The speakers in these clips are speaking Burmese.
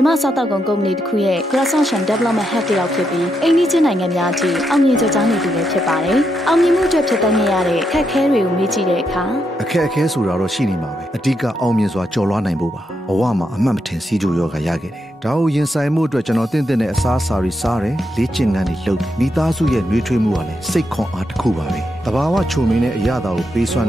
မြမစားတောက်ကုန်ကုမ္ပဏီတစ်ခုရဲ့ Croissant Development Hub တယောက်ဖြစ်ပြီးအိန္ဒိချင်းနိုင်ငံများအထိအောင်မြင်ကြကြောင်းနေသူလည်းဖြစ်ပါတယ်။အောင်မြင်မှုအတွက်ဖြစ်တဲ့နေရတဲ့ခက်ခဲတွေကိုမေ့ကြည့်တဲ့အခါအခက်အခဲဆိုတာတော့ရှိနေမှာပဲ။အဓိကအောင်မြင်စွာကြော်လွှားနိုင်ဖို့ပါ။ဘဝမှာအမှတ်မထင်စီးကြိုရောဂါရခဲ့တယ်။ဒါကိုရင်ဆိုင်မှုအတွက်ကျွန်တော်တင့်တင့်နဲ့အစားအစာတွေစားတယ်၊လေ့ကျင့်ခန်းတွေလုပ်မိသားစုရဲ့နှွေးထွေးမှုကလည်းစိတ်ခွန်အားတစ်ခုပါပဲ။တဘာဝချုံမင်းတဲ့အရာတာကိုပေးစွမ်း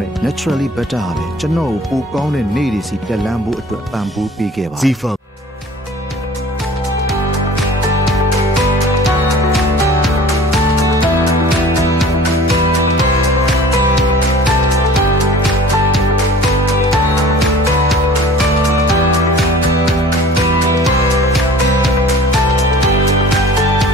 တဲ့ naturally better ဟာပဲကျွန်တော်ကိုပိုကောင်းတဲ့နေ့တွေစီတက်လန်းဖို့အတွက်ပံ့ပိုးပေးခဲ့ပါ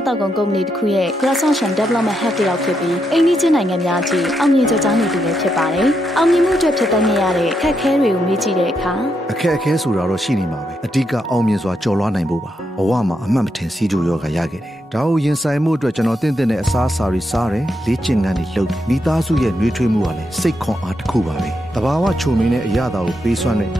စားတောက်ကုန်ကုမ္ပဏီတစ်ခုရဲ့ Croissant Development Hub တယောက်ဖြစ်ပြီးအိန္ဒိချင်းနိုင်ငံများအထိအောင်မြင်ကြကြောင်းနေသူလည်းဖြစ်ပါတယ်။အောင်မြင်မှုအတွက်ဖြစ်တဲ့နေရတဲ့ခက်ခဲတွေကိုမေ့ကြည့်တဲ့အခါအခက်အခဲဆိုတာတော့ရှိနေမှာပဲ။အဓိကအောင်မြင်စွာကြော်လွှားနိုင်ဖို့ပါ။ဘဝမှာအမှတ်မထင်စီးကြိုရောဂါရခဲ့တယ်။ဒါကိုရင်ဆိုင်မှုအတွက်ကျွန်တော်တင့်တင့်နဲ့အစားအစာတွေစားတယ်၊လေ့ကျင့်ခန်းတွေလုပ်မိသားစုရဲ့နှွေးထွေးမှုကလည်းစိတ်ခွန်အားတစ်ခုပါပဲ။တဘာဝချုံမင်းတဲ့အရာတာကိုပေးစွမ်းတဲ့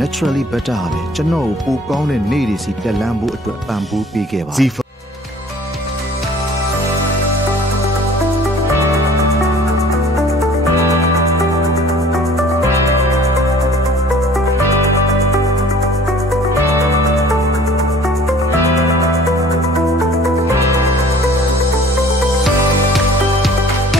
naturally better ဟာပဲကျွန်တော်ကိုပိုကောင်းတဲ့နေ့တွေစီတက်လန်းဖို့အတွက်ပံ့ပိုးပေးခဲ့ပါ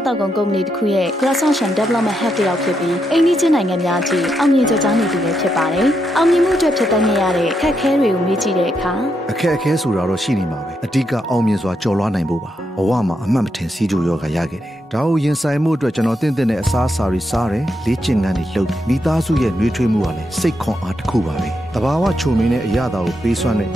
စားတောက်ကုန်ကုမ္ပဏီတစ်ခုရဲ့ Croissant Development Hub တယောက်ဖြစ်ပြီးအိန္ဒိချင်းနိုင်ငံများအထိအောင်မြင်ကြကြောင်းနေသူလည်းဖြစ်ပါတယ်။အောင်မြင်မှုအတွက်ဖြစ်တဲ့နေရတဲ့ခက်ခဲတွေကိုမေ့ကြည့်တဲ့အခါအခက်အခဲဆိုတာတော့ရှိနေမှာပဲ။အဓိကအောင်မြင်စွာကြော်လွှားနိုင်ဖို့ပါ။ဘဝမှာအမှတ်မထင်စီးကြိုရောဂါရခဲ့တယ်။ဒါကိုရင်ဆိုင်မှုအတွက်ကျွန်တော်တင့်တင့်နဲ့အစားအစာတွေစားတယ်၊လေ့ကျင့်ခန်းတွေလုပ်မိသားစုရဲ့နှွေးထွေးမှုကလည်းစိတ်ခွန်အားတစ်ခုပါပဲ။တဘာဝချုံမင်းတဲ့အရာတာကိုပေးစွမ်းတဲ့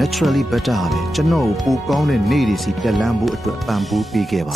naturally better ဟာပဲကျွန်တော်ကိုပိုကောင်းတဲ့နေ့တွေစီတက်လန်းဖို့အတွက်ပံ့ပိုးပေးခဲ့ပါ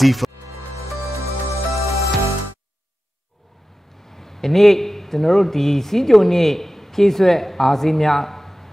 ယနေ့ကျွန်တော်တို့ဒီစီးကြုံနေ့ဖြည့်ဆွဲအားစီးများ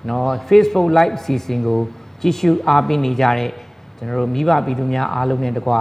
နော် Facebook Live အစီအစဉ်ကိုကြည့်ရှုအားပေးနေကြတဲ့ကျွန်တော်တို့မိဘပြည်သူများအားလုံးနဲ့တကွ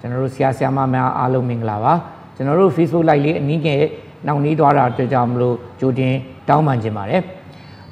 ကျွန်တော်တို့ဆရာဆရာမများအားလုံးမင်္ဂလာပါကျွန်တော်တို့ Facebook Live လေးအနည်းငယ်နောက်နှီးသွားတာတွေ့ကြမလို့ကြိုတင်တောင်းပန်ခြင်းပါတယ်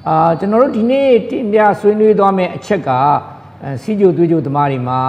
အာကျွန်တော်တို့ဒီနေ့တင်ပြဆွေးနွေးသွားမယ့်အချက်ကစီးကြိုသွေးကြိုသမားတွေမှာ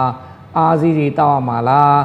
အားစီးတွေတောက်ရမှာလား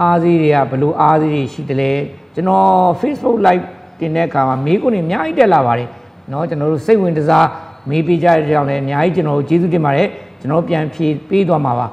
အားစီးတွေကဘလို့အားစီးတွေရှိတယ်လဲ ကျွန်တော် Facebook live တင်တဲ့အခါမှာမေးခွန်းတွေအများကြီးတက်လာပါတယ်เนาะကျွန်တော်တို့စိတ်ဝင်စားမေးပေးကြတဲ့ကြောင့်လည်းအများကြီးကျွန်တော်တို့ကျေးဇူးတင်ပါတယ်ကျွန်တော်ပြန်ဖြေပေးသွားမှာပါ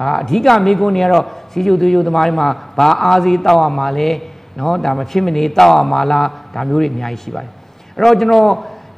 အာအဓိကမေးခွန်းတွေကတော့စီကျူသူကျူသမားတွေမှာဘာအားစီတောက်ရမှာလဲเนาะဒါမဖြစ်မနေတောက်ရမှာလားဒါမျိုးတွေအများကြီးရှိပါတယ်အဲ့တော့ကျွန်တော်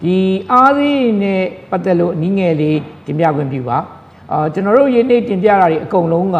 ဒီအားစီနဲ့ပတ်သက်လို့အနည်းငယ်လေးတင်ပြခွင့်ပြုပါအာကျွန်တော်တို့ယနေ့တင်ပြတာတွေအကုန်လုံးက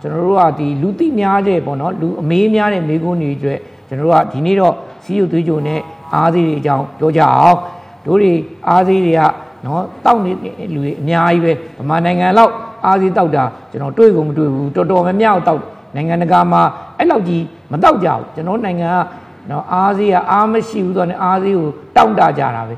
ကျွန်တော်တို့ကဒီလူသိများတဲ့ပေါ့နော်လူအမေးများတဲ့မိကုန်းတွေအတွက် ကျွန်တော်တို့ကဒီနေ့တော့စီးယူသွေးကြိုနဲ့အားသေးတွေအကြောင်းပြောကြအောင်တို့တွေအားသေးတွေကနော်တောက်နေတဲ့လူတွေအများကြီးပဲဗမာနိုင်ငံလောက်အားသေးတောက်တာကျွန်တော်တွေ့ကုန်မတွေ့ဘူးတော်တော်များများတောက်နိုင်ငံတကာမှာအဲ့လောက်ကြီးမတောက်ကြဘူးကျွန်တော်နိုင်ငံကနော်အားသေးကအားမရှိဘူးဆိုတော့အားသေးကိုတောက်တကြတာပဲ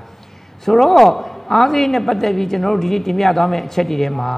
ဆိုတော့အားသေးနဲ့ပတ်သက်ပြီးကျွန်တော်တို့ဒီနေ့တင်ပြသွားမယ့်အချက်တွေထဲမှာ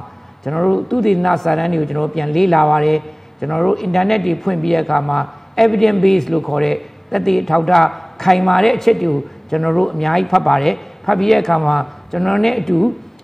ကျွန်တော်တို့သူတည်နာစာတမ်းတွေကိုကျွန်တော်ပြန်လေ့လာပါတယ်ကျွန်တော်တို့ internet တွေဖွင့်ပြီးတဲ့အခါမှာ evidence base လို့ခေါ်တဲ့သက်သေထောက်ထားခိုင်မာတဲ့အချက်တွေကိုကျွန်တော်တို့အများကြီးဖတ်ပါတယ်ဖတ်ပြီးတဲ့အခါမှာကျွန်တော်နဲ့အတူ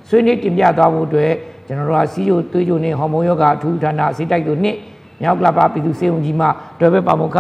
ဆွေးနွေးတင်ပြသွားဖို့အတွက်ကျွန်တော်တို့ကစီယိုသွေးကြိုနဲ့ဟော်မုန်းယောဂအထူးဌာနစိတ်တိုက်တို့နှစ်မြောက်ကလပါပြည်သူစေုံကြီးမှတွဲဘက်ပါမုခ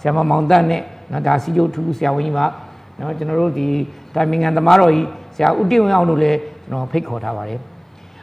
ဆရာမမောင်တန်းနဲ့နော်ဒါစီယိုထူးဆရာဝန်ကြီးပါနော်ကျွန်တော်တို့ဒီတိုင်မင်ငံသမားတော်ကြီးဆရာဦးတင်ဝင်းအောင်တို့လည်းကျွန်တော်ဖိတ်ခေါ်ထားပါတယ်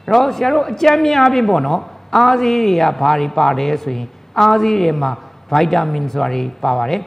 အဲ့တော့ဆရာတို့အကြမ်းများအပြင်ပေါ့နော်အားစီးတွေကဘာတွေပါတယ်ဆိုရင်အားစီးတွေမှာ ဗိုက်တာမင်ဆိုတာတွေပါပါတယ်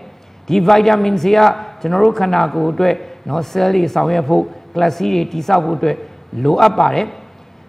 ဒီဗိုက်တာမင်စီကကျွန်တော်တို့ခန္ဓာကိုယ်အတွက်နော်ဆဲလ်တွေဆောင်ရွက်ဖို့ကလပ်စီးတွေတိဆောက်ဖို့အတွက်လိုအပ်ပါတယ်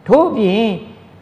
ထို့ပြင်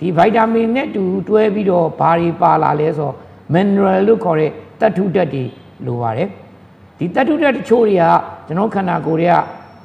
ဒီဗိုက်တာမင်နဲ့တူတွဲပြီးတော့ဘာတွေပါလာလဲဆိုတော့ mineral လို့ခေါ်တဲ့သတ္တုဓာတ်တွေလိုပါတယ်ဒီသတ္တုဓာတ်တချို့တွေကကျွန်တော်ခန္ဓာကိုယ်တွေက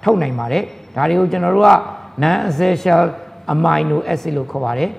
ထုတ်နိုင်ပါတယ်ဒါတွေကိုကျွန်တော်တို့က non essential amino acid လို့ခေါ်ပါတယ်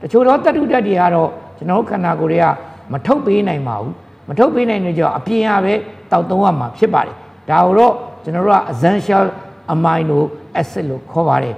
တချို့တော့သတ္တုဓာတ်တွေကတော့ကျွန်တော်ခန္ဓာကိုယ်တွေက မထုတ်ပေးနိုင်ပါဘူးမထုတ်ပေးနိုင်တဲ့ကြောင့်အပြင်ရပဲတောက်သုံးရမှာဖြစ်ပါတယ်ဒါကိုတော့ကျွန်တော်တို့က essential amino acid လို့ခေါ်ပါတယ်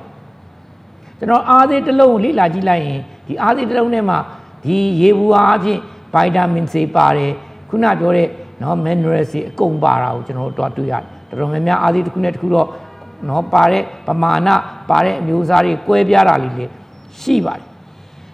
ကျွန်တော်အားသေးတစ်လုံးကိုလေ့လာကြည့်လိုက်ရင်ဒီအားသေးတစ်လုံးထဲမှာဒီရေဘူးအားဖြင့်ဗိုက်တာမင်စီပါတယ်ခုနပြောတဲ့နော် mineral စီအကုန်ပါတာကိုကျွန်တော်တို့တွားတွေ့ရတယ်တော်တော်များများအားသေးတစ်ခုနဲ့တစ်ခုတော့နော်ပါတဲ့ပမာဏပါတဲ့အမျိုးအစားတွေကွဲပြားတာလေးလေးရှိပါတယ်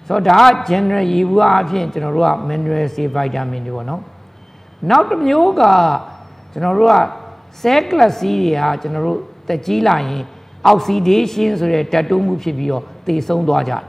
ဆိုတော့ဒါက general ရေဘူးအားဖြင့်ကျွန်တော်တို့က mineral စီ vitamin တွေပေါ့နော်နောက်တစ်မျိုးကကျွန်တော်တို့က cell class C တွေဟာကျွန်တော်တို့တက်ကြီးလာရင် oxidation ဆိုတဲ့ဓာတ်တိုးမှုဖြစ်ပြီးတော့သေဆုံးသွားကြတယ်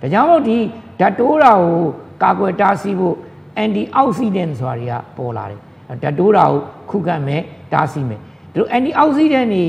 ဒါကြောင့်မို့ဒီဓာတ်တိုးတာကိုကာကွယ်တားဆီးဖို့ antioxidant ဆိုတာတွေကပေါ်လာတယ်ဓာတ်တိုးတာကိုခုခံမယ်တားဆီးမယ်ဒီလို antioxidant တွေ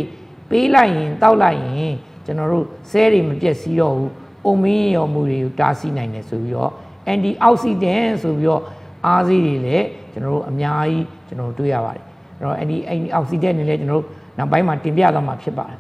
ပေးလိုက်ရင်တောက်လိုက်ရင်ကျွန်တော်တို့ဆဲတွေမပြည့်စည်တော့ဘူး အုံမင်းရောမှုတွေကိုတားဆီးနိုင်တယ်ဆိုပြီးတော့ antioxidant ဆိုပြီးတော့အားစေးတွေလည်းကျွန်တော်တို့အများကြီးကျွန်တော်တို့တွေ့ရပါတယ်အဲ့တော့ anti antioxidant တွေလည်းကျွန်တော်တို့နောက်ပိုင်းမှာတင်ပြသွားမှာဖြစ်ပါတယ်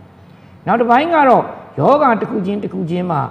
နောက်တစ်ပိုင်းကတော့ယောဂတစ်ခုချင်းတစ်ခုချင်းမှာ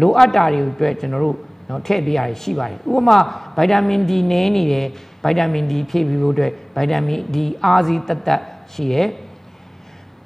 လိုအပ်တာတွေအတွက်ကျွန်တော်တို့နော်ထည့်ပေးရတယ်ရှိပါတယ်ဥပမာဗိုက်တာမင် D နည်းနေတယ်ဗိုက်တာမင် D ဖြည့်ပြီးဖို့အတွက်ဗိုက်တာမင် D အားစီတက်တက်ရှိတယ်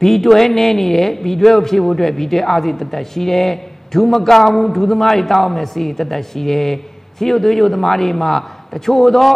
B12 နည်းနေတယ် B12 ကိုဖြည့်ဖို့အတွက် B12 အားစီတက်တက်ရှိတယ် ဒူးမကာဘူးဒူးသမားတွေတောင်းမယ်စီတက်တက်ရှိတယ်စီယိုသွေးကြိုသမားတွေမှာတချို့သော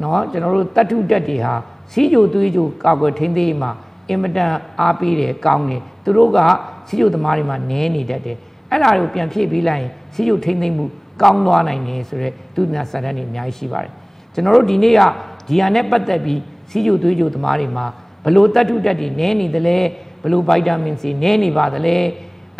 เนาะကျွန်တော်တို့တတ်ထုတက်တွေဟာစီကြိုသွေးကြိုကာကွယ်ထိန်းသိမ်းမှာအင်မတန်အားပေးတယ်ကောင်းတယ်သူတို့ကစီကြိုသမားတွေမှာနည်းနေတတ်တယ်အဲ့ဒါတွေကိုပြန်ဖြည့်ပေးလိုက်ရင်စီကြိုထိန်းသိမ်းမှုကောင်းသွားနိုင်တယ်ဆိုတော့သူနာစာတန်းတွေအများကြီးရှိပါတယ်ကျွန်တော်တို့ဒီနေ့ကဒီဟာနဲ့ပတ်သက်ပြီးစီးကြိုသွေးကြိုသမားတွေမှာဘလို့တတ်ထုတက်တွေနည်းနေသလဲဘလို့ဗိုက်တာမင်စီနည်းနေပါသလဲ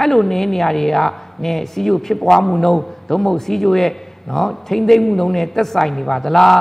အဲ့လိုနည်းနေရတွေကနဲ့စီးကြိုဖြစ်ပွားမှုနှုန်းသို့မဟုတ်စီးကြိုရဲ့နော်ထိမ့်သိမ့်မှုနှုန်းနဲ့သက်ဆိုင်နေပါသလား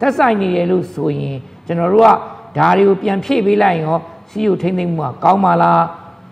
သက်ဆိုင်နေတယ်လို့ဆိုရင်ကျွန်တော်တို့ကဒါတွေကိုပြန်ဖြည့်ပေးလိုက်ရင်ရောစီးကြိုထိမ့်သိမ့်မှုကကောင်းပါလား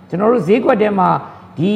ကျွန်တော်တို့ဈေးကွက်ထဲမှာဒီ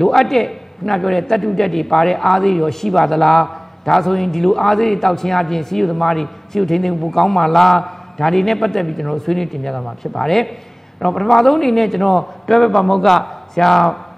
လိုအပ်တဲ့ခုနပြောတဲ့တတုတက်တွေပါတဲ့အားသေးရောရှိပါသလားဒါဆိုရင်ဒီလိုအားသေးတွေတောက်ချင်းအပြင်စီယူသမားတွေစီယူထိန်းသိမ်းဖို့ကောင်းပါလားဒါတွေနဲ့ပတ်သက်ပြီးကျွန်တော်ဆွေးနွေးတင်ပြသွားမှာဖြစ်ပါတယ်အဲ့တော့ပထမဆုံးအနေနဲ့ကျွန်တော်တွဲဘက်ပါမောက်က ဆရာ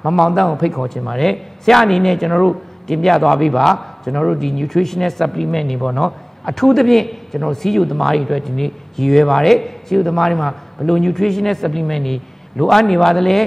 မမောင်တန်းကိုဖိတ်ခေါ်ချင်ပါတယ်ဆရာအနေနဲ့ကျွန်တော်တို့တင်ပြသွားပြီးပါကျွန်တော်တို့ဒီ nutritional supplement တွေပေါ့နော်အထူးသဖြင့်ကျွန်တော်စီးယူသမားတွေအတွက်ဒီနေ့ရည်ရွယ်ပါတယ်စီးယူသမားတွေမှာဘယ်လို nutritional supplement တွေလိုအပ်နေပါသလဲ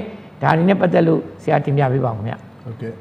ဒါတွေနဲ့ပတ်သက်လို့ဆရာတင်ပြပေးပါဦးခင်ဗျဟုတ်ကဲ့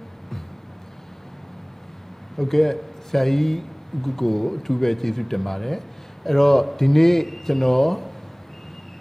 ဟုတ်ကဲ့ဆရာကြီးကုကိုအထူးပဲကျေးဇူးတင်ပါတယ်အဲ့တော့ဒီနေ့ကျွန်တော်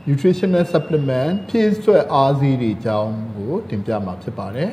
nutritional supplement ဖြည့်ဆွက်အားစီးတွေအကြောင်းကိုတင်ပြမှာဖြစ်ပါတယ်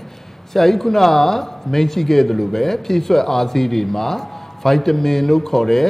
ဆရာကြီးခုနအမိန့်ရှိခဲ့သလိုပဲဖြည့်ဆွက်အားစီးတွေမှာ vitamin လို့ခေါ်တဲ့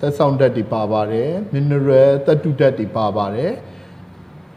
သက်ဆောင်ဓာတ်တွေပါပါတယ် mineral သတ္တုဓာတ်တွေပါပါတယ်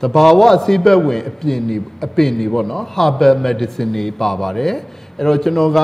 တဘာဝဆေးဘက်ဝင်အပြင်နေအပင်နေပေါ့နော် herbal medicine တွေပါပါတယ်အဲ့တော့ကျွန်တော်က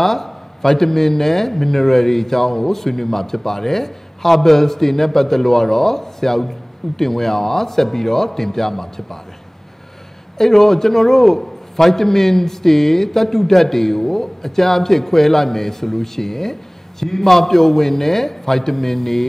vitamin နဲ့ mineral တွေအကြောင်းကိုဆွေးနွေးမှာဖြစ်ပါတယ် herbals တွေနဲ့ပတ်သက်လို့ကတော့ဆရာ ဦးတင်ဝဲအောင်ဆက်ပြီးတော့တင်ပြမှာဖြစ်ပါတယ်အဲ့တော့ကျွန်တော်တို့ vitamins တွေသတ္တုဓာတ်တွေကိုအကြမ်းအဖြစ်ခွဲလိုက်မယ်ဆိုလို့ရှိရင်ရေမှာပျော်ဝင်တဲ့ vitamin တွေ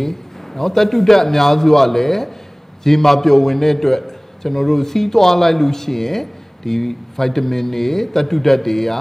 နော်သတ္တုဓာတ်အများစုကလည်းရေမှာပျော်ဝင်တဲ့အတွက်ကျွန်တော်တို့စီးသွားလိုက်လို့ရှိရင်ဒီ vitamin တွေသတ္တုဓာတ်တွေက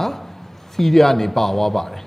စီးရနေပါသွားပါတယ်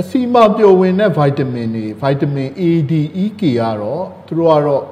အစီမပျော်ဝင်တဲ့ vitamin တွေ vitamin A D E K ကတော့သူတို့ကတော့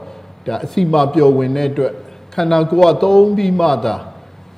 ဒါအစီမပျော်ဝင်တဲ့အတွက်ခန္ဓာကိုယ်ကသုံးပြီးမှသာ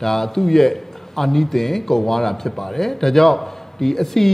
ဒါသူ့ရဲ့အာနိသင်ကုန်သွားတာဖြစ်ပါတယ်ဒါကြောင့်ဒီအစီ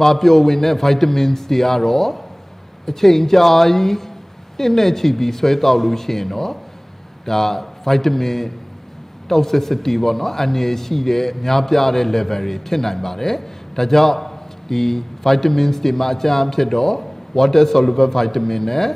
မပျော်ဝင်တဲ့ vitamins တွေကတော့အချိန်ကြာကြီးတင်းနဲ့ချီပြီးဆွဲတောက်လို့ရှိရင်တော့ဒါ vitamin toxicity ပေါ့နော်အနေရှိတဲ့များပြားတဲ့ level တွေဖြစ်နိုင်ပါတယ်ဒါကြောင့်ဒီ vitamins တွေမှာအကျမ်းဖြစ်တော့ water soluble vitamin နဲ့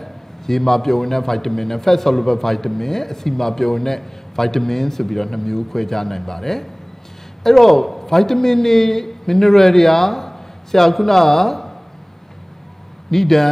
ရေမှာပျော်ဝင်တဲ့ vitamin နဲ့ fat soluble vitamin အဆီမှာပျော်ဝင်တဲ့ vitamin ဆိုပြီးတော့နှစ်မျိုးခွဲခြားနိုင်ပါတယ်အဲ့တော့ vitamin တွေ mineral တွေဟာဆရာခုနကနိဒံ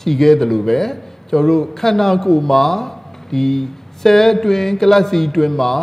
ခြီခဲ့တယ်လို့ပဲကျွန်တော်တို့ခန္ဓာကိုယ်မှာဒီဆဲအတွင်းကလပ်စီအတွင်းမှာ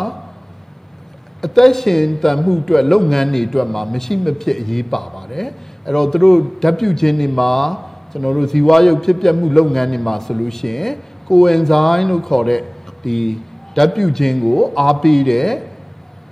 အသက်ရှင်တန်မှုအတွက်လုပ်ငန်းတွေအတွက်မှာမရှိမဖြစ်အရေးပါပါတယ်အဲ့တော့တို့ဓာတ်ပြုခြင်းတွေမှာ ကျွန်တော်တို့ဇီဝရုပ်ဖြစ်ပျက်မှုလုပ်ငန်းတွေမှာဆိုလို့ရှိရင်ကိုအင်ဇိုင်းလို့ခေါ်တဲ့ဒီဓာတ်ပြုခြင်းကိုအားပေးတဲ့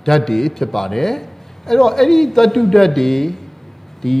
ဓာတ်တွေဖြစ်ပါတယ်အဲ့တော့အဲ့ဒီသတ္တုဓာတ်တွေဒီ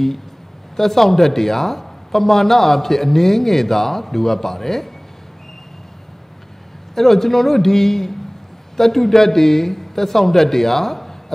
သက်ဆောင်ဓာတ်တွေဟာပမာဏအဖြစ်အနည်းငယ်သာလိုအပ်ပါတယ်အဲ့တော့ကျွန်တော်တို့ဒီတတုဓာတ်တွေသက်ဆောင်ဓာတ်တွေဟာ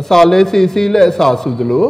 အစာလဲစေးစေးလက်အစာဆိုသလို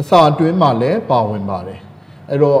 အစာအတွင်းမှာလည်းပါဝင်ပါတယ်အဲ့တော့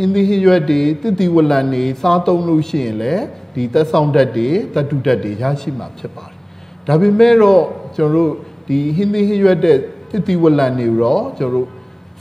ဟင်းသီးဟင်းရွက်တွေတစ်တီဝလံတွေစားသုံးလို့ရှိရင်လည်းဒီသက်ဆောင်ဓာတ်တွေတတုဓာတ်တွေရရှိမှာဖြစ်ပါတယ်ဒါပေမဲ့တော့ကျွန်တော်တို့ဒီဟင်းသီးဟင်းရွက်တဲ့တစ်တီဝလံတွေတော့ကျွန်တော်တို့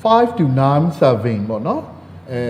5 to 9 serving ပေါ့နော်အဲ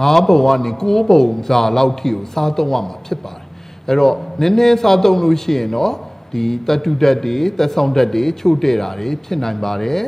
9ပုံကနေ9ပုံစာလောက်ထိကိုစားသုံးရမှာဖြစ်ပါတယ်အဲ့တော့နည်းနည်းစားသုံးလို့ရှိရင်တော့ဒီတတုဓာတ်တွေသက်ဆောင်ဓာတ်တွေချို့တဲ့တာတွေဖြစ်နိုင်ပါတယ်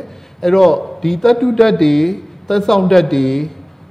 အဲ့တော့ဒီတတုဓာတ်တွေသက်ဆောင်ဓာတ်တွေ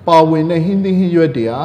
ပါဝင်တဲ့ဟင်းသီးဟင်းရွက်တွေဟာ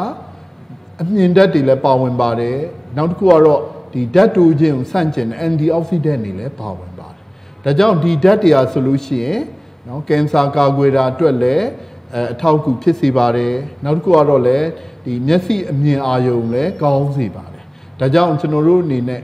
အမြင်ဓာတ်တွေလည်းပါဝင်ပါတယ်နောက်တစ်ခုကတော့ဒီဓာတ်တူခြင်းကိုဆန့်ကျင်တဲ့ antioxidant တွေလည်းပါဝင်ပါတယ်ဒါကြောင့်ဒီဓာတ်တွေဟာဆိုလို့ရှိရင်နော်ကင်ဆာကာကွယ်တာအတွက်လည်းအဲအထောက်အကူဖြစ်စေပါတယ်နောက်တစ်ခုကတော့လည်းဒီမျက်စိအမြင်အာရုံလည်းကောင်းစေပါတယ်ဒါကြောင့်ကျွန်တော်တို့အနေနဲ့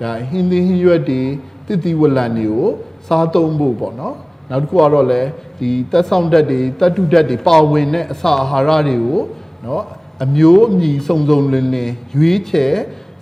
ဒါဟင်းသီးဟင်းရွက်တွေတစ်တီဝလံတွေကိုစားသုံးဖို့ပေါ့နော် နောက်တစ်ခုကတော့လည်းဒီတက်ဆောင်ဓာတ်တွေတတုဓာတ်တွေပါဝင်တဲ့အစာအာဟာရတွေကိုနော်အမျိုးအမည်စုံစုံလင်လင်ရွေးချယ်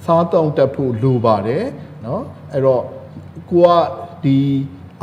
စားတောင်းတတ်ဖို့လိုပါတယ်နော်အဲ့တော့ကိုကဒီ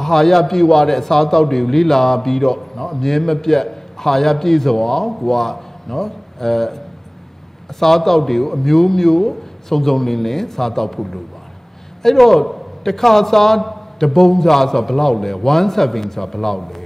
အာဟာရပြည့်ဝတဲ့အစားအသောက်တွေကိုလေ့လာပြီးတော့เนาะအမြဲမပြတ်အာဟာရပြည့်စုံအောင်ကိုကเนาะအဲအစားအသောက်တွေကိုအမျိုးမျိုးစုံစုံလင်လင်စားတောက်ဖို့လိုပါတယ်အဲ့တော့တစ်ခါစား တပုံစားဆိုဘယ်လောက်လဲ1 serving ဆိုဘယ်လောက်လဲ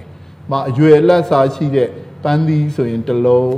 မအရွယ်လက်စားရှိတဲ့ပန်းသီးဆိုရင်တစ်လုံး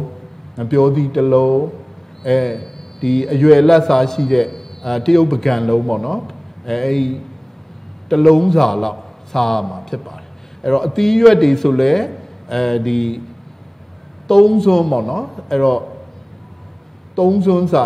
ငပြောသီးတစ်လုံးအဲဒီအရွယ်လက်စားရှိတဲ့အဲတရုတ်ပကံလုံးပေါ့နော်အဲအဲ့တလုံးစာလောက်စားရမှာဖြစ်ပါတယ်အဲ့တော့အသီးရွက်တွေဆိုလဲအဲဒီသုံးစွန်းပေါ့နော်အဲ့တော့သုံးစွန်းစာ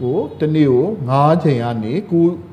ကိုတနေ့ကို9ချိန်ကနေ9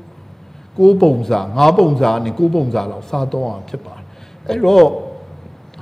9ပုံစာ9ပုံစာကနေ9ပုံစာလောက်စားတော့အောင်ဖြစ်ပါတယ်အဲ့တော့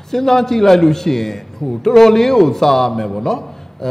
စဉ်းစားကြည့်လိုက်လို့ရှိရင်ဟိုတော်တော်လေးကိုစားရမယ်ပေါ့နော်အဲ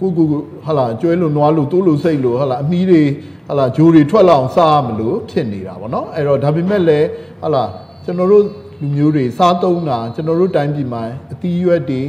ကိုကိုဟာလာကျွဲလို့နွားလို့တိုးလို့စိတ်လို့ဟာလာအမီးတွေဟာလာဂျိုးတွေထွက်လာအောင်စားရမလို့ဖြစ်နေတာပေါ့နော်အဲ့တော့ဒါပေမဲ့လည်းဟာလာကျွန်တော်တို့လူမျိုးတွေစားသုံးတာကျွန်တော်တို့တိုင်းပြည်မှာအသီးရွက်တွေ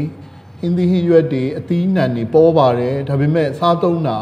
ဟင်းသီးဟင်းရွက်တွေအသီးနှံတွေပေါ်ပါတယ်ဒါပေမဲ့စားသုံးတာ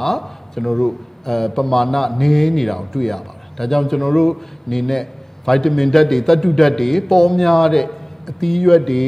ကျွန်တော်တို့အဲပမာဏနည်းနေတာကိုတွေ့ရပါတယ် ဒါကြောင့်ကျွန်တော်တို့အနေနဲ့ဗိုက်တာမင်ဓာတ်တွေသတ္တုဓာတ်တွေပေါ်များတဲ့အသီးရွက်တွေ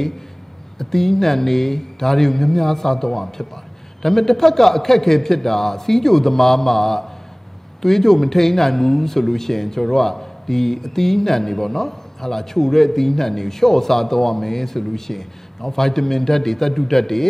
အသီးနှံတွေဒါတွေကိုများများစားသုံးအောင်ဖြစ်ပါတယ်ဒါပေမဲ့တစ်ဖက်ကအခက်ခဲဖြစ်တာစီးကြိုသမားမှာသွေးကြိုမထိန်နိုင်ဘူးဆိုလို့ရှိရင်ကျွန်တော်တို့ကဒီအသီးနှံတွေပေါ့နော်ဟာလာချိုတဲ့အသီးနှံတွေကိုလျှော့စားသုံးရမယ်ဆိုလို့ရှိရင်เนาะဗိုက်တာမင်ဓာတ်တွေသတ္တုဓာတ်တွေ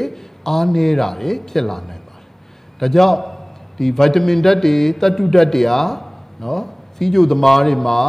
အားနည်းတာတွေဖြစ်လာနိုင်ပါတယ်ဒါကြောင့်ဒီဗိုက်တာမင်ဓာတ်တွေသတ္တုဓာတ်တွေဟာเนาะ စီးကျိုသမားတွေမှာ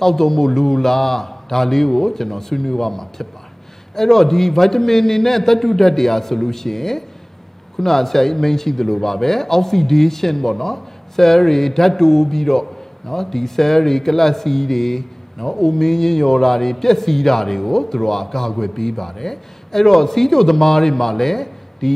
တောက်သုံးမှုလူလားဒါလေးကိုကျွန်တော်ဆွေးနွေးရမှာဖြစ်ပါတယ်အဲ့တော့ဒီဗိုက်တာမင်တွေနဲ့သတ္တုဓာတ်တွေအားဆိုလို့ရှိရင်ခုနဆရာကြီးမိန့်ရှိသလိုပါပဲအောက်ဆီဒေးရှင်းပေါ့နော်ဆဲလ်တွေဓာတ်တိုးပြီးတော့နော်ဒီဆဲလ်တွေကလတ်စီးတွေနော်အိုမင်းရင်ရော်တာတွေပျက်စီးတာတွေကိုသူတို့ကကာကွယ်ပေးပါတယ်အဲ့တော့စီးကျိုသမားတွေမှာလည်းဒီ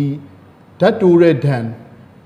ဓာတ်တိုးတဲ့ဓာတ်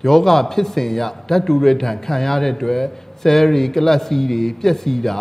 ယောဂဖြစ်စဉ်ရဓာတ်တိုးတဲ့ဓာတ်ခံရတဲ့အတွက် cell တွေကလတ်စီးတွေပြက်စီးတာ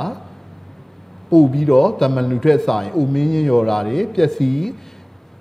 ပို့ပြီးတော့တမန်လူထက်ဆိုင်အိုမင်းချင်းရော်တာတွေပြက်စီး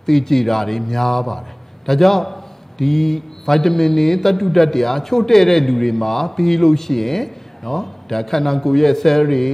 သေကြတာတွေများပါတယ်ဒါကြောင့်ဒီဗိုက်တာမင်တွေတတ္တုဓာတ်တွေဟာချို့တဲ့တဲ့လူတွေမှာပြီးလို့ရှိရင်เนาะဒါခန္ဓာကိုယ်ရဲ့ cell တွေ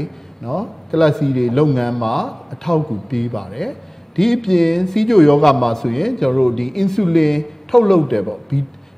เนาะကလပ်စီတွေလုပ်ငန်းမှာအထောက်အကူပေးပါတယ်ဒီအပြင်စီးကြိုယောဂမှာဆိုရင်ကျွန်တော်တို့ဒီ insulin ထုတ်လုပ်တယ်ပေါ့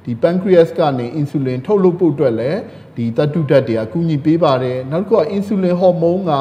ဒီဒီ pancreas ကနေ insulin ထုတ်လုပ်ဖို့အတွက်လည်းဒီတတ္တုဓာတ်တွေအကူအညီပေးပါတယ်နောက်တစ်ခုက insulin hormone က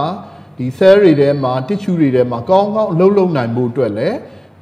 ဒီ cell တွေထဲမှာ tissue တွေထဲမှာကောင်းကောင်းအလုပ်လုပ်နိုင်ဖို့အတွက်လည်း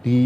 ဒီ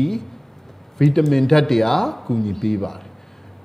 ဗီတာမင်ဓာတ်တွေအားကူညီပေးပါတယ်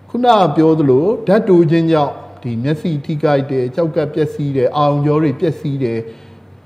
ခုနကပြောသလိုဓာတ်တိုးခြင်းကြောင့်ဒီမျက်စိထိခိုက်တယ်ကြောက်ကပ်ပျက်စီးတယ်အာရုံကြောတွေပျက်စီးတယ်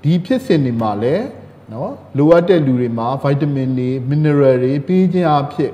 ဒီဖြစ်စဉ်တွေမှာလည်းနော်လိုအပ်တဲ့လူတွေမှာဗိုက်တာမင်တွေမင်းနရယ်တွေပေးခြင်းအဖြစ်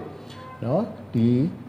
နော်ဒီ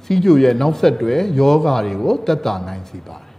စီးကြိုရဲ့နောက်ဆက်တွဲယောဂါတွေကိုတက်တာနိုင်စေပါတယ်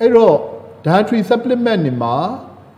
အဲ့တော့ dietary supplement တွေမှာ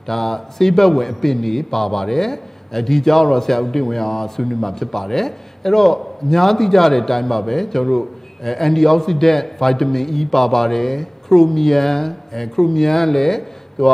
ဒါဆေးဘက်ဝင်အပင်တွေပါပါတယ်အဲဒီကြောင့်တော့ဆရာဦးတင်ဝင်းအောင်ဆွေးနွေးမှာဖြစ်ပါတယ်အဲ့တော့အများသိကြတဲ့အတိုင်းပါပဲကျွန်တော်တို့အဲ antioxidant vitamin E ပါပါတယ်ခရိုမီယမ်အဲခရိုမီယမ်လည်းသူက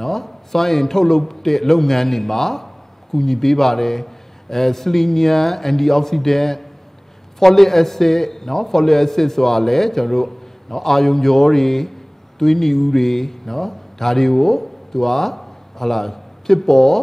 နော်စွမ်းအင်ထုတ်လုပ်တဲ့လုပ်ငန်းတွေမှာကူညီပေးပါတယ်အဲ selenium antioxidant folic acid เนาะ folic acid ဆိုတာလဲကျွန်တော်တို့เนาะအာယုံကြောတွေသွေးနီဦးတွေเนาะဒါတွေကိုသူကဟာလာဖြစ်ပေါ်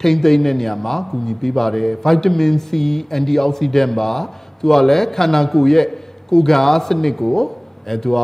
ထိမ့်သိမ့်တဲ့နေရာမှာကူညီပေးပါတယ်ဗိုက်တာမင် C antioxidant ပါသူကလည်းခန္ဓာကိုယ်ရဲ့ကိုယ်ခံအားစနစ်ကိုအဲသူက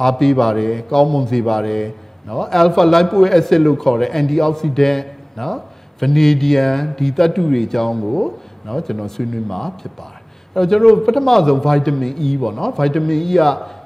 အားပေးပါတယ်ကောင်းမွန်စေပါတယ်เนาะ alpha lipoic acid လို့ခေါ်တဲ့ antioxidant เนาะ vanadium ဒီသတ္တုတွေအကြောင်းကိုเนาะကျွန်တော်ဆွေးနွေးမှာဖြစ်ပါတယ်အဲ့ ယ် တော့ကျွန်တော်တို့ပထမဆုံး vitamin E ပေါ့နော် vitamin E က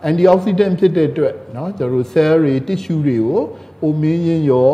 antioxidant ဖြစ်တဲ့အတွက်เนาะကျွန်တော်တို့ cell တွေ tissue တွေကိုအိုမင်းရင်းရော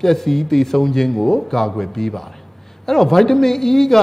ပျက်စီးတည်ဆုံးခြင်းကိုကာကွယ်ပေးပါတယ်အဲ့တော့ vitamin E က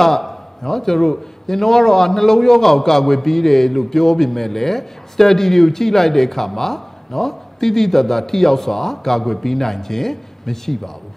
เนาะကျွန်တော်တို့ရင်တော့ကတော့နှလုံးရောဂါကိုကာကွယ်ပေးတယ်လို့ပြောပေမဲ့လည်း study တွေကိုကြည့်လိုက်တဲ့အခါမှာเนาะတိတိတတ်တာထိရောက်စွာကာကွယ်ပေးနိုင်ခြင်းမရှိပါဘူး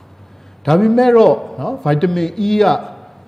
ဒါပေမဲ့တော့เนาะ vitamin E က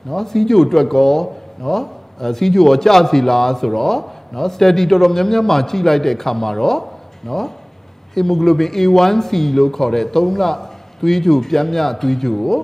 เนาะစီးကြိုအတွက်ကောเนาะအဲ စီးကြိုရောကြစီလားဆိုတော့เนาะ study တော်တော်များများမှာကြည့်လိုက်တဲ့အခါမှာတော့เนาะ hemoglobin A1C လို့ခေါ်တဲ့3လသွေးကြိုပြန်းမြသွေးကြိုကို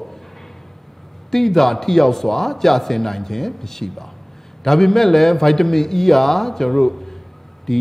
တိတာထိရောက်စွာကျဆင်းနိုင်ခြင်းမရှိပါဘူးဒါပေမဲ့လည်း vitamin E ကကျွန်တော်တို့ဒီ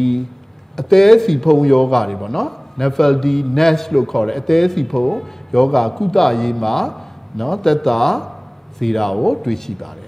အသေးစီဖုံယောဂါတွေပေါ့နော် NAFLD NASH လို့ခေါ်တဲ့အသေးစီဖုံယောဂါကုသရေးမှာเนาะသက်သာစေတာကိုတွေ့ရှိပါတယ် ်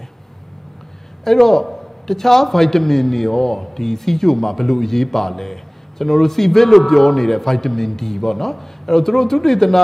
အဲ့တော့တခြား vitamin တွေရောဒီစီးချိုမှာဘယ်လိုအရေးပါလဲကျွန်တော်တို့ C-vit လို့ပြောနေတဲ့ vitamin D ပေါ့နော်အဲ့တော့သူတို့သုတေသန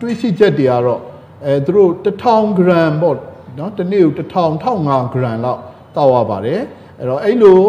တွေးရှိချက်တွေကတော့အဲသူတို့1000 gram ပေါ့နော်တစ်နေ့ကို1000 1500 gram လောက်တောက်ရပါတယ်အဲ့တော့အဲ့လို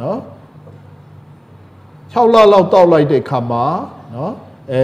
နော်6လလောက်တောက်လိုက်တဲ့ခါမှာနော်အဲ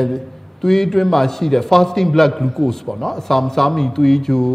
သွေးအတွင်းမှာရှိတဲ့ fasting blood glucose ပေါ့နော်အစာမစားမီသွေးကြို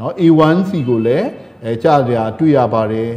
နော် A1C ကိုလည်း အဲကြစရာတွေ့ရပါတယ်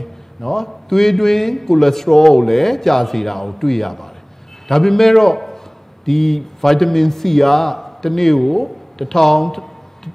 နော်သွေးတွင်းကိုလက်စထရောကိုလည်းကြစေတာကိုတွေ့ရပါတယ်ဒါပေမဲ့တော့ဒီဗီတာမင် C ကတနေ့ကို1000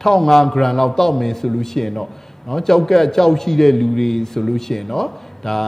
1500ဂရမ်လောက်တောက်မယ်ဆိုလို့ရှိရင်တော့နော်ကြောက်ကက်ကြောက်ရှိတဲ့လူတွေဆိုလို့ရှိရင်တော့ဒါ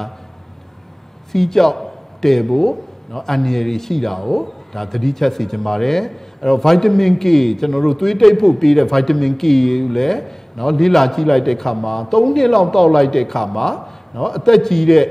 စီးကြောက်တယ်ဖို့နော်အန်ရည်ရှိတာကိုဒါသတိချက်စီကြပါတယ်အဲ့တော့ဗီတာမင် K ကျွန်တော်တို့သွေးတိတ်ဖို့ပေးတဲ့ဗီတာမင် K ကိုလည်း နော်လိလာကြည့်လိုက်တဲ့ခါမှာ၃နှစ်လောက်တောက်လိုက်တဲ့ခါမှာနော်အသက်ကြီးတဲ့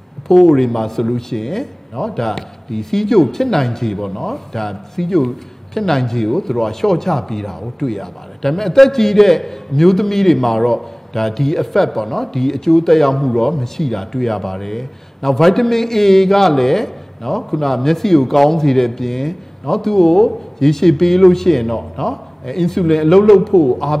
အဖိုးတွေမှာဆိုလို့ရှိရင်နော်ဒါဒီစီးကျိုဖြစ်နိုင်ခြေပေါ့နော်ဒါစီးကျိုဖြစ်နိုင်ခြေကိုသူတို့ကရှော့ချပေးတာကိုတွေ့ရပါတယ်ဒါပေမဲ့အသက်ကြီးတဲ့အမျိုးသမီးတွေမှာတော့ဒါဒီ effect ပေါ့နော်ဒီအကျိုးသက်ရောက်မှုတော့မရှိတာတွေ့ရပါတယ်နောက် vitamin A ကလည်းနော်ခုနမျက်စိကိုကောင်းစေတဲ့ပြင်နော်သူ့ကိုရေရှည်ပေးလို့ရှိရင်တော့နော် အင်ဆူလင်အလုပ်လုပ်ဖို့အား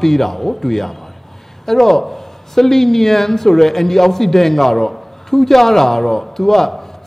ပေးတာကိုတွေ့ရပါတယ်အဲ့တော့ selenium ဆိုတဲ့ antioxidant ကတော့ထူးခြားတာကတော့သူက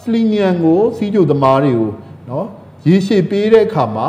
selenium ကိုစီးကြိုသမားတွေကိုနော်ရေရှည်ပေးတဲ့အခါမှာ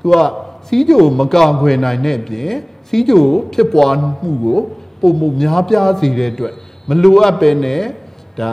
သူကစီးကြိုမကာခွေနိုင်တဲ့အပြင်စီးကြိုဖြစ်ပွားမှုကိုပုံမှုများပြားစေတဲ့အတွက်မလိုအပ်ပဲနဲ့ဒါ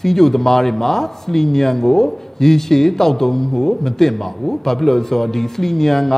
စီးကြိုသမားတွေမှာစလီနီယန်ကိုရေရှည်တောက်သုံးမှုမသင့်ပါဘူးဘာဖြစ်လို့ဆိုတော့ဒီစလီနီယန်က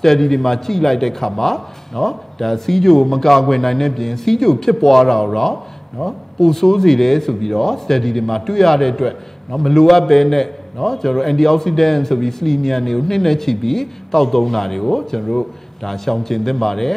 study တွေမှာကြည့်လိုက်တဲ့အခါမှာเนาะဒါစီးကြိုမကာကွယ်နိုင်တဲ့ပြင်စီးကြိုဖြစ်ပွားတာတော့เนาะပူဆိုးစေတယ်ဆိုပြီးတော့ study တွေမှာတွေ့ရတဲ့အတွက်เนาะမလိုအပ်ပဲနဲ့เนาะကျွန်တော်တို့ antioxidant ဆိုပြီး selenium တွေကိုနှိမ့်နေချပြီးတောက်သုံးတာတွေကိုကျွန်တော်တို့ဒါရှောင်ကျဉ်သင့်ပါတယ်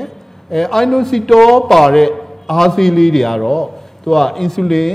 အဲ inositol ပါတဲ့အားဆေးလေးတွေကတော့သူက insulin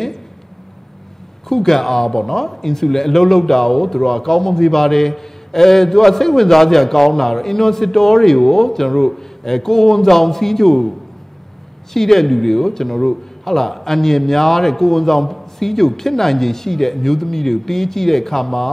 ခုခံအားပေါ့နော် insulin အလုပ်လုပ်တာကိုသူတို့ကကောင်းမွန်စေပါတယ် အဲသူကစိတ်ဝင်စားစရာကောင်းတာတော့ innovator တွေကိုကျွန်တော်တို့အဲကိုဝန်ဆောင်စီးကျိုးရှိတဲ့လူတွေကိုကျွန်တော်တို့ဟာလာအငြင်းများတဲ့ကိုဝန်ဆောင်စီးကျိုးဖြစ်နိုင်ခြင်းရှိတဲ့အမျိုးသမီးတွေကိုပေးကြည့်တဲ့အခါမှာ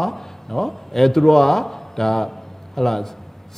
နော်အဲသူတို့ကဒါဟာလာ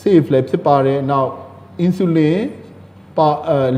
safe လည်းဖြစ်ပါတယ်နောက် insulin ပါ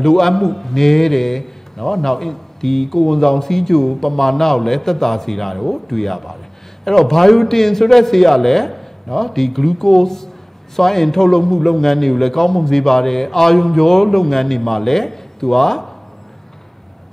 လိုအပ်မှုနည်းတယ်နော်နောက်ဒီကိုဝန်ဆောင်စီးကျိုးပမာဏကိုလည်းတက်တာစီတာကိုတွေ့ရပါတယ်အဲ့တော့ biotin ဆိုတဲ့ဆေးကလည်း နော်ဒီ glucose စွမ်းအင်ထုတ်လုပ်မှုလုပ်ငန်းတွေကိုလည်းကောင်းမွန်စေပါတယ်အာယုံကျော်လုပ်ငန်းတွေမှာလည်းသူက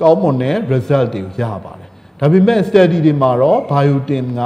ကောင်းမွန်တဲ့ result တွေကိုရပါတယ်ဒါပေမဲ့ study တွေမှာတော့ biotin က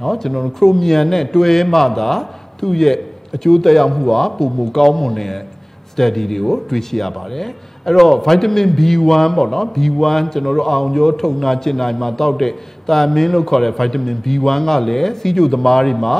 နော်ကျွန်တော်တို့ chromium နဲ့တွဲမှသာသူ့ရဲ့အကျိုးသက်ရောက်မှုကပုံမူကောင်းမွန်တဲ့ study တွေကိုတွေ့ရှိရပါတယ်အဲ့တော့ vitamin B1 ပေါ့နော် B1 ကျွန်တော်တို့အောင်ကျော်ထုံနာကျင်နိုင်မှာတောက်တဲ့တာမင်းလို့ခေါ်တဲ့ vitamin B1 ကလည်းစီးကျူသမားတွေမှာ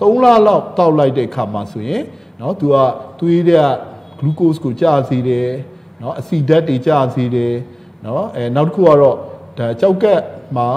3လလောက်တောက်လိုက်တဲ့အခါမှာဆိုရင်เนาะသူကသွေးတဲ့ glucose ကိုကျစေတယ် เนาะအစီဓာတ်တွေကျစေတယ်เนาะအဲနောက်တစ်ခုကတော့ဒါကြောက်ကက်မှာ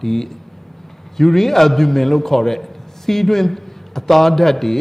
ဒီ urine albumin လို့ခေါ်တဲ့စီးတွင်းအသားဓာတ်တွေ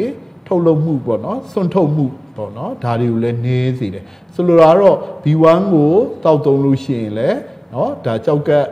ထုတ်လုပ်မှုပေါ့နော်စွန့်ထုတ်မှုပေါ့နော်ဒါတွေကိုလည်းနည်းစေတယ်ဆိုလိုတာကတော့ B1 ကိုတောက်သုံးလို့ရှိရင်လည်းเนาะဒါကြောက်ကက်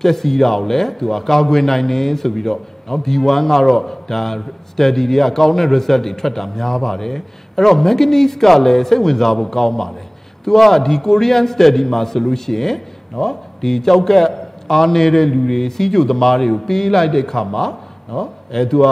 ပျက်စီးတာကိုလည်းသူကကာကွယ်နိုင်နေဆိုပြီးတော့ နော် B1 ကတော့ဒါ study တွေကကောင်းတဲ့ result တွေထွက်တာများပါတယ်အဲ့တော့ manganese ကလည်းစိတ်ဝင်စားဖို့ကောင်းပါတယ်သူကဒီ Korean study မှာဆိုလို့ရှိရင်နော်ဒီကြောက်ကက်အားနေတဲ့လူတွေစီးကြိုသမားတွေကိုပေးလိုက်တဲ့အခါမှာနော်အဲသူက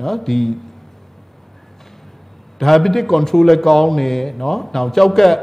နော်ဒီ diabetic control လည်းကောင်းတယ်နော်နောက်ကြောက်ကက်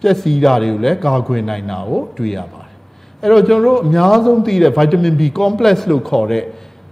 ပျက်စီးတာတွေကိုလည်းကာကွယ်နိုင်တာကိုတွေ့ရပါတယ်အဲ့တော့ကျွန်တော်တို့အများဆုံးသိတဲ့ vitamin B complex လို့ခေါ်တဲ့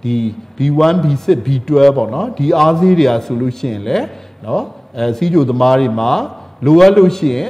ဒီ B1 B6 B12 ပေါ့နော်ဒီအားစေးတွေအားဆိုလို့ရှိရင်လည်းနော်အဲစီးကြိုသမားတွေမှာလိုအပ်လို့ရှိရင်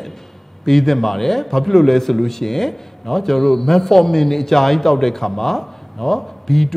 ပေးသင့်ပါတယ်ဘာဖြစ်လို့လဲဆိုလို့ရှိရင်နော်ကျွန်တော်တို့ metformin တွေအကြာကြီးတောက်တဲ့ခါမှာနော် B12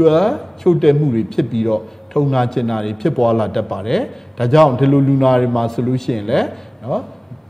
ချုပ်တက်မှုတွေဖြစ်ပြီးတော့ထုံနာကျင်နာတွေဖြစ်ပွားလာတတ်ပါတယ်ဒါကြောင့်ဒီလိုလူနာတွေမှာဆိုလို့ရှိရင်လည်းနော်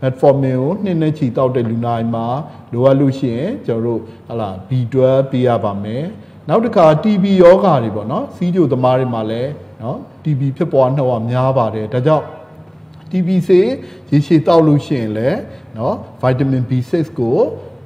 မက်ဖော်မင်ကိုနှစ်နှစ်ချီတောက်တဲ့လူနာတွေမှာလိုအပ်လို့ရှိရင်ကျွန်တော်တို့ဟလာ B12 ပေးရပါမယ် နောက်တစ်ခါ TB ယောဂါတွေပေါ့နော်စီးကြိုသမားတွေမှာလည်းနော် TB ဖြစ်ပေါ်နှောက်များပါတယ်ဒါကြောင့် TB ဆေးရေရှည်တောက်လို့ရှိရင်လည်းနော် vitamin B6 ကို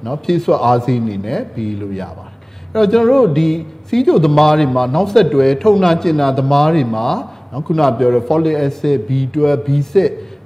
နော်ဖြည့်စွက်အားစေးအနေနဲ့ပြီးလို့ရပါတယ်အဲ့တော့ကျွန်တော်တို့ဒီစီးကြိုသမားတွေမှာနောက်ဆက်တွဲထုံနာကျင်နာသမားတွေမှာနော်ခုနပြောတဲ့ folic acid B12 B6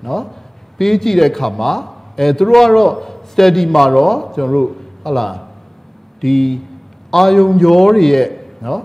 နော်ပေးကြည့်တဲ့အခါမှာအဲသူတို့ကတော့ study မှာတော့ကျွန်တော်တို့ဟုတ်လားဒီ အာယုံရောတွေရဲ့နော်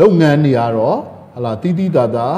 လုပ်ငန်းတွေကတော့ဟလာတီးတီးတာတာ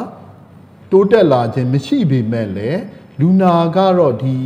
တိုးတက်လာခြင်းမရှိပေမဲ့လည်းလူနာကတော့ဒီ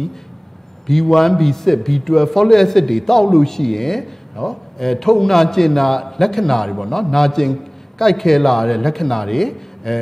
B1 B6 B12 folic acid တွေတောက်လို့ရှိရင်နော်အဲထုံနာကျင်နာလက္ခဏာတွေပေါ့နော်နာကျင်ကြိုက်ခဲလာတဲ့လက္ခဏာတွေအဲ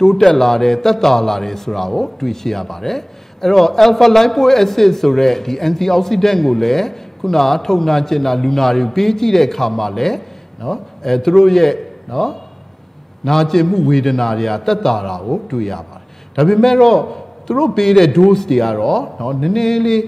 တိုးတက်လာတဲ့တက်တာလာတယ်ဆိုတာကိုတွေ့ရှိရပါတယ်အဲ့တော့ alpha lipoic acid ဆိုတဲ့ဒီ antioxidant ကိုလည်း ခုနထုံနာကျင်နာလူနာတွေပေးကြည့်တဲ့အခါမှာလည်းနော်အဲသူတို့ရဲ့နော်နာကျင်မှုဝေဒနာတွေကတက်တာတာကိုတွေ့ရပါတယ်ဒါပေမဲ့တော့သူတို့ပေးတဲ့ dose တွေကတော့နော်နည်းနည်းလေး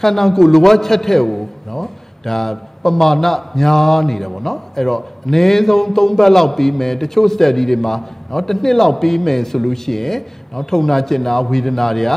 ခန္ဓာကိုယ်လိုအပ်ချက်တဲ့ကိုနော်ဒါပမာဏများနေတယ်ပေါ့နော်အဲ့တော့အနည်းဆုံး3ဘက်လောက်ပြီးမယ်တချို့ study တွေမှာเนาะတစ်နှစ်လောက်ပြီးမယ်ဆိုလို့ရှိရင်เนาะထုံနာကျင်နာဝေဒနာတွေက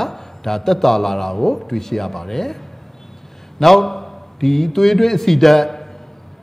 ဒါတက်တာလာတာကိုတွေ့ရှိရပါတယ် နောက်ဒီသွေးတွင်းအဆီဓာတ်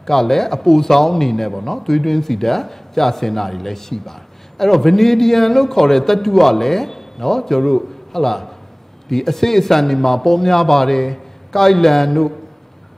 ကလည်းအပူဆောင်အနေနဲ့ပေါ့နော်သွေးတွင်းစီဓာတ်ကျဆင်းတာတွေလည်းရှိပါတယ်အဲ့တော့ vanadium လို့ခေါ်တဲ့သတ္တုကလည်းနော်ကျတို့ဟလာဒီအစိအစံတွေမှာပေါ်များပါတယ်ကိုက်လန်တို့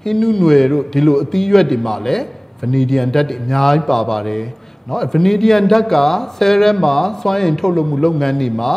ဟိနုနွယ်တို့ဒီလိုအသီးရွက်တွေမှာလည်း vanadium ဓာတ်တွေအများကြီးပါပါတယ်နော် vanadium ဓာတ်ကဆဲရဲမှာစွမ်းအင်ထုတ်လုပ်မှုလုပ်ငန်းတွေမှာ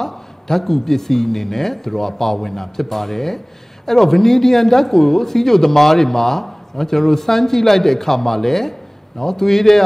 ဓာတ်ကူပစ္စည်းအနေနဲ့သူတို့ကပါဝင်တာဖြစ်ပါတယ် အဲ့တော့ vanadium ဓာတ်ကိုစီးကြိုသမားတွေမှာเนาะကျွန်တော်တို့စမ်းကြည့်လိုက်တဲ့အခါမှာလည်းเนาะသွေးတွေက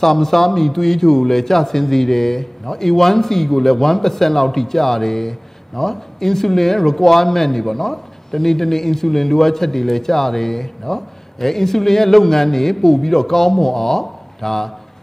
စာမစားမီသွေးချိုလည်းကျဆင်းစေတယ်เนาะ A1C ကိုလည်း1%လောက်ထိကျတယ်เนาะ insulin requirement တွေပေါ့เนาะတနေ့တနေ့ insulin လိုအပ်ချက်တွေလည်းကျတယ်เนาะအဲ insulin ရဲ့လုပ်ငန်းတွေပို့ပြီးတော့ကောင်းမွန်အောင်ဒါ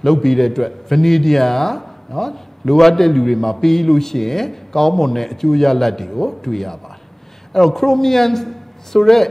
လုပ်ပြီးတဲ့အတွက် vanadium เนาะလိုအပ်တဲ့လူတွေမှာပေးလို့ရှိရင်ကောင်းမွန်တဲ့အကျိုးရလဒ်တွေကိုတွေ့ရပါတယ် အဲ့တော့ chromium ဆိုတဲ့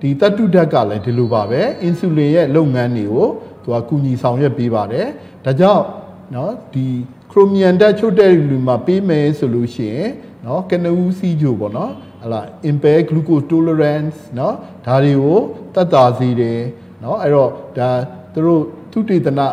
ဒီတတုဓာတ်ကလည်းဒီလိုပါပဲ insulin ရဲ့လုပ်ငန်းတွေကိုသူကကူညီဆောင်ရွက်ပေးပါတယ်ဒါကြောင့်เนาะဒီ chromium ဓာတ်ချုပ်တဲ့လူမှာပေးမယ်ဆိုလို့ရှိရင်เนาะကနဦးစီးကြိုပေါ့เนาะဟလာ impair glucose tolerance เนาะဒါတွေကိုတတ်တာစေတယ်เนาะအဲ့တော့ဒါသူတို့သူတေသနာ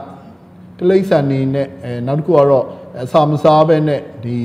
တလိษံနေနဲ့အဲနောက်တစ်ခုကတော့အစာမစားဘဲနဲ့ဒီ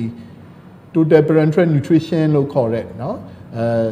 total parenteral nutrition လို့ခေါ်တဲ့เนาะ အဲ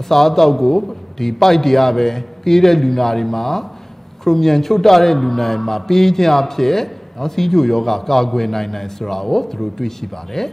အစားအသောက်ကိုဒီပိုက်တရားပဲပေးတဲ့လူနာတွေမှာခရိုမီယံချို့တတဲ့လူနာတွေမှာပေးခြင်းအဖြစ်နော်စီးကျိုယောဂကာကွယ်နိုင်နိုင်ဆိုတာကိုသူတို့တွေ့ရှိပါတယ်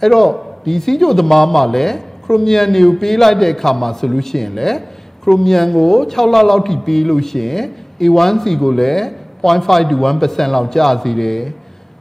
အဲ့တော့ဒီစီးကျိုသမားမှာလည်းခရိုမီယံတွေကိုပေးလိုက်တဲ့အခါမှာဆိုလို့ရှိရင်လည်းခရိုမီယံကို6လလောက်ထိပေးလို့ရှိရင် A1C ကိုလည်း0.5 to 1%လောက်ကျစေတယ်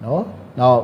နော်နောက်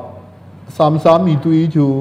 အစာမစားမီသွေးကြို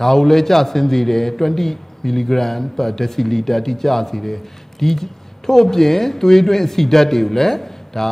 ဒါကိုလည်းကျဆင်းစေတယ်20 mg per deciliter တိကျစေတယ်ဒီထို့အပြင်သွေးတွင်းအဆီဓာတ်တွေကိုလည်းဒါ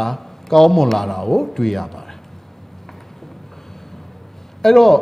ကောင်းမွန်လာတာကိုတွေ့ရပါတယ်အဲ့တော့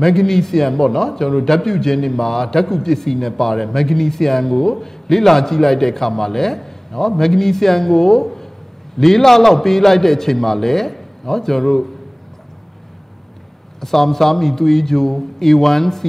မက်ဂနီဆီယမ်ပေါ့နော်ကျွန်တော်တို့ဓာတ်ပြုခြင်းတွေမှာဓာတ်ကူပစ္စည်းနဲ့ပါတယ်မက်ဂနီဆီယမ်ကိုလေ့လာကြည့်လိုက်တဲ့အခါမှာလည်းနော်မက်ဂနီဆီယမ်ကို၄လလောက်ပေးလိုက်တဲ့အချိန်မှာလည်းနော်ကျွန်တော်တို့အစာမစားမီသွေးကြို A1C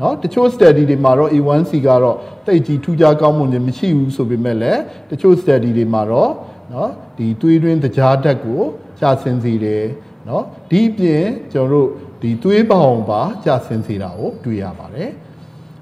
နော်တချို့ study တွေမှာတော့ A1C ကတော့တိတ်ကြီးထူးခြားကောင်းမွန်ခြင်းမရှိဘူးဆိုပေမဲ့လည်းတချို့ study တွေမှာတော့နော်ဒီသွေးတွင်းသကြားဓာတ်ကိုကြာဆင်းစေတယ်နော်ဒီအပြင်ကျွန်တော်တို့ဒီသွေးပေါင်ပါကြာဆင်းစေတာကိုတွေ့ရပါတယ်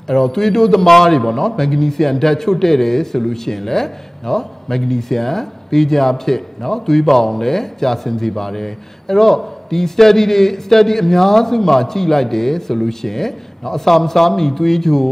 အဲ့တော့သွေးတိုးသမားတွေပေါ့နော်မက်ဂနီဆီယမ်ဓာတ်ချွတ်တဲ့တယ်ဆိုလို့ရှိရင်လည်းနော်မက်ဂနီဆီယမ်ပေးကြဖြစ်နော်သွေးပေါင်လည်းကြာဆင်းစေပါတယ်အဲ့တော့ဒီ study တွေ study အများစုမှာကြည့်လိုက်တယ်ဆိုလို့ရှိရင်နော်အစာမစားမီသွေးချို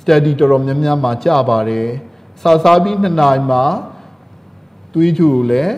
study တော်တော်များများမှာကြပါတယ်စာစားပြီး2နာရီမှာသွေးချိုလည်း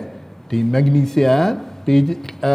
ဒီမက်ဂနီဆီယမ်ပေးအဲ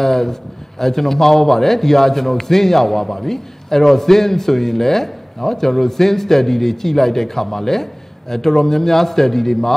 အဲကျွန်တော်မှားပါတယ်ဒီဟာကျွန်တော် zinc ရောက်သွားပါပြီအဲ့တော့ zinc ဆိုရင်လည်းเนาะကျွန်တော်တို့ zinc study တွေကြည့်လိုက်တဲ့အခါမှာလည်းအဲတော်တော်များများ study တွေမှာ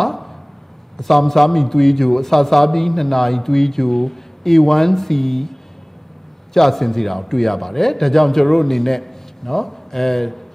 အစာမစားမီသွေးကြိုအစာစားပြီး2နာရီသွေးကြို A1C ကျဆင်းစေတာကိုတွေ့ရပါတယ်ဒါကြောင့်ကျွန်တော်တို့အနေနဲ့เนาะအဲ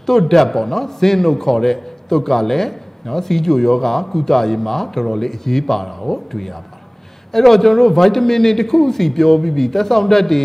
သွတ်ဓာတ်ပေါ့เนาะ zinc လို့ခေါ်တဲ့သွတ်ကလည်းเนาะစီးကြိုယောဂကုသရေးမှာတော်တော်လေးအရေးပါတာကိုတွေ့ရပါတယ်အဲ့တော့ကျွန်တော်တို့ဗိုက်တာမင်တွေတစ်ခုစီပြောပြီးပြီသက်ဆောင်ဓာတ်တွေ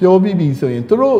ပြောပြီးပြီဆိုရင်တို့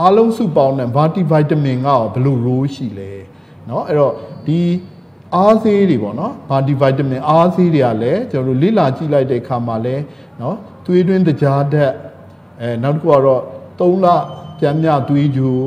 အားလုံးစုပေါင်းတဲ့ multi vitamin ကရောဘယ်လို role ရှိလဲเนาะအဲ့တော့ဒီအားဆေးတွေပေါ့နော် multi vitamin အားဆေးတွေကလည်းကျွန်တော်တို့လေ့လာကြည့်လိုက်တဲ့အခါမှာလည်းเนาะသွေးတွင်းတကြားဓာတ် အဲနောက်တစ်ခုကတော့3လပြန်မြသွေးကြို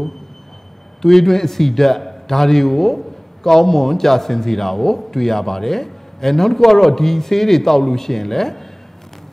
သွေးတွင်းအဆီဓာတ်ဒါတွေကိုကောင်းမွန်ကြဆင်စေတာကိုတွေ့ရပါတယ်အဲနောက်တစ်ခုကတော့ဒီဆေးတွေတောက်လို့ရှိရင်လည်း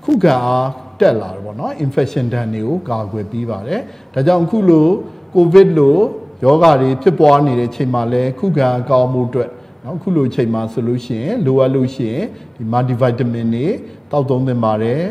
ခုခံအားတက်လာတယ်ပေါ့နော် infection ဒဏ်တွေကိုကာကွယ်ပြီးပါတယ်ဒါကြောင့်အခုလို covid လို့ယောဂါတွေဖြစ်ပွားနေတဲ့ချိန်မှာလဲခုခံအားကောင်းမှုအတွက်နော်အခုလိုချိန်မှာဆိုလို့ရှိရင်လိုအပ်လို့ရှိရင်ဒီ multivitamin တွေတောက်သုံးသင့်ပါတယ်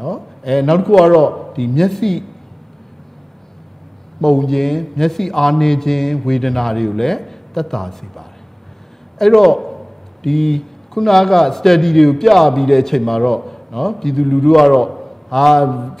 နော်အဲနောက်တစ်ခုကတော့ဒီမျက်စိမှုံခြင်းမျက်စိအားနေခြင်းဝေဒနာတွေကိုလည်းသက်သာစေပါတယ်အဲ့တော့ဒီခုနက study တွေကိုပြပြီးတဲ့အချိန်မှာတော့เนาะပြည်သူလူထုကတော့ဟာ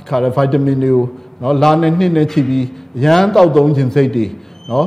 ခါရ vitamin တွေကိုเนาะလာနဲ့နှစ်နဲ့ချိပြီးရမ်းတောက်သုံးခြင်းစိတ်တွေเนาะ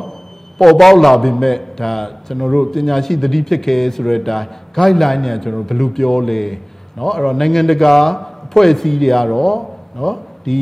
ပေါ်ပေါက်လာပြီမဲ့ဒါကျွန်တော်တို့ပညာရှိသတိဖြစ်ခဲ့ဆိုတဲ့အတိုင်း guideline เนี่ยကျွန်တော်တို့ဘယ်လိုပြောလဲเนาะအဲ့တော့နိုင်ငံတကာအ ဖွဲ့စည်းတွေကတော့နော်ဒီ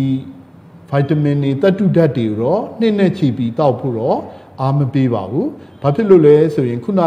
ဗိုက်တာမင်တွေသတ္တုဓာတ်တွေတော့နှစ်နဲ့ချီပြီးတောက်ဖို့တော့အားမပေးပါဘူး။ဘာဖြစ်လို့လဲဆိုရင်ခုန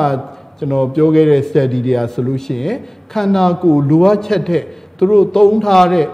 ကျွန်တော်ပြောခဲ့တဲ့ study တွေအားဆိုလို့ရှိရင်ခန္ဓာကိုယ်လိုအပ်ချက်တဲ့သူတို့သုံးထားတဲ့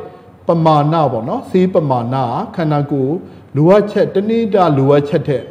ပမာဏပေါ့နော်ဈေးပမာဏခန္ဓာကိုယ်လိုအပ်ချက်တနေ့တာလိုအပ်ချက်တဲ့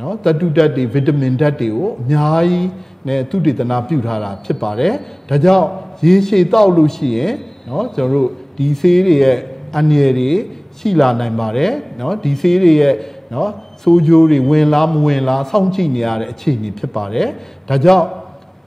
နော်သတ္တုဓာတ်တွေဗီတာမင်ဓာတ်တွေကိုအများကြီးနဲ့သူတည်တနာပြုထားတာဖြစ်ပါတယ်။ဒါကြောင့်ရေရှည်တောက်လို့ရှိရင်နော်ကျွန်တော်တို့ ဒီဆေးတွေရဲ့အန္တရာယ်တွေရှိလာနိုင်ပါတယ်เนาะဒီဆေးတွေရဲ့เนาะဆိုးကျိုးတွေဝင်လားမဝင်လားစောင့်ကြည့်နေရတဲ့အခြေအနေဖြစ်ပါတယ်ဒါကြောင့်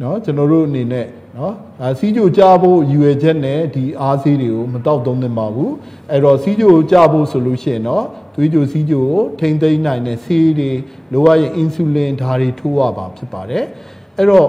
เนาะကျွန်တော်တို့အနေနဲ့เนาะအစီးကြိုကြဖို့ယူရချက်နဲ့ဒီအားဆေးတွေကိုမတောက်သုံးသင့်ပါဘူးအဲ့တော့စီးကြိုကြဖို့ဆိုလို့ရှိရင်เนาะသွေးကြိုစီးကြိုကိုထိမ့်သိမ်းနိုင်တဲ့ဆေးတွေလိုအပ်ရင်အင်ဆူလင်ဓာတွေထိုးရပါဖြစ်ပါတယ်အဲ့တော့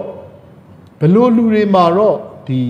ဘလို့လူတွေမှာတော့ဒီ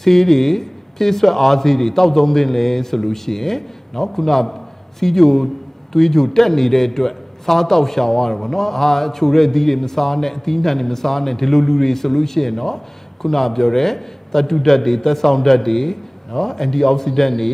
ဆေးတွေ ဖြည့်ဆွက်အားဆေးတွေတောက်သုံးသင့်လဲဆိုလို့ရှိရင်เนาะခုနစီးကြိုသွေးကြိုတက်နေတဲ့အတွက်စားတောက်ရှောင်ရတယ်ပေါ့နော်အာချိုတဲ့သီးတွေမစားနဲ့အသီးနှံတွေမစားနဲ့ဒီလိုလူတွေဆိုလို့ရှိရင်เนาะခုနပြောတဲ့တတုဓာတ်တွေသက်ဆောင်ဓာတ်တွေเนาะအန်တီအောက်ဆီဒန့်တွေ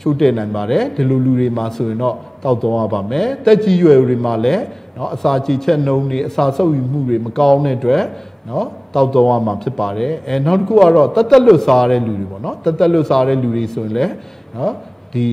ချို့တဲ့နိုင်ပါတယ်ဒီလိုလူတွေမှာဆိုရင်တော့တောက်သုံးရပါမယ်တက်ကြီးရွယ်တွေမှာလည်းเนาะအစာချေချက်နှုံတွေအစာဆုပ်ယူမှုတွေမကောင်းတဲ့အတွက် နော်တောက်တော့မှဖြစ်ပါတယ်အဲနောက်တစ်ခုကတော့တတ်တက်လွတ်စားတဲ့လူတွေပေါ့နော်တတ်တက်လွတ်စားတဲ့လူတွေဆိုရင်လည်းနော်ဒီ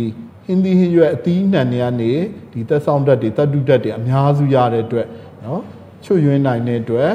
ဟင်းသီးဟင်းရွက်အသီးနှံတွေကနေဒီတက်ဆောင်ဓာတ်တွေတတ်တုဓာတ်တွေအများစုရတဲ့အတွက်နော်ချွတ်ယွင်းနိုင်တဲ့အတွက်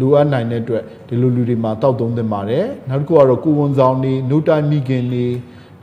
လိုအပ်နိုင်တဲ့အတွက်ဒီလိုလူတွေမှာတောက်သုံးသင့်ပါတယ်နောက်တစ်ခုကတော့ကိုဝန်ဆောင်နေ노တိုင်းမိခင်နေ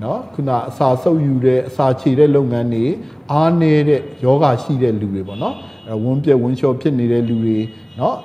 နော်ခုနအစာဆုပ်ယူတဲ့အစာခြေတဲ့လုပ်ငန်းတွေအားနေတဲ့ယောဂရှိတဲ့လူတွေပေါ့နော်အဲဝန်းပြက်ဝန်းလျှော်ဖြစ်နေတဲ့လူတွေနော်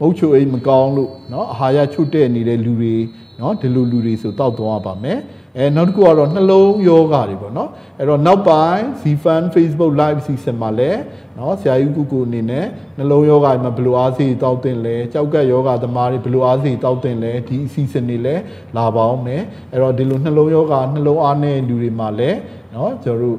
မုတ်ချိုအိမ်မကောင်းလို့เนาะအာဟာရချွတ်တဲ့နေတဲ့လူတွေเนาะဒီလိုလူတွေဆိုတောက်သွားပါမယ်အဲနောက်တစ်ခုကတော့နှလုံးယောဂတွေပေါ့เนาะအဲ့တော့နောက်ပိုင်း Zfan Facebook Live season မှာလည်းเนาะဆရာကြီးကုကုအနေနဲ့နှလုံးယောဂတွေမှာဘယ်လိုအားစီတောက်တင်လဲကြောက်ကက်ယောဂသမားတွေဘယ်လိုအားစီတောက်တင်လဲဒီ season တွေလည်းလာပါအောင်မယ်အဲ့တော့ဒီလိုနှလုံးယောဂနှလုံးအားနဲ့လူတွေမှာလည်းเนาะကျွန်တော်တို့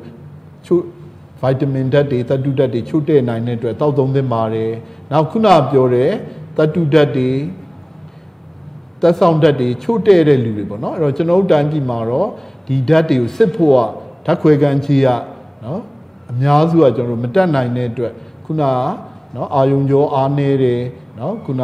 ချို့ ဗိုက်တာမင်ဓာတ်တွေသတ္တုဓာတ်တွေချို့တဲ့နိုင်တဲ့အတွက်တောက်သုံးသင့်ပါတယ်နောက်ခုနပြောတဲ့သ တ္တုဓာတ်တွေသက်ဆောင်ဓာတ်တွေချို့တဲ့တဲ့လူတွေပေါ့နော်အဲ့တော့ကျွန်တော်တို့တိုင်းပြည်မှာတော့ဒီဓာတ်တွေကိုစစ်ဖို့ကဓာတ်ခွဲကန်းကြီးကနော်အများစုကကျွန်တော်တို့မတက်နိုင်တဲ့အတွက်ခုနကနော်အာယုံကြောအားနေတယ်နော်ခုန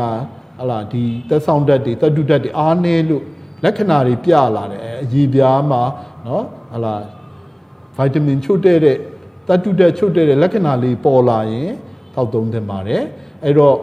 ဟလာဒီသက်ဆောင်ဓာတ်တွေသတ္တုဓာတ်တွေအားနေလို့လက္ခဏာတွေပြလာတယ်အရည်ပြားမှာနော်ဟလာဗိုက်တာမင်ချို့တဲ့တဲ့တတုတက်ချို့တဲ့တဲ့လက္ခဏာလေးပေါ်လာရင်တောက်သုံးသင့်ပါတယ်အဲ့တော့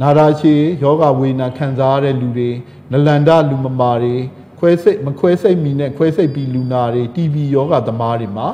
နာရာရှည်ယောဂဝေနာခံစားရတဲ့လူတွေနလန္ဒလူမမာတွေခွဲစိတ်မခွဲစိတ်မီနဲ့ခွဲစိတ်ပြီးလူနာတွေ TB ယောဂသမားတွေမှာ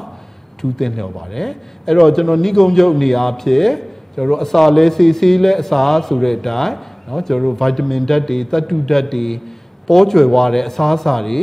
ထူးသင့်လျော်ပါတယ်အဲ့တော့ကျွန်တော်ဏိကုံချုပ်အနေအားဖြင့်ကျွန်တော်တို့အစာလဲဆေးဆေးလဲအစာဆိုတဲ့အတိုင်းเนาะကျွန်တော်တို့ဗိုက်တာမင်ဓာတ်တွေသတ္တုဓာတ်တွေပေါ်ကျွယ်ဝတဲ့အစာအစာတွေ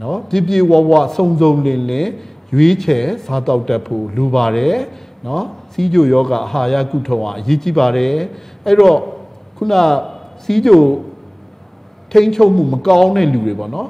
เนาะပြည့်ပြည့်ဝဝစုံစုံလင်လင်ရွေးချယ်စားတောက်တတ်ဖို့လိုပါတယ်เนาะစီးကြိုယောဂအာဟာရကုထုံဟာအရေးကြီးပါတယ်အဲ့တော့ ခုနစီးကြိုထိန်းချုပ်မှုမကောင်းတဲ့လူတွေပေါ့နော်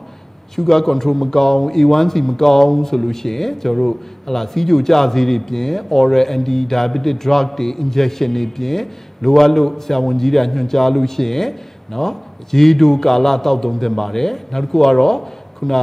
sugar control မကောင်း A1C မကောင်းဆိုလို့ရှိရင်ကျွန်တော်တို့ဟလာစီးကြိုကြဆေးတွေပြင် oral anti diabetic drug တွေ injection တွေပြင်လိုအပ်လို့ဆရာဝန်ကြီးတွေညွှန်ကြားလို့ရှိရင်နော်ရေဒိုကာလတောက်သုံးသင့်ပါတယ်နောက်တစ်ခုကတော့ခုန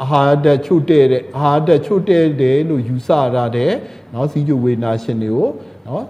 အာဟာရဓာတ်ချို့တဲ့တဲ့အာဟာရဓာတ်ချို့တဲ့တယ်လို့ယူဆရတဲ့နော်စီးကြိုဝေနာရှင်တွေကိုနော်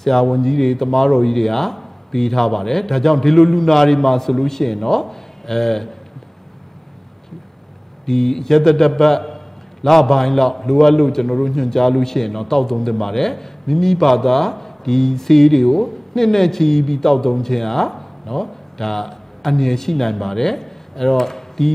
ဆရာဝန်ကြီးတွေတမားတော်ကြီးတွေက ပေးထားပါတယ်ဒါကြောင့်ဒီလိုလူနာတွေမှာဆိုလို့ရှိရင်เนาะအဲဒီရက်တတပတ်လပိုင်းလောက်လိုအပ်လို့ကျွန်တော်တို့ညွှန်ကြားလို့ရှိရင်တော့တောက်သုံးသင့်ပါတယ်မိမိဘာသာဒီဆေးတွေကိုနှစ်နဲ့ချီပြီးတောက်သုံးခြင်းဟာเนาะဒါအနေရှိနိုင်ပါတယ်အဲ့တော့ဒီ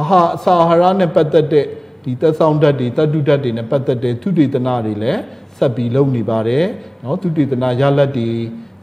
အဟာအစာအာဟာရနဲ့ပတ်သက်တဲ့ဒီသက်ဆောင်ဓာတ်တွေတတ္တုဓာတ်တွေနဲ့ပတ်သက်တဲ့သုတေသနတွေလည်းဆက်ပြီးလုပ်နေပါတယ်เนาะသုတေသနရလဒ်တွေ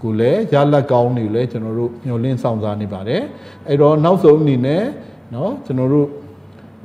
ကိုလည်းရလဒ်ကောင်းတွေလည်းကျွန်တော်တို့ညှို့လင့်ဆောင်စားနေပါတယ်အဲ့တော့နောက်ဆုံးအနေနဲ့เนาะကျွန်တော်တို့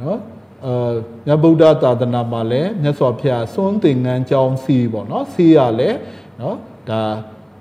နော်အာမြတ်ဗုဒ္ဓသာသနာမှာလည်းမြတ်စွာဘုရားစွန့်သင်္ကန်းကြောင်းစီပေါ့နော်စီရလည်းနော်ဒါ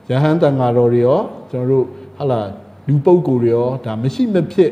ယဟန်တန်ဃာတော်တွေရောကျွန်တော်တို့ဟာလာလူပုဂ္ဂိုလ်တွေရောဒါမရှိမဖြစ်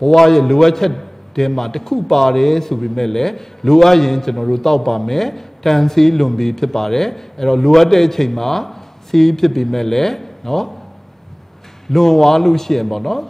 ဘဝရဲ့လိုအပ်ချက်တဲမှာတစ်ခုပါတယ်ဆိုပေမဲ့လည်းလိုအပ်ရင်ကျွန်တော်တို့တောက်ပါမယ်တန်စီလွန်ပြီးဖြစ်ပါတယ်အဲ့တော့လိုအပ်တဲ့အချိန်မှာ စီးဖြစ်ပေမဲ့လည်းနော်လွန်သွားလို့ရှိရင်ပေါ့နော်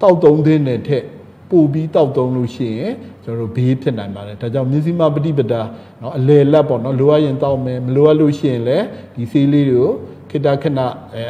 တောက်သုံးတဲ့နဲ့ထက်ပို့ပြီးတောက်သုံးလို့ရှိရင်ကျွန်တော်တို့ဘေးဖြစ်နိုင်ပါတယ်ဒါကြောင့်မြစည်းမပฏิပဒါเนาะအလေလက်ပေါ့เนาะလိုအပ်ရင်တောက်မယ်မလိုအပ်လို့ရှိရင်လည်းဒီဆေးလေးတွေကိုခိတခဏ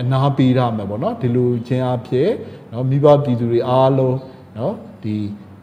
အနာပေးရမယ်ပေါ့เนาะဒီလိုချင်းအဖြစ်เนาะမိဘပြည်သူတွေအားလုံးเนาะဒီ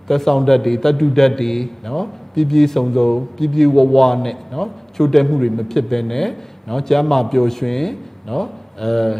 သက်ဆောင်ဓာတ်တွေတတ္တုဓာတ်တွေเนาะပြည့်ပြည့်စုံစုံပြည့်ပြည့်ဝဝနဲ့เนาะချိုးတက်မှုတွေမဖြစ်ဘဲနဲ့ နော်ကျမ်းမာပျော်ရွှင်နော်အဲ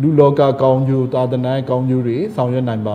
လူလောကကောင်းကျိုးသာသနာ့ကောင်းကျိုးတွေဆောင်ရွက်နိုင်ပါ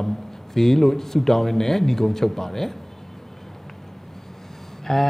စေလို့ဆုတောင်းရင်းနဲ့ညီကုံချုပ်ပါတယ်အဲ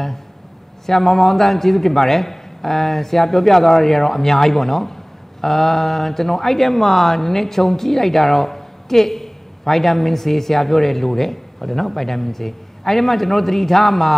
ဆရာမောင်မောင်တန်းကျေးဇူးတင်ပါတယ်အဲဆရာပြောပြသွားတာတွေကတော့အများကြီးပေါ့နော်အာကျွန်တော်အဲ့တဲမှာနည်းနည်းခြုံကြည့်လိုက်တာတော့တစ်ဗိုက်တာမင်စီဆရာပြောတယ်လို့တယ်ဟုတ်တယ်နော်ဗိုက်တာမင်စီအဲ့ဒီမှာကျွန်တော်သတိထားမှာ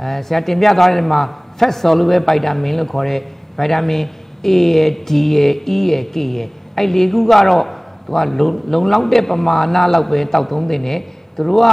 အဲဆရာတင်ပြသွားတဲ့မှာ fat soluble vitamin လို့ခေါ်တဲ့ ဗိုက်တာမင် A ရယ် D ရယ် E ရယ် K ရယ်အဲ့လေးခုကတော့သူကလုံလောက်တဲ့ပမာဏလောက်ပဲတောက်သုံးတင်တယ်သူတို့က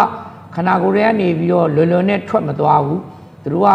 ခန္ဓာကိုယ်ထဲကနေပြီးတော့လွယ်လွယ်နဲ့ထွက်မသွားဘူးသူတို့က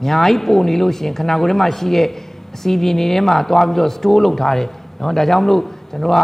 အများကြီးပိုနေလို့ရှိရင်ခန္ဓာကိုယ်ထဲမှာရှိတဲ့အစီပြင်တွေထဲမှာသွားပြီးတော့ store လုပ်ထားတယ်เนาะဒါကြောင့်မလို့ကျွန်တော်က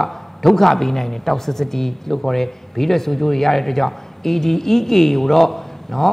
ဒုက္ခပေးနိုင်တယ် toxicity လို့ခေါ်တဲ့ဘေးထွက်ဆိုးကျိုးတွေရတဲ့အတွက်ကြောင့် ADEK ကိုတော့เนาะ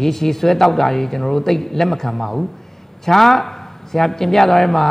ရေရှည်ဆွဲတောက်တာတွေကျွန်တော်တို့သိလက်မခံပါဘူးခြား ဆရာတင်ပြသွားတဲ့မှာ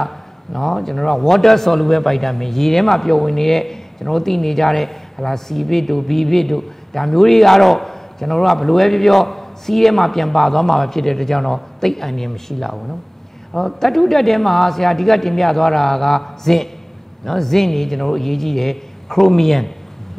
เนาะကျွန်တော်တို့က water soluble vitamin ရေထဲမှာပျော်ဝင်နေတဲ့ကျွန်တော်တို့သိနေကြတဲ့ဟလာ C ဘစ်တို့ B ဘစ်တို့ဒါမျိုးတွေကတော့ကျွန်တော်တို့ကဘယ်လိုပဲပြောပြောစီးထဲမှာပြန်ပါသွားမှာပဲဖြစ်တဲ့အတွက်ကြောင့်တော့တိတ်အန်နေမရှိလာဘူးနော်။အော်တတုတက်ထဲမှာဆရာအဓိကတင်ပြသွားတာကဇင့်နော်ဇင့်နေကျွန်တော်တို့အရေးကြီးတယ်ခရိုမီယန်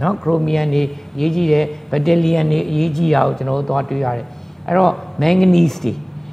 နော်ခရိုမီယန်နေအရေးကြီးတယ်ဘက်တလီယန်နေအရေးကြီးတာကိုကျွန်တော်တို့သွားတွေ့ရတယ်။အဲ့တော့မန်ဂနီစ်တွေ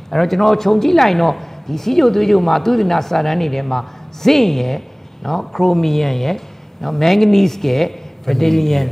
အဲ့တော့ကျွန်တော်ခြုံကြည့်လိုက်တော့ ဒီစီးကြိုသွေးကြိုမှာသုဒနာစာတန်းတွေထဲမှာဇင့်ရယ်နော်ခရိုမီယန်ရယ်နော်မန်ဂနီစ်ကဘက်တလီယန်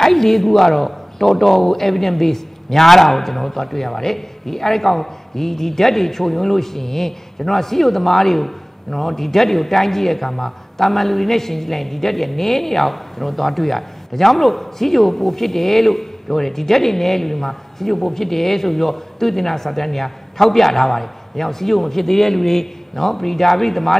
အဲ့လေးခုကတော့တော်တော်ကို evidence base များတာကိုကျွန်တော်တို့သွားတွေ့ရပါတယ်ဒီအဲ့ဒီကောင်ဒီဒီဓာတ်တွေချိုယွင်းလို့ရှိရင်ကျွန်တော်ကစီယိုသမားတွေကိုကျွန်တော်ဒီဓာတ်တွေကိုတိုင်းကြည့်တဲ့အခါမှာတာမန်လူတွေနဲ့ရှင်းကြည့်လိုက်ရင်ဒီဓာတ်တွေနည်းနေတာကိုကျွန်တော်သွားတွေ့ရတယ်ဒါကြောင့်မလို့စီယိုပိုဖြစ်တယ်လို့ပြောတယ်ဒီဓာတ်တွေနည်းလူတွေမှာစီယိုပိုဖြစ်တယ်ဆိုပြီးတော့သူတင်နာစာတန်းတွေကထောက်ပြထားပါတယ် ဒ။ဒါကြောင့်စီးကျုံမဖြစ်သေးတဲ့လူတွေနော်ပရီဒါပရီသမား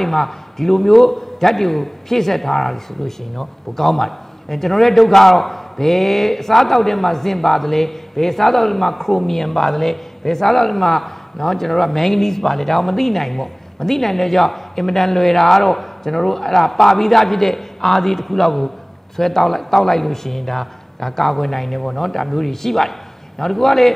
တွေမှာဒီလိုမျိုးဓာတ်တွေကိုဖြည့်ဆက်ထားတာဆိုလို့ရှိရင်တော့ပိုကောင်းပါတယ်။အဲကျွန်တော်ရဲ့ဒုက္ခကတော့ဘယ်အစားတောက်တဲ့မှာဇင်ပါတယ်လဲဘယ်အစားတောက်တဲ့မှာခရိုမီယမ်ပါတယ်လဲဘယ်အစားတောက်တဲ့မှာနော်ကျွန်တော်တို့ကမန်ဂနီစ်ပါလဲဒါကိုမသိနိုင်ဘူးမသိနိုင်တဲ့ကြောင့်အင်မတန်လွယ်တာကတော့ကျွန်တော်တို့အဲ့ဒါပါပြီးသားဖြစ်တဲ့အာဒီတစ်ခုလောက်ကိုဆွဲတောက်လိုက်တောက်လိုက်လို့ရှိရင်ဒါဒါကာကွယ်နိုင်တယ်ပေါ့နော်ဒါမျိုးတွေရှိပါတယ် နောက်တစ်ခုကလည်း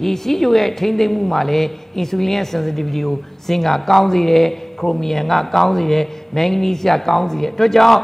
ဒီစီဂျိုရဲ့ထိမ့်သိမ့်မှုမှာလည်း insulin ရဲ့ sensitivity ကိုဇင်ကကောင်းစေတယ်ခရိုမီယမ်ကကောင်းစေတယ်မန်ဂနီးစ်ကကောင်းစေတယ်အတွက်ကြောင့်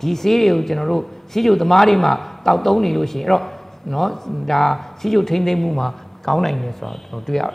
ဒီဆေးတွေကိုကျွန်တော်တို့စီဂျိုသမားတွေမှာတောက်သုံးနေလို့ရှိရင်အဲ့တော့နော်ဒါစီဂျိုထိမ့်သိမ့်မှုမှာကောင်းနိုင်တယ်ဆိုတော့တွေ့ရတယ်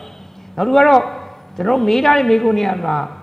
နောက်တစ်ခုကတော့ကျွန်တော်မေးထားတဲ့မေးခွန်းတွေက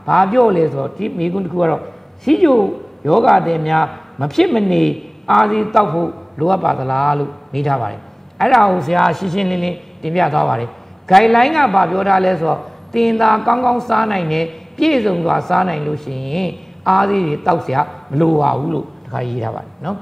ဘာပြောလဲဆိုတော့ဒီမေးခွန်းတစ်ခုကတော့စီဂျိုယောဂတဲ့များမဖြစ်မနေအာဒီတောက်ဖို့လိုအပ်ပါသလားလို့မေးထားပါတယ် အဲ့ဒါကိုဆရာရှင်းရှင်းလင်းလင်းတင်ပြသွားပါတယ် guideline ကဘာပြောထားလဲဆိုတော့တင်သာကောင်းကောင်းစားနိုင်တယ်ပြည့်စုံစွာစားနိုင်လို့ရှိရင်အားသေးတွေတောက်ဆရာမလိုပါဘူးလို့တခါရေးထားပါတယ်နော်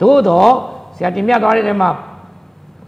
သို့တော့ဆရာတင်ပြသွားတဲ့ထဲမှာ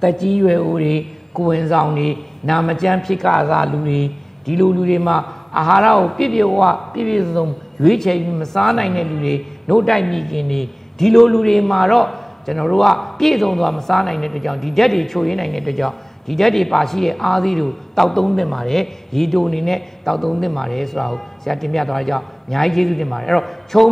တက်ကြီးရွယ်ဦးတွေကိုဝင်ဆောင်တွေနာမကျန်းဖြစ်ကစားလူတွေဒီလိုလူတွေမှာအာဟာရကိုပြည့်ပြည့်ဝပြည့်ပြည့်စုံစုံရွေးချယ်ပြီးမစားနိုင်တဲ့လူတွေနှုတ်တိုက်မိခင်တွေဒီလိုလူတွေမှာတော့ ကျွန်တော်တို့ကပြည့်စုံသွားမစားနိုင်တဲ့အတွက်ကြောင့်ဒီဓာတ်တွေချိုရင်းနိုင်တဲ့အတွက်ကြောင့်ဒီဓာတ်တွေပါရှိတဲ့အားသီးတို့တောက်သုံးသင့်ပါတယ်ရေတိုအနေနဲ့တောက်သုံးသင့်ပါတယ်ဆိုတာကိုဆရာတင်ပြသွားတဲ့ကြောင့်အများကြီးကျေးဇူးတင်ပါတယ်အဲ့တော့ခြုံ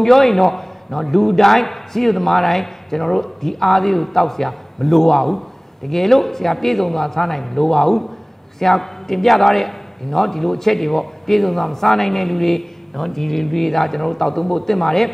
ပြောရင်တော့နော်လူတိုင်းစီးရုံသမားတိုင်းကျွန်တော်တို့ဒီအားသီးကိုတောက်ဆရာမလိုပါဘူးတကယ်လို့ဆရာပြည့်စုံသွားစားနိုင်မလိုပါဘူးဆရာတင်ပြသွားတဲ့နော်ဒီလိုအချက်တွေပေါ့ပြည့်စုံသွားမစားနိုင်တဲ့လူတွေနော်ဒီလူတွေဒါကျွန်တော်တို့တောက်သုံးဖို့သင့်ပါတယ်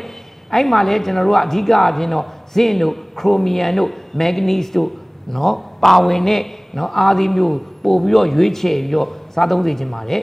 အဲ့မှာလဲကျွန်တော်တို့ကအဓိကအဖြစ်တော့ဇင်းတို့ခရိုမီယမ်တို့မက်ဂနီစ်တို့နော်ပါဝင်တဲ့နော်အာသီမျိုးပို့ပြီးတော့ရွေးချယ်ပြီးတော့စားသုံးစေခြင်းပါတယ်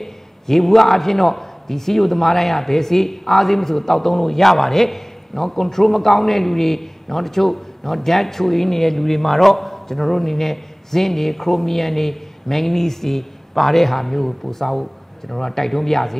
ရေဘူးကအဖြစ်တော့ဒီစီယိုသမားတိုင်းကဘယ်စီအာသီမဆိုတောက်သုံးလို့ရပါတယ်နော် control မကောင်းတဲ့လူတွေနော်တချို့နော်ဓာတ်ချူရင်းနေတဲ့လူတွေမှာတော့ကျွန်တော်တို့အနေနဲ့ဇင်းတွေခရိုမီယမ်တွေမန်ဂနီစ်တွေပါတဲ့ဟာမျိုးကိုပို့စားဖို့ကျွန်တော်တို့ကတိုက်တွန်းပြစီ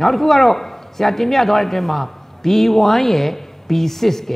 နောက်တစ်ခုကတော့ဆရာတင်ပြသွားတဲ့အတွင်းမှာ B1 ရဲ့ B6 က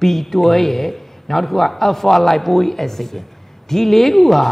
B12 ရဲ့နောက်တစ်ခုက alpha lipoic acid ရဲ့ဒီလေးခုဟာ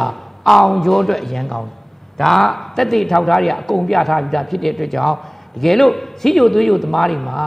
အောင်ကျော်အတွက်အရန်ကောင်းတယ်ဒါတက်တေထောက်ထားတွေကအကုန်ပြထားပြီးသားဖြစ်တဲ့အတွက်ကြောင့်တကယ်လို့စီးကြိုသွေးကြိုသမားတွေမှာ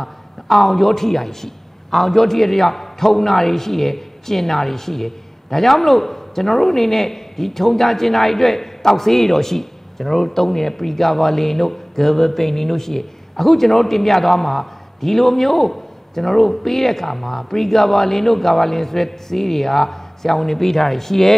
အောင်ကျော်ထိရရှိအောင်ကျော်ထိရတဲ့ကြောင့်ထုံနာတွေရှိတယ်ကျင်နာတွေရှိတယ်ဒါကြောင့်မလို့ကျွန်တော်တို့အနေနဲ့ဒီထုံကြကျင်နာတွေအတွက်တောက်ဆေးရတော့ရှိကျွန်တော်တို့သုံးနေတဲ့ pregabalin တို့ gabapentin တို့ရှိတယ်အခုကျွန်တော်တို့တင်ပြသွားမှာ ဒီလိုမျိုးကျွန်တော်တို့ပေးတဲ့အခါမှာ pregabalin တို့ gabalin ဆိုတဲ့ဆေးတွေကဆရာဝန်တွေပေးထားတယ်ရှိရဲ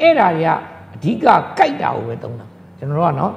အဲ့ဒါတွေကအဓိကကြိုက်တာကိုပဲသုံးတာကျွန်တော်တို့ကနော်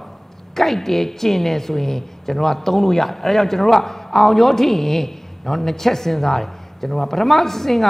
ကြိုက်တယ်ကျင်တယ်ဆိုရင်ကျွန်တော်ကသုံးလို့ရတယ်အဲဒါကြောင့်ကျွန်တော်တို့ကအောင်ကျော်ထိရင်နော်နှစ်ချက်စဉ်းစားတယ်ကျွန်တော်ကပထမစဉ်က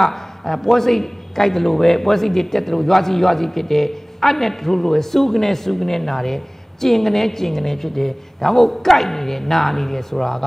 ပွဲစိတ်ကြိုက်တယ်လို့ပဲပွဲစိတ်တွေတက်တယ်လို့ရွာစီရွာစီဖြစ်တယ်အဲ့နဲ့ထို့လို့စူးကနေစူးကနေနာတယ်ကျင်ကနေကျင်ကနေဖြစ်တယ်ဒါမှမဟုတ်ကြိုက်နေတယ်နာနေတယ်ဆိုတာက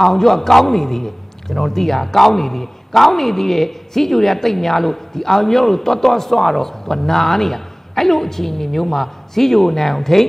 အောင်ကျော်ကောင်းနေသေးတယ်ကျွန်တော်သိတာကောင်းနေသေးတယ်ကောင်းနေသေးတယ်စီးကျူတွေကတိတ်များလို့ဒီအောင်ကျော်တို့တွတ်တွတ်ဆွတော့သူကနာနေရအဲ့လိုအခြေအနေမျိုးမှာစီးကျူနိုင်အောင်ထိ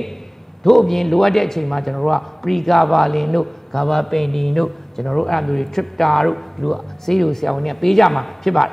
တို့အပြင်လိုအပ်တဲ့အချိန်မှာကျွန်တော်တို့က pregabalin တို့ gabapentin တို့ကျွန်တော်တို့အဲ့လိုတွေ tripta တို့လူဆေးတို့ဆရာဝန်တွေကပေးကြမှာဖြစ်ပါတယ်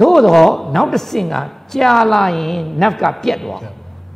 သို့တော့နောက်တစ်ဆင့်ကကြာလာရင် nerve ကပြက်သွား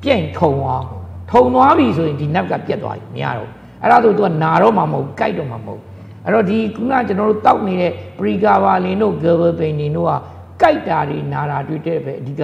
ပြက်ထုံသွားထုံသွားပြီဆိုရင်ဒီ nerve ကပြက်သွားပြီမရတော့ အဲ့ဒါဆိုသူကနာတော့မှာမဟုတ်ကြိုက်တော့မှာမဟုတ်အဲ့တော့ဒီခုနကျွန်တော်တို့တောက်နေတဲ့ပရီကာဘာလင်တို့ဂယ်ဘယ်ပိန်တွေတို့ကကြိုက်တာတွေနာတာတွေ့တဲ့ပဲအဓိက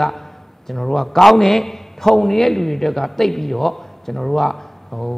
ကျွန်တော်တို့ကကောင်းတယ်ထုံနေတဲ့လူတွေတက်ကတိတ်ပြီးတော့ကျွန်တော်တို့ကဟို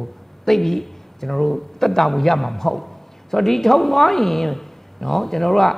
တိတ်ပြီးကျွန်တော်တို့တက်တာမှုရမှာမဟုတ်ဆိုတော့ဒီထုံသွားရင်နော်ကျွန်တော်တို့က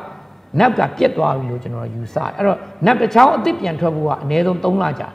နတ်ကပြက်သွားပြီလို့ကျွန်တော်ယူဆတယ်အဲ့တော့နတ်တစ်ချောင်းအစ်စ်ပြန်ထွက်ဖို့ကအနည်းဆုံး3လကြာ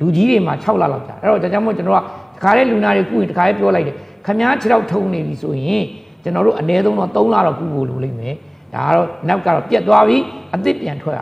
လူကြီးတွေမှာ6လလောက်ကြာအဲ့တော့ဒါကြောင့်မို့ကျွန်တော်ကတခါလေလူနာတွေကုရင်တခါလေပြောလိုက်တယ် ခမားခြေထောက်ထုံနေပြီဆိုရင်ကျွန်တော်တို့အ ਨੇ ဆုံးတော့3လတော့ကုဖို့လိုလိမ့်မယ်ဒါကတော့နပ်ကတော့ပြက်သွားပြီအသစ်ပြန်ထွက်ရ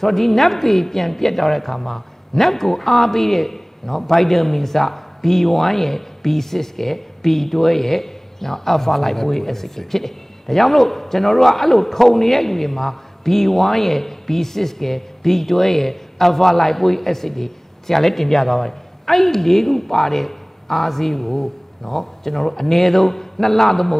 ဆိုတော့ဒီနပ်တွေပြန်ပြက်တော့တဲ့အခါမှာနပ်ကိုအားပေးတဲ့နော်ဗိုက်တာမင်စ B1 ရယ် B6 ရယ် B12 ရယ်နော် alpha lipoic acid ဖြစ်တယ်ဒါကြောင့်မလို့ကျွန်တော်တို့ကအဲ့လိုထုံနေတဲ့လူတွေမှာ B1 ရယ် B6 ရယ် B12 ရယ် alpha lipoic acid တွေဆရာလည်းတင်ပြသွားပါတယ်အဲ့ဒီ၄ခုပါတဲ့အားစီးကို နော်ကျွန်တော်တို့အနည်းဆုံး2လသို့မဟု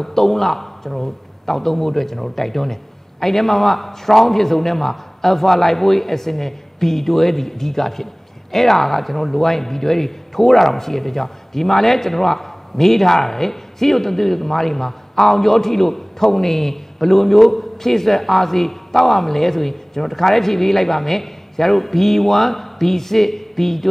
တ်3လကျွန်တော်တို့တောက်သုံးဖို့အတွက်ကျွန်တော်တို့တိုက်တွန်းတယ်အဲ့ဒီမှာမှ strong ဖြစ်ဆုံးတဲ့မှာ alpha lipoic acid နဲ့ B12 ဒီအဓိကဖြစ်တယ်အဲ့ဒါကကျွန်တော်လိုအပ်ရင် B12 တွေထိုးတာတော့မရှိတဲ့အတွက်ကြောင့်ဒီမှာလဲကျွန်တော်တို့က မေးထားတယ်စီယိုတန်တူသမားတွေမှာအောင်ကျော်ထီလို့ထုံနေဘယ်လိုမျိုးဖြည့်ဆွက်အားစီတောက်ရမလဲဆိုရင်ကျွန်တော်တခါတည်းဖြည့်ပေးလိုက်ပါမယ်ဆရာတို့ B1 B6 B12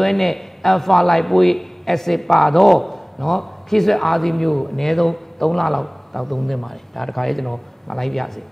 နဲ့ alpha lipoic acid ပါတော့เนาะ ဖြည့်ဆွက်အားစီမျိုးအနည်းဆုံး3လလောက်တောက်သုံးသင့်ပါတယ်ဒါတခါတည်းကျွန်တော်မလိုက်ပြစေ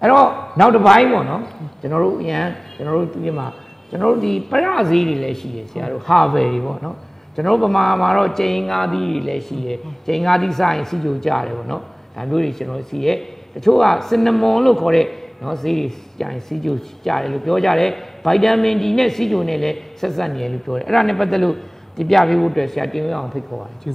အဲ့တော့နောက်တစ်ပိုင်းပေါ့နော်ကျွန်တော်တို့အရန်ကျွန်တော်တို့ဒီမှာကျွန်တော်တို့ဒီပရဈေးတွေလည်းရှိတယ်ဆရာတို့ harvest တွေပေါ့နော်ကျွန်တော်တို့ဗမာမှာတော့ကျိန်ငါးသီးတွေလည်းရှိတယ်ကျိန်ငါးသီးစားရင်စီကြိုကြတယ်ပေါ့နော်ဒါမျိုးတွေကျွန်တော်စီရဲ့တချို့ကစင်နမွန်လို့ခေါ်တဲ့နော်ဈေးတွေကြာရင်စီကြိုကြတယ်လို့ပြောကြတယ်ဗိုက်တာမင်ဒီနဲ့စီကြိုနဲ့လည်းဆက်ဆက်နေတယ်လို့ပြောတယ်အဲ့ဒါနဲ့ပတ်သက်လို့ ဒီပြပေးဖို့အတွက်ဆရာတင်ဝင်းအောင်ဖိတ်ခေါ်ပါတယ်ကျေး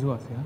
ဇူးပါဆရာ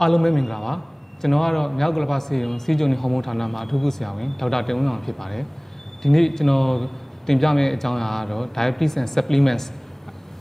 အားလုံးပဲမင်္ဂလာပါကျွန်တော်ကတော့မြောက်ကလပစေယုံစီဂျုံနီဟော်မုန်းဌာနမှာအထူးကုဆရာဝန်ဒေါက်တာတင်ဝင်းအောင်ဖြစ်ပါတယ်ဒီနေ့ကျွန်တော်တင်ပြမယ့်အကြောင်းအရာကတော့ diabetes and supplements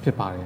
ဖြစ်ပါတယ်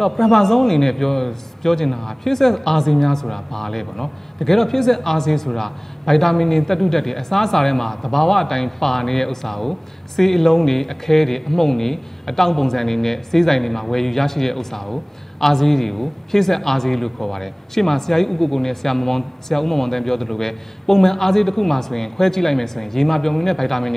တော့ပထမဆုံးအနေနဲ့ပြောပြောချင်တာကဖြည့်ဆက်အားစေးများဆိုတာဘာလဲပေါ့နော်တကယ်တော့ဖြည့်ဆက်အားစေးဆိုတာဗိုက်တာမင်တွေတက်တုတက်တွေအစားအစာထဲမှာသဘာဝအတိုင်းပါနေတဲ့ဥစ္စာကိုဆေးအလုံးတွေအခဲတွေအမှုန့်တွေအတောင့်ပုံစံတွေနဲ့ဆေးဆိုင်တွေမှာဝယ်ယူရရှိတဲ့ဥစ္စာကိုအားစေးတွေကိုဖြည့်ဆက်အားစေးလို့ခေါ်ပါတယ်ရှေ့မှာဆရာကြီးဥက္ကုကုနဲ့ဆရာမမောင်ဆရာဦးမောင်မောင်တန်းပြောသလိုပဲပုံမှန်အားစေးတစ်ခုမှဆိုရင်ခွဲကြည့်လိုက်မယ်ဆိုရင်ရေမာပျော်မှုနဲ့ဗိုက်တာမင်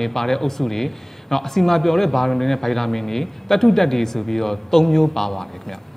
တွေပါတဲ့အုပ်စုတွေနော်အစီမာပျော်တဲ့ဘာဝင်တွေနဲ့ဗိုက်တာမင်တွေတက်တုတက်တွေဆိုပြီးတော့၃မျိုးပါပါတယ်ခင်ဗျ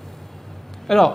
အဲ့တော့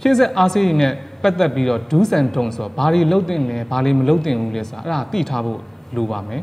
ဖြည့်ဆက်အားစေးတွေနဲ့ပတ်သက်ပြီးတော့ do's and don'ts ဆိုတော့ဘာတွေလုပ်တင်လဲဘာတွေမလုပ်တင်ဘူးလဲဆိုတာအဲ့ဒါသိထားဖို့လိုပါမယ်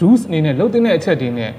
do's အနေနဲ့လုပ်တင်တဲ့အချက်တွေနဲ့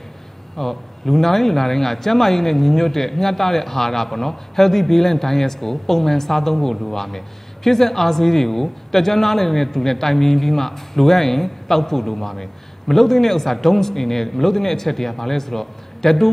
ဟောလူနာတိုင်းလူနာတိုင်းကကျန်းမာရေးနဲ့ညီညွတ်တဲ့မျှတတဲ့အာဟာရပေါ့နော် healthy balance diet ကိုပုံမှန်စားသုံးဖို့လိုပါမယ်ဖြည့်ဆက်အားစေးတွေကိုတက်ကြွနားနေတဲ့သူနဲ့တိုင်ပင်ပြီးမှလိုရရင်တောက်ဖို့လိုပါမယ်မလုပ်တဲ့ဥစ္စာ don'ts အနေနဲ့မလုပ်တဲ့အချက်တွေကဘာလဲဆိုတော့ dato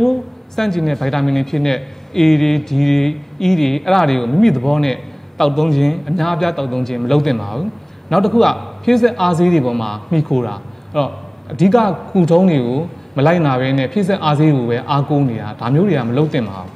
စန့်ကျင်တဲ့ဗိုက်တာမင်တွေဖြစ်တဲ့ A တွေ D တွေ E တွေအဲ့ဒါတွေကိုမိမိသဘောနဲ့တောက်သုံးခြင်းအများအပြားတောက်သုံးခြင်းမလုပ်သင့်ပါဘူးနောက်တစ်ခုကဖြည့်ဆက်အားစေးတွေပေါ်မှာမိခိုးတာအဲ့တော့အဓိကကုထုံးတွေကိုမလိုက်နာပဲနဲ့ဖြည့်ဆက်အားစေးကိုပဲအားကိုးနေတာဒါမျိုးတွေကမလုပ်သင့်ပါဘူး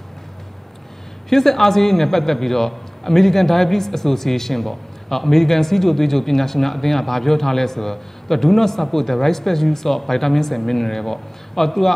ဖြည့်ဆက်အားစေးနဲ့ပတ်သက်ပြီးတော့ American Diabetes Association ပေါ့အမေရိကန်စီးကျိုသွေးကျိုပညာရှင်များအသင်းကဗာပြောထားလဲဆိုတော့ do not support the right special use of vitamins and minerals ပေါ့အော်သူက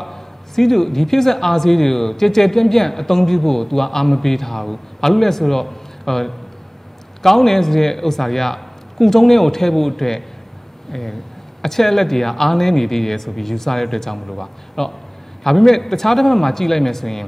စီးကျိုဒီဖြည့်ဆက်အားစေးတွေကိုကြဲကြဲပြန့်ပြန့်အသုံးပြုဖို့သူကအာမပေးထားဘူးဘာလို့လဲဆိုတော့အဲကောင်းတယ်ဆိုတဲ့ဥစ္စာတွေကကုထုံးတွေကိုထည့်ဖို့အတွက်အဲအချက်အလက်တွေကအားနည်းနေသေးတယ်ဆိုပြီးယူဆတဲ့အတွက်ကြောင့်မလို့ပါအဲ့တော့ဒါပေမဲ့တခြားတစ်ဖက်မှာကြည့်လိုက်မယ်ဆိုရင်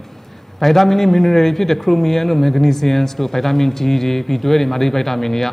ဗိုက်တာမင်တွေမင်နရယ်တွေဖြစ်တဲ့ခရိုမီယမ်တို့မက်ဂနီဆီယမ်တို့ဗိုက်တာမင် D တွေ B12 တွေမာဒီဗိုက်တာမင်တွေက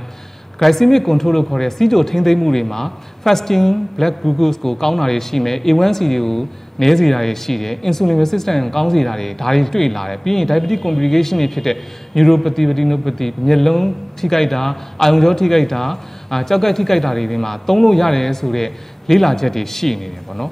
glycemic control လို့ခေါ်တဲ့စီးကြိုထိန်းသိမ်းမှုတွေမှာ fasting blood glucose ကိုကောင်းတာတွေရှိမယ် A1C တွေကိုနည်းစေတာတွေရှိတယ် insulin resistance ကောင်းစေတာတွေဒါတွေတွေ့လာတယ်ပြီးရင် diabetic complication တွေဖြစ်တဲ့ neuropathy retinopathy မျက်လုံးထိခိုက်တာအာရုံကြောထိခိုက်တာအာကြောက်ကက်ထိခိုက်တာတွေဒီမှာသုံးလို့ရတယ်ဆိုတော့လေ့လာချက်တွေရှိနေတယ်ပေါ့နော်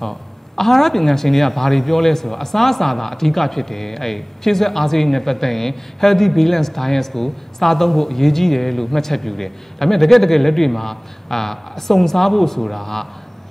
ဟုတ် အာဟာရပညာရှင်တွေကဘာတွေပြောလဲဆိုတော့အစားအစာသာအဓိကဖြစ်တယ်အဲဖြည့်ဆွက်အားစေးနဲ့ပတ်သက်ရင် healthy balance diet ကိုစားသုံးဖို့အရေးကြီးတယ်လို့မှတ်ချက်ပြုတယ်ဒါပေမဲ့တကယ်တကယ်လက်တွေ့မှာအာအစုံစားဖို့ဆိုတာက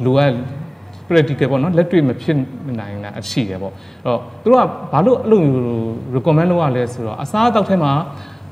လိုအပ် practical ပေါ့နော်လက်တွေ့မဖြစ်နိုင်တာအရှိတယ်ပေါ့အဲ့တော့သူတို့ကဘာလို့အဲ့လို recommend လုပ်ရလဲဆိုတော့အစားအသောက်ထဲမှာ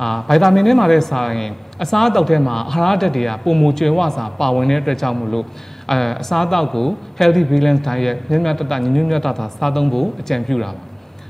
အာဗိုက်တာမင်ထဲမှာလည်းစားရင်အစားအသောက်ထဲမှာအာဟာရဓာတ်တွေကပုံမူကျွယ်ဝစာပါဝင်တဲ့အတွက်ကြောင့်မလို့ အဲအစားအသောက်ကို healthy balance diet မြတ်မြတ်တတညီညွတ်မြတ်တတာစားသုံးဖို့အကြံပြုတာပါ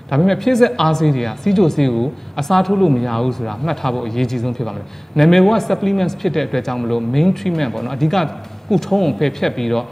ဒါပေမဲ့ဖြည့်ဆက်အားစေးတွေကစီးကြိုဆေးကိုအစားထိုးလို့မရဘူးဆိုတာမှတ်ထားဖို့အရေးကြီးဆုံးဖြစ်ပါမယ်။နာမည်က supplements ဖြစ်တဲ့အတွက်ကြောင့်မလို့ main treatment ပေါ့နော်အဓိကကုထုံးကိုဖယ်ဖြတ်ပြီးတော့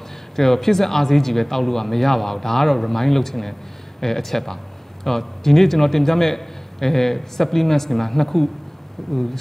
ဖြည့်ဆက်အားစေးကြီးပဲတောက်လို့ကမရပါဘူး။ဒါကတော့ remind လုပ်ချင်တဲ့အချက်ပါ။အော်ဒီနေ့ကျွန်တော်တင်ပြမယ့်အဲ supplements တွေမှာနှစ်ခု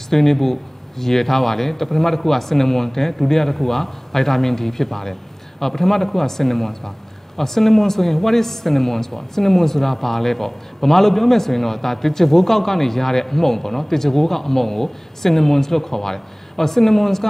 ဆွေးနွေးဖို့ ရည်ရထားပါတယ်ပထမတစ်ခုက cinnamon တဲ့ဒုတိယတစ်ခုက vitamin D ဖြစ်ပါတယ်အပထမတစ်ခုက cinnamon ဆိုတာအော် cinnamon ဆိုရင် what is cinnamon ဆိုတာ cinnamon ဆိုတာဘာလဲပေါ့ဗမာလိုပြောမယ်ဆိုရင်တော့ဒါတစ်ချဘိုးကောက်ကနေရတဲ့အမှုန့်ပေါ့နော်တစ်ချဘိုးကောက်အမှုန့်ကို cinnamon လို့ခေါ်ပါတယ်အော် cinnamon က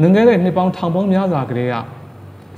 လွန်ခဲ့တဲ့နှစ်ပေါင်းထောင်ပေါင်းများစွာကလေးက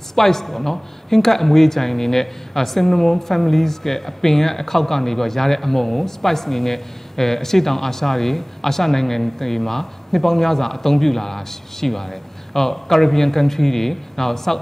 spice ပေါ့နော်ဟင်းကတ်အမွေးကြိုင်အနေနဲ့ cinnamon families ကအပင်ရဲ့အခောက်ကနေပြီးရတဲ့အမုံကို spice အနေနဲ့အဲအရှိတောင်အာရှတွေအာရှနိုင်ငံတွေမှာနှစ်ပေါင်းများစွာအသုံးပြုလာတာရှိပါတယ်အော် Caribbean country တွေနောက် South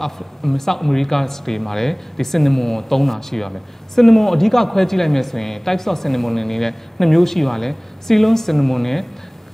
South America တွေမှာလည်းဒီ cinnamon ကိုသုံးတာရှိပါမယ် cinnamon အဓိကခွဲကြည့်လိုက်မယ်ဆိုရင် types of cinnamon တွေနဲ့နှစ်မျိုးရှိပါလဲ Ceylon cinnamon နဲ့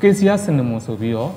Cassia cinnamon ဆိုပြီးတော့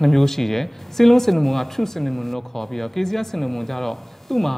နှမျိုးရှိတယ်။စင်လုံးစင်နမွန်က true cinnamon လို့ခေါ်ပြီးတော့ Casia cinnamon ကျတော့သူ့မှာ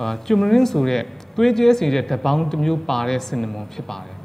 အာကျူမရင်းဆိုတဲ့သွေးကျဲစေတဲ့ဓာတ်ပေါင်းတစ်မျိုးပါတဲ့ cinnamon ဖြစ်ပါတယ်။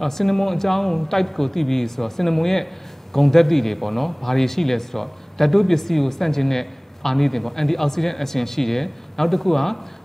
အဲအဲစင်နမွန်အကြောင်း type ကိုသိပြီးဆိုတော့စင်နမွန်ရဲ့ဂုဏ်သက်တည်တွေပေါ့နော်ဘာတွေရှိလဲဆိုတော့ဓာတုပစ္စည်းကိုစန့်ကျင်တဲ့အာနိသင်ပေါ့ antioxidant action ရှိတယ်နောက်တစ်ခုက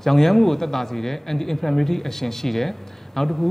ရောင်ရမ်းမှုကိုတက်တာစေတဲ့ anti inflammatory action ရှိတယ်နောက်တစ်ခု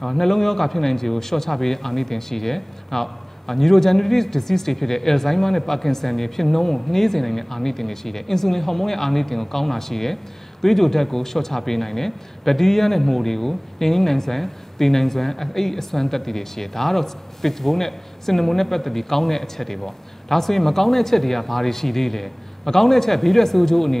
နှလုံးရောဂါဖြစ်နိုင်ခြေကိုရှော့ချပေးတဲ့အာနိသင်ရှိတယ်နောက် neurodegenerative disease တွေဖြစ်တဲ့ Alzheimer နဲ့ Parkinson တွေဖြစ်နှုန်းကိုနှေးစေနိုင်တဲ့အာနိသင်တွေရှိတယ်။ insulin hormone ရဲ့အာနိသင်ကိုကောင်းတာရှိတယ်။သွေးကြိုဓာတ်ကိုရှော့ချပေးနိုင်တယ်။ဘက်တီးရီးယားနဲ့မှုတွေကိုနှိမ်နှင်းနိုင်စွမ်းတည်နိုင်စွမ်းအဲ့ဒီအစွမ်းတက်တည်တွေရှိတယ်။ဒါကတော့ pitbull နဲ့ cinnamon နဲ့ပတ်သက်ပြီးကောင်းတဲ့အချက်တွေပေါ့။ဒါဆိုရင်မကောင်းတဲ့အချက်တွေကဘာတွေရှိသေးလဲ။မကောင်းတဲ့အချက်ဘေးရွက်ဆိုးကျိုးအနေ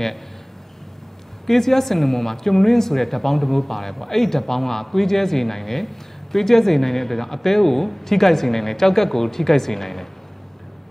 နဲ့ KCR cinnamon မှာကျုံလင်းဆိုတဲ့ဓာတ်ပေါင်းတစ်မျိုးပါတယ်ပေါ့။အဲ့ဒီဓာတ်ပေါင်းကသွေးကျဲစေနိုင်တယ်။ သွေးကျစေနိုင်တဲ့အတွက်ကြောင့်အသေးကိုထိခိုက်စေနိုင်တယ်ကြောက်ကက်ကိုထိခိုက်စေနိုင်တယ်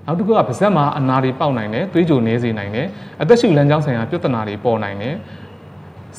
နောက်တစ်ခုကပါးစပ်မှာအနာတွေပေါက်နိုင်တယ်သွေးကြိုနေစေနိုင်တယ်အသက်ရှူလမ်းကြောင်းဆိုင်ရာပြဿနာတွေပေါ်နိုင်တယ်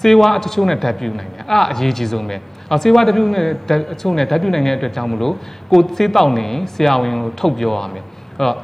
ဆေးဝါးအချို့နဲ့ဓာတ်ပြုနိုင်တယ်အဲ့ဒါအရေးကြီးဆုံးပဲအော်ဆေးဝါးတပြုနဲ့အချို့နဲ့ဓာတ်ပြုနိုင်တဲ့အတွက်ကြောင့်မလို့ကိုဆေးတောက်နေဆရာဝန်ကိုထုတ်ပြောရမယ်အဲ့တော့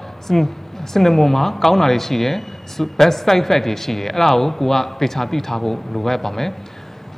စင်နမွန်မှာကောင်းတာတွေရှိတယ် best side effect တွေရှိတယ်အဲ့ဒါကိုကိုကတေချာသိထားဖို့လိုပဲပါမယ်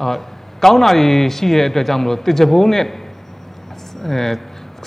အော်ကောင်းတာတွေရှိတဲ့အတွက်ကြောင့်မလို့တေချဘိုးနဲ့ အဲ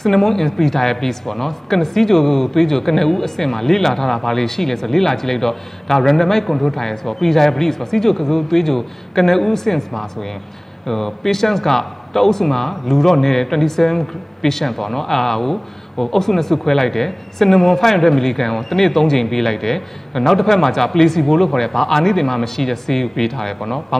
cinnamon in pre-diabetes ပေါ့နော်ကနစီဂျိုသွေးကြိုကနဦးအဆင့်မှာလေ့လာထားတာဘာလေးရှိလဲဆိုလေ့လာကြည့်လိုက်တော့ဒါ randomized control trial ဆိုတော့ pre-diabetes ပေါ့စီဂျိုကစိုးသွေးကြိုကနဦးအဆင့်မှာဆိုရင်ဟို patients ကတအုပ်စုမှာလူတော့နေတယ်27 patient ပေါ့နော်အာဟို ဟိုအုပ်စုနှစ်စုခွဲလိုက်တယ် cinnamon 500 mg ကိုတစ်နေ့3ချိန်ပေးလိုက်တယ်နောက်တစ်ဖက်မှာじゃ placebo လို့ခေါ်တဲ့ဘာအာနိသင်မှမရှိတဲ့ဆေးကိုပေးထားတယ်ပေါ့နော်ဘာ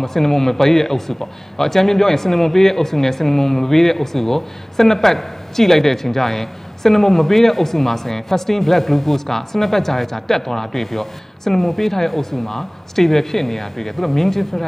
မှ cinnamon မပေးတဲ့အုပ်စုပေါ့အကြမ်းပြင်းပြောရင် cinnamon ပေးတဲ့အုပ်စုနဲ့ cinnamon မပေးတဲ့အုပ်စုကို12ပတ်ကြည့်လိုက်တဲ့အချိန်ကျရင်စင်နမမပေးတဲ့အုပ်စုမှာဆိုရင် fasting blood glucose ကစနပတ်ကြာတဲ့ကြာတက်သွားတာတွေ့ပြီးတော့စင်နမပေးထားတဲ့အုပ်စုမှာ stable ဖြစ်နေတာတွေ့တယ်သူက mean difference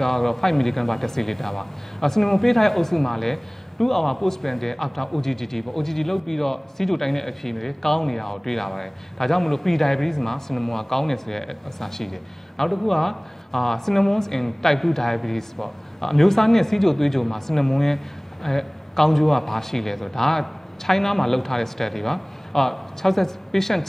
ကတော့5 mg per deciliter ပါအဲစင်နမပေးထားတဲ့အုပ်စုမှာလည်း 2 hour post plan တဲ့ after OGTT ပေါ့ OGT လုပ်ပြီးတော့စီးကြိုတိုင်းတဲ့အဖြေတွေကောင်းနေတာကိုတွေ့လာပါတယ်ဒါကြောင့်မလို့ pre diabetes မှာ cinnamon ကကောင်းတယ်ဆိုတဲ့အစာရှိတယ်နောက်တစ်ခုကအာ cinnamon in type 2 diabetes ပေါ့အမျိုးအစားနဲ့စီးကြိုသွေးကြိုမှာ cinnamon ရဲ့အဲကောင်းကျိုးကဘာရှိလဲဆိုတော့ဒါက China မှာလုပ်ထားတဲ့ study ပါအာ60 patient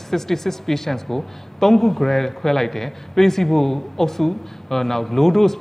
66 patients ကို3ခု grade ခွဲလိုက်တယ် placebo အုပ်စုနောက် low dose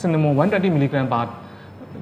cinnamon 130 mg per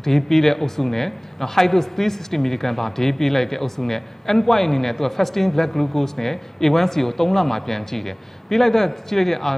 day ပေးတဲ့အုပ်စုနဲ့ high dose 360 mg per day ပေးလိုက်တဲ့အုပ်စုနဲ့ endpoint အနေနဲ့သူက fasting blood glucose နဲ့ A1C ကို3လမှပြန်ကြည့်တယ်ပြီးလိုက်တဲ့ကြည့်လိုက်တဲ့အာ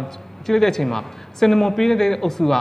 ကြည့်လိုက်တဲ့အချိန်မှာ cinnamon ပေးလိုက်တဲ့အုပ်စုက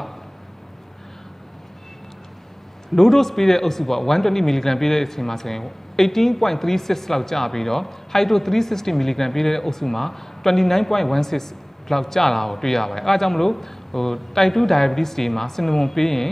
low dose ပေးတဲ့အုပ်စုပေါ့120 mg ပေးတဲ့အချိန်မှာဆိုရင်18.36လောက်ကျပြီးတော့ high dose 360 mg ပေးတဲ့အုပ်စုမှာ29.16လောက်ကျတာကိုတွေ့ရပါတယ်အဲဒါကြောင့်မလို့ဟို type 2 diabetes တွေမှာ cinnamon ပေးရင်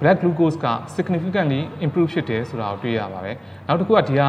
blood glucose က significantly improve ဖြစ်တယ်ဆိုတာကိုတွေ့ရပါတယ်နောက်တစ်ခုကဒီက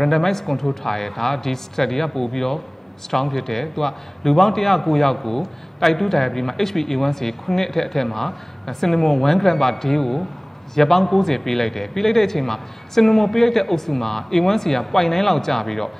randomized control trial ဒါဒီ study ကပို့ပြီးတော့ strong ဖြစ်တယ်သူကလူပေါင်း109ယောက်ကို type 2 diabetes မှာ HbA1c 9အထက်အထက်မှာ cinnamon 1 gram per day ကိုရက်ပေါင်း90ပေးလိုက်တယ်ပေးလိုက်တဲ့အချိန်မှာ cinnamon ပေးလိုက်တဲ့အုပ်စုမှာ A1c က0.9လောက်ကျပြီးတော့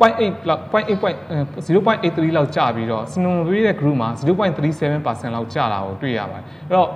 0.8လောက်0.83လောက်ကျပြီးတော့ cinnamon ပေးတဲ့ group မှာ0.37%လောက်ကျတာကိုတွေ့ရပါတယ်အဲ့တော့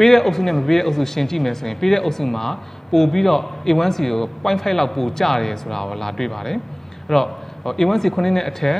ပေးတဲ့အုပ်စုနဲ့မပေးတဲ့အုပ်စုရှင်ကြည့်မယ်ဆိုရင်ပေးတဲ့အုပ်စုမှာပို့ပြီးတော့ A1C ကို0.5လောက်ပိုကျတယ်ဆိုတာကိုလာတွေ့ပါတယ်အဲ့တော့ A1C 9နဲ့အထက်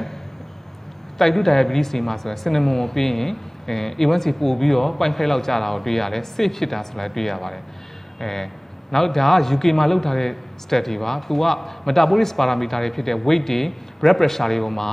type 2 diabetes တွေမှာဆိုရင် cinnamon ကိုပေးရင်အဲ A1C ပို့ပြီးတော့0.5လောက်ကျတာကိုတွေ့ရတယ် safe ဖြစ်တာဆိုတာတွေ့ရပါတယ်အဲနောက်ဒါက UK မှာလုပ်ထားတဲ့ study ပါသူက metabolic parameter တွေဖြစ်တဲ့ weight တွေ blood pressure တွေပေါ်မှာ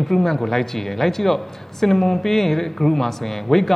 improvement ကိုလိုက်ကြည့်တယ်လိုက်ကြည့်တော့ cinnamon ပေးရင် group မှာဆိုရင် weight က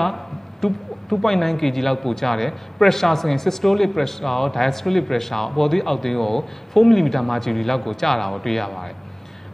2.9 kg လောက်ပိုကျတယ် pressure ဆိုရင် systolic pressure ရော diastolic pressure ရောအပေါ်သေးအောက်သေးရော4 mm mercury လောက်ကိုကျတာကိုတွေ့ရပါတယ်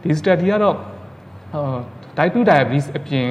ဒီ study ကတော့ type 2 diabetes အပြင်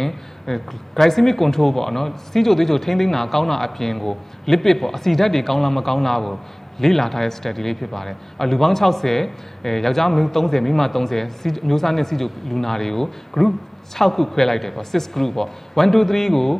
glycemic control ပေါ့နော်စီးကြိုသေးကြိုထိမ့်သိမ်းတာကောင်းတာအပြင်ကို lipid ပေါ့အဆီဓာတ်တွေကောင်းလားမကောင်းလားကိုလေ့လာထားတဲ့ study လေးဖြစ်ပါတယ်။လူပေါင်း60အဲယောက်ျားမျိုး30မိန်းမ30စီမျိုးစားနဲ့စီကြိုလူနာတွေကို group 6ခုခွဲလိုက်တယ်ပေါ့6 group ပေါ့1 2 3ကို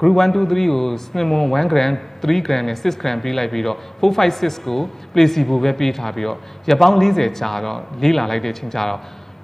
group 1 2 3ကို cinnamon 1 gram 3 gram နဲ့6 gram ပေးလိုက်ပြီးတော့4 5 6ကို placebo ပဲပေးထားပြီးတော့ရက်ပေါင်း40ကြာတော့လေးလာလိုက်တဲ့အချိန်ကြာတော့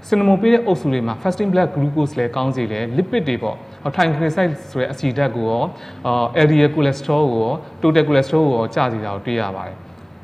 cinnamon ပေးတဲ့အုပ်စုတွေမှာ fasting blood glucose လည်းကောင်းစေတယ် lipid တွေပေါ့ triglyceride ဆိုတဲ့အဆီဓာတ်ကိုရော LDL cholesterol ကိုရော total cholesterol ကိုရောကျစေတာကိုတွေ့ရပါတယ်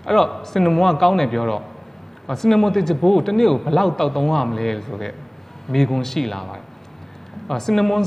အဲ့တော့ cinnamon ကကောင်းတယ်ပြောတော့ cinnamon တစ်ချဘိုးတစ်နေ့ကိုဘယ်လောက်တောက်သုံးရမလဲဆိုတဲ့မိကွန်ရှိလာပါတယ် cinnamon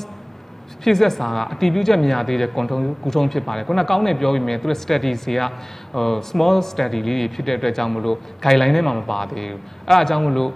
ဖြည့်ဆက်စာကအတီးပြုချက်မရသေးတဲ့ကွန်ထုံကူထုံဖြစ်ပါတယ်ခုနကောင်းတယ်ပြောပြီးမြဲသူတို့ study စီကဟို small study လေးတွေဖြစ်တဲ့အတွက်ကြောင့်မလို့ guideline ထဲမှာမပါသေးဘူးအဲ့ဒါကြောင့်မလို့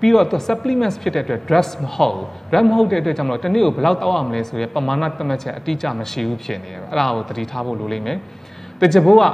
ပြီးတော့သူ supplements ဖြစ်တဲ့အတွက် drugs မဟုတ်ဘူး drug မဟုတ်တဲ့အတွက်ကြောင့်မလို့တနေ့ကိုဘယ်လောက်တောက်ရမလဲဆိုရဲပမာဏသတ်မှတ်ချက်အတိအကျမရှိဘူးဖြစ်နေတယ်အဲ့ဒါကိုသတိထားဖို့လိုလိမ့်မယ်တကြဘိုးက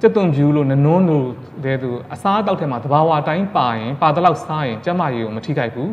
ကျက်သွန်ဖြူလို့နနွန်းလို့တဲ့သူအစားအသောက်ထဲမှာတဘာဝအတိုင်းပါရင်ပါတလောက်စားရင်ကျန်းမာရေးကိုမထိခိုက်ဘူး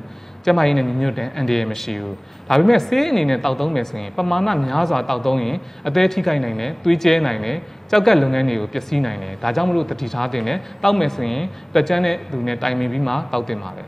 ကျန်းမာရေးနဲ့ညီညွတ်တဲ့အန်ဒီရမရှိဘူးဒါပေမဲ့ဆေးအနေနဲ့တောက်သုံးမယ်ဆိုရင်ပမာဏများစွာတောက်သုံးရင်အသေးထိခိုက်နိုင်တယ်သွေးကျဲနိုင်တယ်ကြောက်ကက်လုပ်ငန်းတွေကိုပျက်စီးနိုင်တယ်ဒါကြောင့်မလို့တတိထားတင်တယ်တောက်မယ်ဆိုရင်တက်ကြမ်းတဲ့သူနဲ့တိုင်ပင်ပြီးမှတောက်တင်ပါပဲ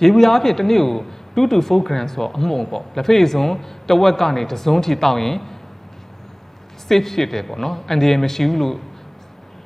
ရေဘူးရအဖြစ်တစ်နေ့ကို2 to 4 gram ဆိုတော့အမှုံပေါ့လက်ဖေးစွန်းတဝက်ကနေတစုံထိတောက်ရင် safe ဖြစ်တယ်ပေါ့နော်အန်ဒီရမရှိဘူးလို့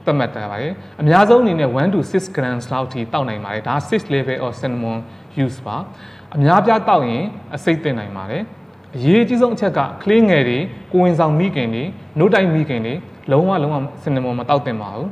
သတ်မှတ်ထားပါတယ်အများဆုံးအနေနဲ့1 to 6 grams လောက်ထိတောက်နိုင်ပါတယ်ဒါ6 level of cinnamon use ပါအများပြားတောက်ရင်အစိတ်တင်နိုင်ပါတယ်အရေးအကြီးဆုံးအချက်ကကလေးငယ်တွေကိုဝင်ဆောင်မိခင်တွေနှုတ်တိုက်မိခင်တွေလုံးဝလုံးဝစင်နမွန်မတောက်တင်ပါဘူး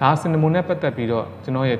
ဒါစင်နမွန်နဲ့ပတ်သက်ပြီးတော့ကျွန်တော်ရဲ့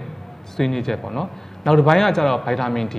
ဆွေးနွေးချက်ပေါ့နော်နောက်တစ်ပိုင်းကကျတော့ဗိုက်တာမင် D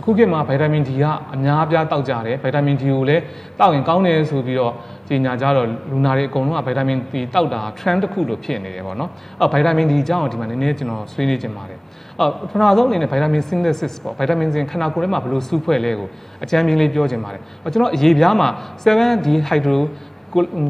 အခုခေတ်မှာဗိုက်တာမင် D ကအများအပြားတောက်ကြတယ်ဗိုက်တာမင် D ကိုလည်းတောက်ရင်ကောင်းတယ်ဆိုပြီးတော့ကြီးညာကြတော့လူနာတွေအကုန်လုံးကဗိုက်တာမင် D တောက်တာ trend တစ်ခုလိုဖြစ်နေတယ်ပေါ့နော်အဲဗိုက်တာမင် D ကြောင့်ဒီမှာနည်းနည်းကျွန်တော်ဆွေးနွေးချင်ပါတယ်အဲပထမဆုံးအနေနဲ့ဗိုက်တာမင် synthesis ပေါ့ဗိုက်တာမင်စင်ခန္ဓာကိုယ်ထဲမှာဘယ်လိုစုဖွဲ့လဲကိုအကြမ်းမြင်လေးပြောချင်ပါတယ်ကျွန်တော်အရေးပြားမှာ 7D hydro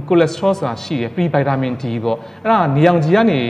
ကိုလက်စထရောဆိုတာရှိတယ် pre vitamin D ပေါ့အဲ့ဒါနေအောင်ကြီးကနေ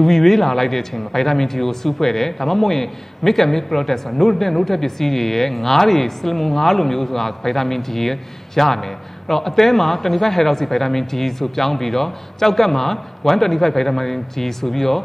UV ray လာလိုက်တဲ့အချိန်မှာ vitamin D ကိုစူးဖွဲ့တယ်ဒါမှမဟုတ်ရင် make and make product ဆိုတာ note နဲ့ note ထက်ပစ္စည်းတွေရဲ့ငါးတွေ salmon ငါးလိုမျိုးဆိုတာ vitamin D ရရမယ်အဲ့တော့အသေးမှာ25 hydroxy vitamin D ဆိုပြောင်းပြီးတော့ကြောက်ကပ်မှာ125 vitamin D ဆိုပြီးတော့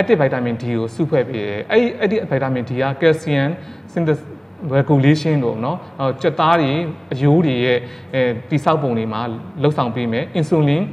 active vitamin D ကိုစုဖွဲ့ပေးတယ်အဲ့အဲ့ဒီ vitamin D က calcium synthesis regulation လို့เนาะကြက်သားတွေအယိုးတွေရဲ့အဲတိဆောက်ပုံတွေမှာလှုပ်ဆောင်ပေးမယ် insulin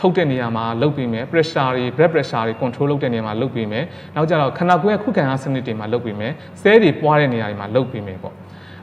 ထုတ်တဲ့နေရာမှာလုပ်ပေးမယ် pressure တွေ blood pressure တွေ control လုပ်တဲ့နေရာမှာလုပ်ပေးမယ်နောက်ကြတော့ခန္ဓာကိုယ်ရဲ့ခုခံအားစနစ်တွေမှာလုပ်ပေးမယ် cell တွေပွားတဲ့နေရာတွေမှာလုပ်ပေးမယ်ပေါ့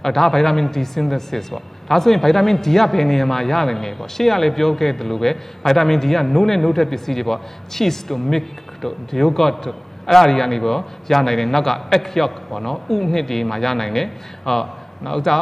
အဲဒါ vitamin D synthesis ပေါ့ဒါဆိုရင် vitamin D ကဘယ်နေရာမှာရနိုင်လဲပေါ့ရှေ့ကလည်းပြောခဲ့သလိုပဲ vitamin D က no နဲ့ no တဲ့ပစ္စည်းတွေပေါ့ cheese တို့ milk တို့ yogurt တို့ အဲ့ဒါတွေကနေပေါ့ရနိုင်တယ်နောက်က egg yolk ပေါ့နော်ဥနှစ်တွေမှာရနိုင်တယ်အော်နောက်ကြ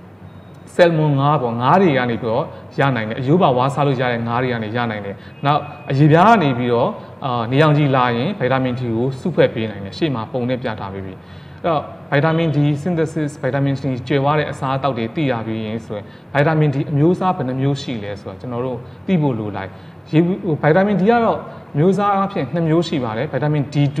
ဆယ်မွန်ငါးပေါ့ငါးတွေကနေပြီးတော့ရနိုင်တယ်အယိုးပါဝါးစားလို့ရတဲ့ငါးတွေကနေရနိုင်တယ်နောက်အရေပြားကနေပြီးတော့အာနေအောင်ကြီးလာရင်ဗိုက်တာမင် D ကိုစုဖွဲ့ပေးနိုင်တယ်ရှေ့မှာပုံနဲ့ပြထားပြီးပြီအဲ့တော့ဗိုက်တာမင် D synthesis ဗိုက်တာမင် D ကျွဲွားတဲ့အစားအသောက်တွေသိရပြီးရင်ဆိုရင်ဗိုက်တာမင် D အမျိုးအစားဘယ်နှမျိုးရှိလဲဆိုတော့ကျွန်တော်တို့သိဖို့လိုလိုက် ရေဗိုက်တာမင် D ကတော့မျိုးစားအဖြစ်နှစ်မျိုးရှိပါတယ်ဗိုက်တာမင် D2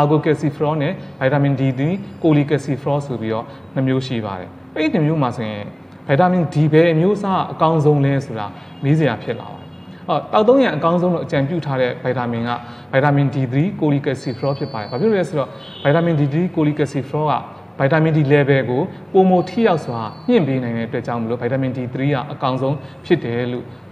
argocalciferol နဲ့ဗိုက်တာမင် D3 cholecalciferol ဆိုပြီးတော့နှစ်မျိုးရှိပါတယ်အဲ့ဒီနှစ်မျိုးမှာဆိုရင်ဗိုက်တာမင် D ပဲအမျိုးအစားအကောင်းဆုံးလဲဆိုတာမေးစရာဖြစ်လာပါတယ်အော်တောက်သုံးရန်အကောင်းဆုံးလို့အကြံပြုထားတဲ့ဗိုက်တာမင်ကဗိုက်တာမင် D3 cholecalciferol ဖြစ်ပါတယ်။ဘာဖြစ်လို့လဲဆိုတော့ဗိုက်တာမင် D3 cholecalciferol ကဗိုက်တာမင် D level ကိုပုံမထိရောက်စွာမြင့်ပေးနိုင်တဲ့အတွက်ကြောင့်မလို့ဗိုက်တာမင် D3 ကအကောင်းဆုံးဖြစ်တယ်လို့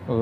ဟို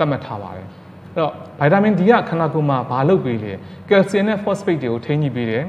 သတ်မှတ်ထားပါတယ်။အဲ့တော့ဗိုက်တာမင် D ကခန္ဓာကိုယ်မှာဘာလုပ်ပေးလဲကယ်လ်ဆီယမ်နဲ့ဖော့စဖိတ်တွေကိုထိန်းညှိပေးတယ်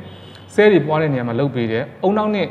ဆဲတွေပွားတဲ့နေရာမှာလုပ်ပေးတယ်အုံနောက်နဲ့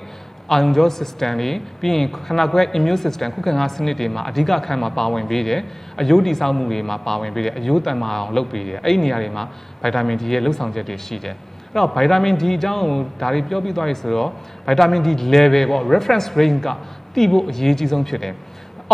အာယုံကြော system တွေပြီးရင်ခန္ဓာကိုယ် immune system ခုခံအားစနစ်တွေမှာအဓိကခန်းမှာပါဝင်ပေးတယ်အယိုးတိဆောက်မှုတွေမှာပါဝင်ပေးတယ်အယိုးတန်မာအောင်လုပ်ပေးတယ်အဲ့ဒီနေရာတွေမှာဗိုက်တာမင် D ရဲ့လှုပ်ဆောင်ချက်တွေရှိတယ်အဲ့တော့ဗိုက်တာမင် D အကြောင်းဒါတွေပြောပြီးသွားပြီဆိုတော့ဗိုက်တာမင် D level ပေါ့ reference range ကတိဖို့အရေးကြီးဆုံးဖြစ်တယ်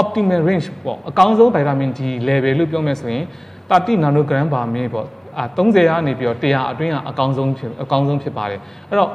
optimal range ပေါ့အကောင်းဆုံးဗိုက်တာမင် D level လို့ပြောမယ်ဆိုရင်30 nanogram per minute ပေါ့အာ30ကနေပြီးတော့100အတွင်းကအကောင်းဆုံးဖြစ်အကောင်းဆုံးဖြစ်ပါတယ်အဲ့တော့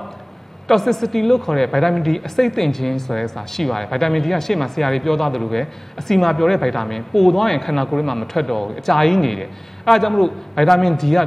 toxicity လို့ခေါ်တဲ့ vitamin D အစိတ်တင်ခြင်းဆိုတဲ့စာရှိပါတယ် vitamin D ကရှေ့မှာဆရာတွေပြောသွားသလိုပဲအစီအမာပြောတဲ့ vitamin ပိုသွားရင်ခန္ဓာကိုယ်ထဲမှာမထွက်တော့ဘူးအကြာကြီးနေတယ်အဲဒါကြောင့်မလို့ vitamin D က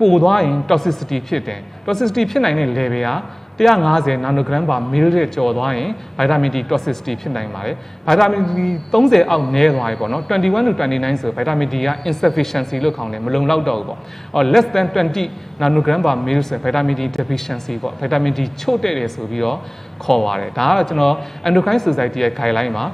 ပိုသွားရင် toxicity ဖြစ်တယ် toxicity ဖြစ်နိုင်တဲ့ level က 150 nanogram per milliliter ကျော်သွားရင် vitamin D toxicity ဖြစ်နိုင်ပါတယ် vitamin D 30အောက်နည်းသွားပြီပေါ့နော်21 to 29ဆို vitamin D က insufficiency လို့ခေါ်တယ်မလုံလောက်တော့ဘူးပေါ့အော် less than 20 nanogram per milliliter ဆို vitamin D deficiency ပေါ့ vitamin D ချို့တဲ့တယ်ဆိုပြီးတော့ခေါ်ပါတယ်ဒါကတော့ကျွန်တော် endocrine society ရဲ့ guideline မှာ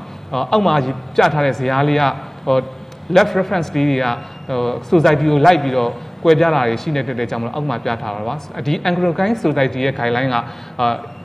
အောက်မှာပြထားတဲ့ဇယားလေးကဟို left reference လေးတွေကဟို society ကိုလိုက်ပြီးတော့ ကွဲပြားတာတွေရှိနေတဲ့အတွက်ကြောင့်မလို့အောက်မှာပြထားတာပါဒီ Endocrine Society ရဲ့ guideline က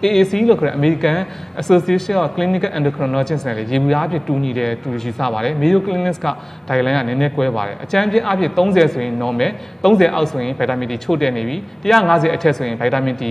AAC လို့ခေါ်တဲ့ American Association of Clinical Endocrinologists နဲ့ရေဘူးအားဖြင့်တူညီတယ်တူရှိစပါတယ် Mayo Clinic က guideline ကနည်းနည်းကွဲပါတယ်အကြမ်းပြင်းအားဖြင့်30ဆိုရင် normal 30အောက်ဆိုရင် vitamin D ချို့တဲ့နေပြီ150အထက်ဆိုရင် vitamin D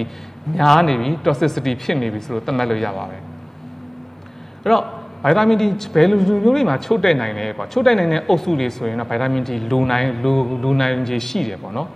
များနေပြီ toxicity ဖြစ်နေပြီဆိုလို့သတ်မှတ်လို့ရပါပဲအဲ့တော့ ဗိုက်တာမင် D ဘယ်လိုလူမျိုးတွေမှာချို့တဲ့နိုင်လဲပေါ့ချို့တဲ့နိုင်တဲ့အုပ်စုတွေဆိုရင်တော့ဗိုက်တာမင် D လိုနိုင်လိုလိုနိုင်ခြင်းရှိတယ်ပေါ့နော်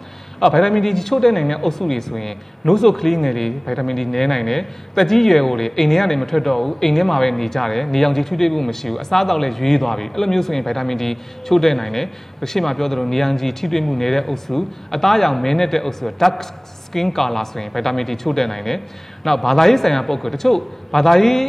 အော်ဗိုက်တာမင် D ချို့တဲ့နိုင်တဲ့အုပ်စုတွေဆိုရင်နိုးဆိုကလေးငယ်လေးဗိုက်တာမင် D နည်းနိုင်တယ်တက်ကြီးရွယ်ကိုလေအိမ်ထဲကနေမထွက်တော့ဘူးအိမ်ထဲမှာပဲနေကြတယ်နေအောင်ကြီးထွေးထွေးမှုမရှိဘူးအစားအသောက်လည်းရွေးသွားပြီအဲ့လိုမျိုးဆိုရင်ဗိုက်တာမင် D ချို့တဲ့နိုင်တယ်ရှေ့မှာပြောသလိုနေအောင်ကြီးထိတွေ့မှုနေတဲ့အုပ်စုအသားရောင်မဲနဲ့တဲ့အုပ်စု dark skin color ဆိုရင်ဗိုက်တာမင် D ချို့တဲ့နိုင်တယ်နောက်ဘာသာရေးဆိုင်ရာပုံကတချို့ဘာသာရေး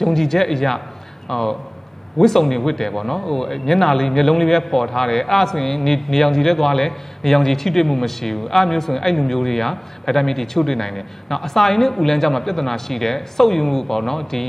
ယုံကြည်ချက်အရာ ဟိုဝစ်စုံနေဝစ်တယ်ပေါ့နော်ဟိုမျက်နာလေးမျက်လုံးလေးပဲပေါ်ထားတယ်အဲ့ဒါဆိုရင်နေနေအောင်ကြည့်တဲ့သွားလဲနေအောင်ကြည့်ထိတွေ့မှုမရှိဘူးအဲ့မျိုးဆိုရင်အဲ့လူမျိုးတွေကဗိုက်တာမင် D ချို့တွေ့နိုင်တယ်နောက်အစာရည်နဲ့ဥလန်းကြောင့်မှပြဿနာရှိတယ်စုပ်ယူမှုပေါ့နော်ဒီ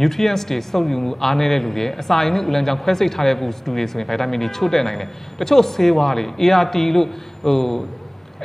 nutrients တွေစုပ်ယူမှုအားနည်းတဲ့လူတွေအစာရည်နဲ့ဥလန်းကြောင့်ခွဲစိတ်ထားတဲ့လူတွေဆိုရင်ဗိုက်တာမင် D ချို့တဲ့နိုင်တယ်တချို့ဆေးဝါးတွေ ART လို့ဟို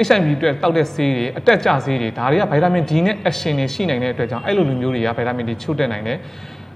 HIV အတွက်တောက်တဲ့ဆေးတွေအတက်ကျဆေးတွေဒါတွေကဗိုက်တာမင် D နဲ့ action တွေရှိနိုင်တဲ့အတွက်ကြောင့်အဲ့လိုလူမျိုးတွေကဗိုက်တာမင် D ချို့တက်နိုင်တယ်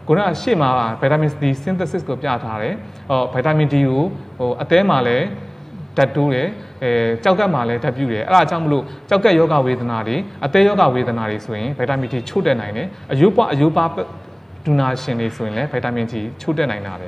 ခုနကရှေ့မှာဗိုက်တာမင် D synthesis ကိုပြထားတယ်။ဟောဗိုက်တာမင် D ကိုဟိုအသေးမှာလည်းဓာတ်တိုးတယ်အဲကြောက်ကက်မှာလည်းဓာတ်ပြုတယ်အဲ့ဒါကြောင့်မလို့ကြောက်ကက်ယောဂဝေဒနာတွေအသေးယောဂဝေဒနာတွေဆိုရင်ဗိုက်တာမင် D ချို့တက်နိုင်တယ်အယုပအယုပဒူနာရှင်တွေဆိုရင်လည်းဗိုက်တာမင် D ချို့တက်နိုင်တာပဲ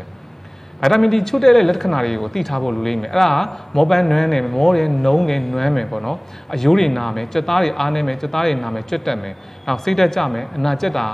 ဗိုက်တာမင် D ချို့တဲ့လက္ခဏာတွေကိုသိထားဖို့လိုလိမ့်မယ်အဲ့ဒါမောပန်းနွမ်းနေမောတယ်နုံးနေနွမ်းမယ်ပေါ့နော်အယိုးတွေနာမယ်ကြက်သားတွေအားနေမယ်ကြက်သားတွေနာမယ်ကြွက်တက်မယ်နောက်စိတ်တက်ကြမယ်အနာကြက်တာ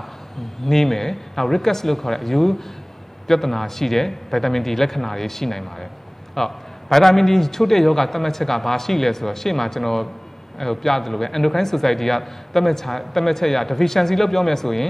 နေမယ်နောက် rickets လို့ခေါ်တဲ့အယူပြဿနာရှိတဲ့ဗိုက်တာမင် D လက္ခဏာတွေရှိနိုင်ပါတယ်ဟုတ်ဗိုက်တာမင် D ချို့တဲ့ယောဂသတ်မှတ်ချက်ကဘာရှိလဲဆိုတော့ရှေ့မှာကျွန်တော်ဟိုပြတယ်လို့ပဲ endocrine society ကသတ်မှတ်ချက်သတ်မှတ်ချက်ရ deficiency လို့ပြောမယ်ဆိုရင်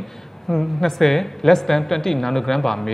20 less than 20 nanogram per ml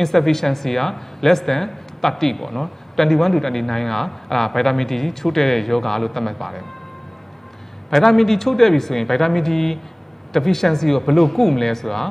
insufficiency က less than 30ပေါ့နော်21 to 29ကအာဗိုက်တာမင် D ချို့တဲ့ယောဂလို့သတ်မှတ်ပါတယ်ဗိုက်တာမင် D ချို့တဲ့ပြီဆိုရင်ဗိုက်တာမင် D deficiency ကိုဘယ်လိုကုမလဲဆိုတာ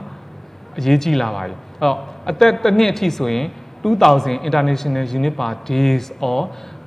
အရေးကြီးလာပါပြီ။အဲ့တော့အသက်တစ်နှစ်အထိဆိုရင်2000 international unit per days or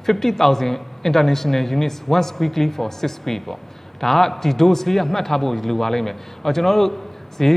50000 international units once weekly for 6 week ပေါ့။ဒါကဒီ dose လေးကမှတ်ထားဖို့လိုပါလိမ့်မယ်။အော်ကျွန်တော်တို့ဈေး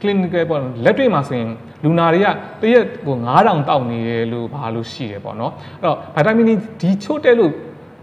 clinical ပေါ့လက်တွေ့မှာဆိုရင်လူနာတွေကတရက်ကို9000တောက်နေတယ်လို့ဘာလို့ရှိတယ်ပေါ့နော်။အဲ့တော့ vitamin D ချို့တဲ့လို့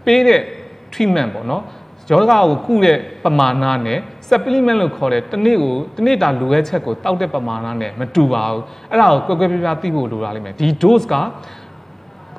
ပေးတဲ့ treatment ပေါ့နော် ယောဂကိုကုတဲ့ပမာဏနဲ့ supplement လို့ခေါ်တဲ့တနေ့ကိုတနေ့တာလိုအပ်ချက်ကိုတောက်တဲ့ပမာဏနဲ့မတူပါဘူးအဲ့ဒါကိုကွယ်ကွယ်ပြားပြားသိဖို့လိုတာလိမ့်မယ်ဒီ dose က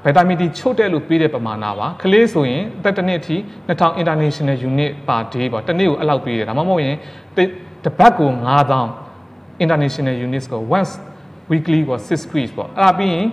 ဗီတာမင် D ချို့တဲ့လို့ပေးတဲ့ပမာဏပါကလေးဆိုရင်အသက်တစ်နှစ်အထိ2000 international unit per day ပေါ့တနေ့ကိုအဲ့လောက်ပေးတယ်ဒါမှမဟုတ်ရင်တစ်ပတ်ကို9000 international units ကို once weekly ကို6 weeks ပေါ့အဲ့ဒါပြီးရင်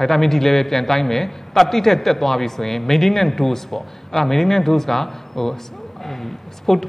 ဗီတာမင် D level ပြန်တိုင်းမယ်တတိထက်တက်သွားပြီဆိုရင် maintenance dose ပေါ့အဲ့ဒါ maintenance dose ကဟို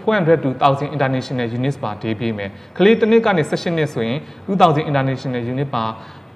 400 to 1000 international units per day ပေးမယ်ကလေးတစ်နှစ်ကနေ16နှစ်ဆိုရင်2000 international unit per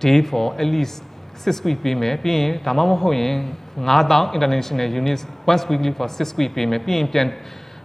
day for at least 6 week ပေးမယ်ပြီးရင်ဒါမှမဟုတ်ရင်9000 international units once weekly for 6 week ပေးမယ်ပြီးရင်ပြန်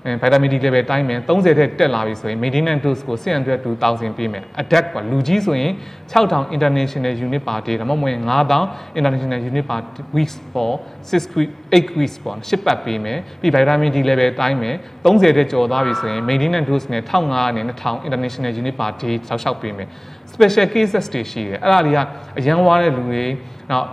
ဗိုက်တာမင် D level တိုင်းမယ်30ထက်တက်လာပြီဆိုရင် maintenance dose ကို600 to 1000ပေးမယ် adapt ကလူကြီးဆိုရင်6000 international unit per day ဒါမှမဟုတ်ရင်9000 international unit per weeks for 6 week 8 weeks ပေါ့10ပတ်ပေးမယ်ပြီးဗိုက်တာမင် D level တိုင်းမယ်30ထက်ကျော်သွားပြီဆိုရင် maintenance dose နဲ့1500နဲ့2000 international unit per day ဆောက်ရှောက်ပေးမယ် special cases တွေရှိတယ်အဲ့ဒါတွေကအရန်ဝါတဲ့လူတွေနောက်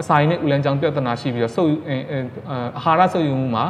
အစာရည်နဲ့ဥလန်ကြောင့်ပြဿနာရှိပြီးတော့ဆုပ်အာဟာရဆုပ်ယူမှုမှာ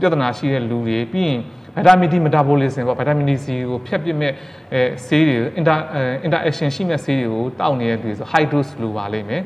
ပြဿနာရှိတဲ့လူတွေပြီးရင် ဗီတာမင် D metabolism ပေါ့ဗီတာမင် D C ကိုဖျက်ပစ်မဲ့အဲဆေးတွေ inter interaction ရှိမဲ့ဆေးတွေကိုတောက်နေတဲ့လူဆို high dose လိုပါလိမ့်မယ်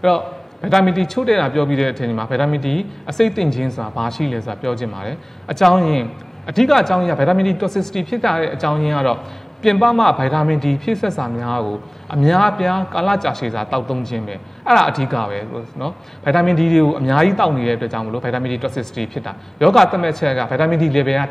အဲ့တော့ဗီတာမင် D ချို့တဲ့တာပြောပြီးတဲ့အချိန်မှာဗီတာမင် D အစိတ်တင်ခြင်းဆိုတာဘာရှိလဲဆိုတာပြောချင်ပါတယ်အကြောင်းရင်းအဓိကအကြောင်းရင်းကဗီတာမင် D toxicity ဖြစ်တာတဲ့အကြောင်းရင်းကတော့ ပြင်ပမှဗိုက်တာမင် D ဖြည့်ဆက်စာများကိုအများအပြားကာလကြာရှည်စာတောက်သုံးခြင်းပဲအဲ့ဒါအဓိကပဲနော်ဗိုက်တာမင် D တွေကိုအများကြီးတောက်နေတဲ့အတွက်ကြောင့်မလို့ဗိုက်တာမင် D toxicity ဖြစ်တာယောဂသတ်မှတ်ချက်ကဗိုက်တာမင် D level က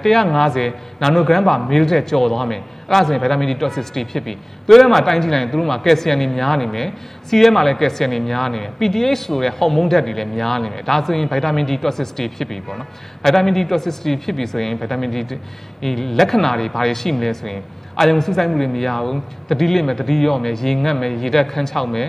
150 nanogram per ml တဲ့ကျော်သွားမယ်အဲ့ဒါဆိုရင်ဗိုက်တာမင် D toxicity ဖြစ်ပြီးသွေးထဲမှာတိုင်းကြည့်လိုက်ရင်သူတို့မှာကယ်ဆီယမ်တွေများနေမယ်ဆီထဲမှာလည်းကယ်ဆီယမ်တွေများနေတယ် PTH ဆိုတဲ့ဟော်မုန်းဓာတ်တွေလည်းများနေတယ်ဒါဆိုရင်ဗိုက်တာမင် D toxicity ဖြစ်ပြီပေါ့နော်ဗိုက်တာမင် D toxicity ဖြစ်ပြီဆိုရင်ဗိုက်တာမင် D ဒီလက္ခဏာတွေဘာတွေရှိမလဲဆိုရင် အာယုံစူးစိုက်မှုတွေမရဘူးတတိလစ်မယ်တတိရော့မယ်ရေငတ်မယ်ရေတက်ခန်းချောက်မယ်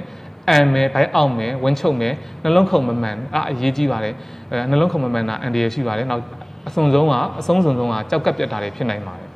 အန်မယ်ဘိုက်အောင်မယ်ဝင်းချုပ်မယ်နှလုံးခုန်မမှန်အာအရေးကြီးပါတယ်အဲနှလုံးခုန်မမှန်တာအန်ဒီရရှိပါတယ်နောက်အစုံဆုံးကအဆုံးစုံဆုံးကကြောက်ကပ်ပြတ်တာတွေဖြစ်နိုင်ပါတယ်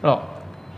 အဲ့တော့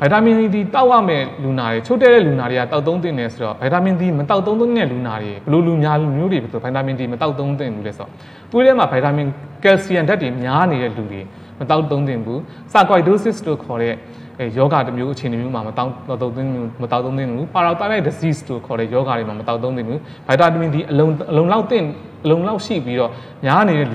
ဗိုက်တာမင် D တောက်ရမယ့်လူနာတွေချို့တဲ့တဲ့လူနာတွေကတောက်သုံးသင့်တယ်ဆိုတော့ဗိုက်တာမင် D မတောက်သုံးသင့်တဲ့လူနာတွေဘယ်လိုလူများလူမျိုးတွေဆိုဗိုက်တာမင် D မတောက်သုံးသင့်ဘူးလဲဆိုတော့သွေးထဲမှာဗိုက်တာမင်ကယ်လ်ဆီယမ်ဓာတ်တွေများနေတဲ့လူတွေ မတောက်သုံးသင့်ဘူး sarcoidosis လို့ခေါ်တဲ့အဲယောဂတစ်မျိုးအခြေအနေမျိုးမှာမတောက်မတောက်သုံးမတောက်သုံးသင့်ဘူး parathyroid disease လို့ခေါ်တဲ့ယောဂတွေမှာမတောက်သုံးသင့်ဘူးဗိုက်တာမင် D အလုံးအလုံးလောက်တင်အလုံးလောက်ရှိပြီးတော့များနေတဲ့လူ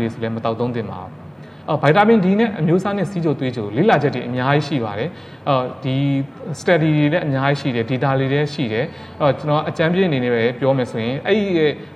တွေဆိုလည်းမတောက်သုံးသင့်ပါဘူးအော်ဗိုက်တာမင် D နဲ့အမျိုးအစားနဲ့စီးကြိုသွေးကြိုလေ့လာချက်တွေအများကြီးရှိပါတယ်အော်ဒီ study တွေလည်းအများကြီးရှိတယ် data တွေလည်းရှိတယ်အော်ကျွန်တော်အကြမ်းပြည့်အနေနဲ့ပဲပြောမယ်ဆိုရင်အဲ့ဒီ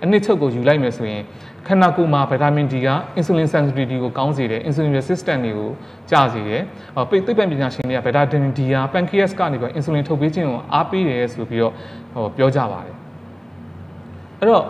အနှစ်ချုပ်ကိုယူလိုက်မယ်ဆိုရင် ခန္ဓာကိုယ်မှာဗီတာမင် D က insulin sensitivity ကိုကောင်းစေတယ် insulin resistant တွေကိုကျစေတယ်။အော်ပိသိပ္ပံပညာရှင်တွေကဗီတာမင် D က pancreas ကနေပြီး insulin ထုတ်ပေးခြင်းကိုအားပေးတယ်ဆိုပြီးတော့ဟောပြောကြပါတယ်။အဲ့တော့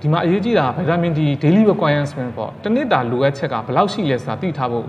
ဒီမှာအရေးကြီးတာဗီတာမင် D daily requirements ပေါ့တနေ့တာလိုအပ်ချက်ကဘယ်လောက်ရှိလဲဆိုတာသိထားဖို့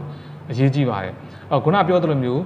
အရေးကြီးပါတယ်။အော်ခုနပြောသလိုမျိုး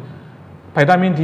ဗီတာမင် D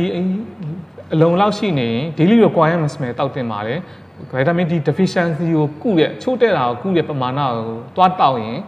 အလုံးလောက်ရှိနေရင် daily requirements ပဲတောက်တင်ပါတယ် ဗီတာမင် D deficiency ကိုကုတဲ့ချို့တဲ့တာကိုကုတဲ့ပမာဏကိုသွားတောက်ရင်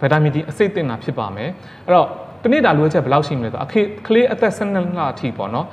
ဗီတာမင် D အစိတ်တင်တာဖြစ်ပါမယ်အဲ့တော့တနေ့တာလိုအပ်ချက်ဘယ်လောက်ရှိမလဲဆိုအခကလေးအသက်12လအထိပေါ့နော်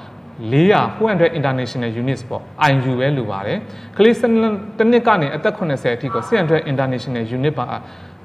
400 400 international units ပေါ့ IU ပဲလိုပါတယ်ကလေး12တနစ်ကနေအသက်80အထိကို600 international unit ပါ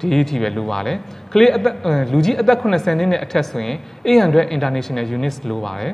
ဒီအထိပဲလိုပါတယ်ကလေးအသက်လူကြီးအသက်80နှစ်နဲ့အထက်ဆိုရင်800 international units လိုပါတယ်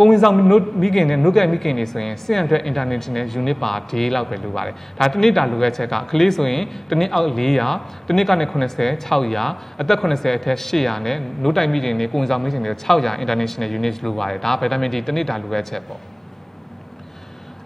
ကိုဝင်ဆောင်မိခင်နဲ့နှုတ်ကဲမိခင်တွေဆိုရင်600 international unit per day လောက်ပဲလိုပါတယ်ဒါတစ်နေ့တာလိုရဲ့ချက်ကကလေးဆိုရင်တစ်နေ့အောက်400တစ်နေ့ကနေ80 600အသက်80အထက်800နဲ့နှုတ်တိုင်မိခင်တွေကိုဝင်ဆောင်မိခင်တွေ600 international unit လိုပါတယ်ဒါဗီတာမင် D တစ်နေ့တာလိုရဲ့ချက်ပေါ့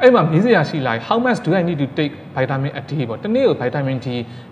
အဲ့မှာမေးစရာရှိလိုက် how much do i need to take vitamin a day ပေါ့တနေ့ကို vitamin D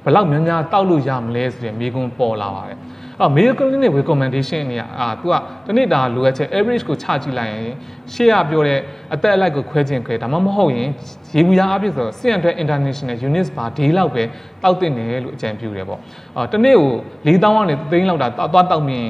ဘယ်လောက်များများတောက်လို့ရမလဲဆိုတဲ့မေးခွန်းပေါ်လာပါတယ် အော် medical clinic recommendation တွေကအာ तू ကတနေ့တာလိုအပ်ချက် average ကိုချကြည့်လိုက်ရင်ရှေ့ကပြောတဲ့အသက်အလိုက်ကိုခွဲခြင်းခွဲဒါမှမဟုတ်ရင်ရေဘူးရအဖြစ်ဆို600 international units per day လောက်ပဲတောက်တင်တယ်လို့အကြံပြုတယ်ပေါ့အော်တနေ့ကို4000ကနေ3000လောက်တာသွားတောက်မြင်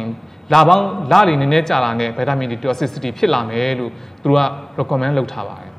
လာပေါင်းလာတွေနည်းနည်းကြာလာနဲ့ vitamin D toxicity ဖြစ်လာမယ်လို့သူတို့က recommend လုပ်ထားပါတယ်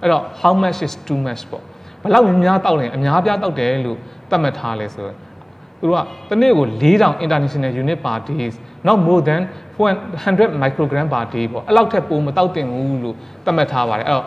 အဲ့တော့ how much is too much ပေါ့ဘယ်လောက်များများတောက်ရင်အများပြားတောက်တယ်လို့သတ်မှတ်ထားလဲဆိုတော့ သူတို့ကတစ်နေ့ကို4000 international unit per day not more than 400 microgram per day ပေါ့အဲ့လောက်ထက်ပိုမတောက်တင်ဘူးလို့သတ်မှတ်ထားပါတယ်အဲ့တော့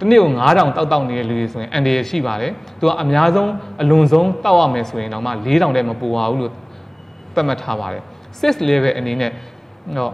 တနေ့ကို9000တောက်တောက်နေတဲ့လူတွေဆိုရင်အန်ဒီရရှိပါတယ်သူကအများဆုံးအလွန်ဆုံးတောက်ရမယ်ဆိုရင်တော့မှ4000တဲ့မပူပါဘူးလို့သတ်မှတ်ထားပါတယ်6 level အနေနဲ့တော့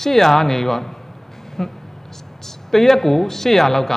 800ကနေရောတရက်ကို800လောက်က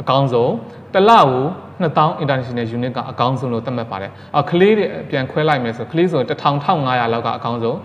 အကောင်းဆုံးတစ်လကို 2000 international unit ကအကောင်းဆုံးလို့သတ်မှတ်ပါတယ်။အော်ကလေးတွေပြန်ခွဲလိုက်မယ်ဆိုကလေးဆို1000 1500လောက်ကအကောင်းဆုံး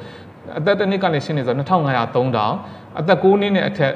အသက်တစ်နှစ်ကနေရှင်းနေဆို2500 3000အသက်9နှစ်နဲ့အထက်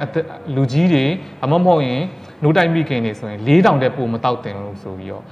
လူကြီးတွေအမမဟုတ်ရင်နိုးတိုင်းမိခင်တွေဆိုရင်4000တဲ့ပိုမတောက်တင်လို့ဆိုပြီးတော့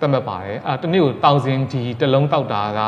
သတ်မှတ်ပါတယ်။အဲတနေ့ကို1000ဒီတစ်လုံးတောက်တာက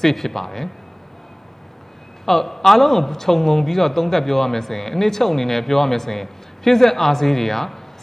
စိတ်ဖြစ်ပါတယ်။အော်အားလုံးကိုခြုံငုံပြီးတော့သုံးသက်ပြောရမယ်ဆိုရင်အနည်းချုပ်အနေနဲ့ပြောရမယ်ဆိုရင်ဖြည့်ဆက်အားစေးတွေက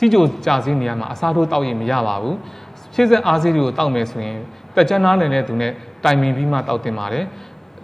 စီကြိုကြာစင်းနေရာမှာအစားထိုးတောက်ရင်မရပါဘူးဖြည့်ဆက်အားစေးတွေကိုတောက်မယ်ဆိုရင်တက်ကြနားနေတဲ့သူနဲ့တိုင်ပင်ပြီးမှတောက်တင်ပါတယ်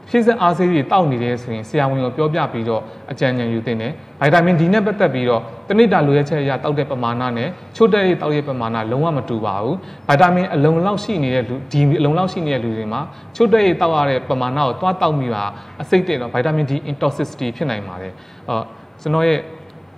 ဖြည့်ဆက်အားစေးတွေတောက်နေတယ်ဆိုရင်ဆရာဝန်ကိုပြောပြပြီးတော့အကြံဉာဏ်ယူသင့်တယ်ဗိုက်တာမင် D နဲ့ပတ်သက်ပြီးတော့တနိတာလိုရချက်အရတောက်တဲ့ပမာဏနဲ့ချို့တဲ့တောက်ရဲ့ပမာဏလုံးဝမတူပါဘူးဗိုက်တာမင်အလုံလောက်ရှိနေတဲ့လူဒီအလုံလောက်ရှိနေတဲ့လူတွေမှာချို့တဲ့တောက်ရတဲ့ပမာဏကိုတွားတောက်မိပါအစိတ်တဲ့တော့ဗိုက်တာမင် D intoxicity ဖြစ်နိုင်ပါတယ်အော်ကျွန်တော်ရဲ့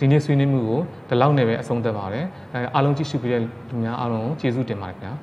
ဒီနေ့ဆွေးနွေးမှုကိုဒီလောက်နဲ့ပဲအဆုံးသတ်ပါတယ်အဲအားလုံးကြည့်ရှုပေးတဲ့လူများအားလုံးကိုကျေးဇူးတင်ပါတယ်ခင်ဗျာ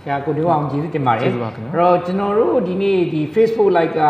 ဆရာကိုဒီအောင်ကျေးဇူးတင်ပါတယ်ကျေးဇူးပါခင်ဗျာအဲ့တော့ကျွန်တော်တို့ဒီနေ့ဒီ Facebook Live က